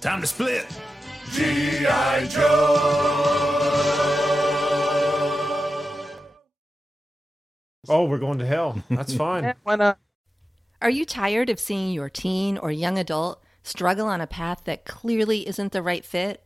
Time to split. G.I. Joe! Oh, we're going to hell. That's fine. Why not? Are you tired of seeing your teen or young adult struggle on a path that clearly isn't the right fit?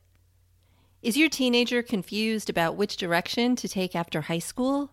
Is your teenager confused about which direction to take after high school?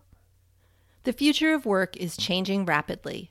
The future of work is changing rapidly,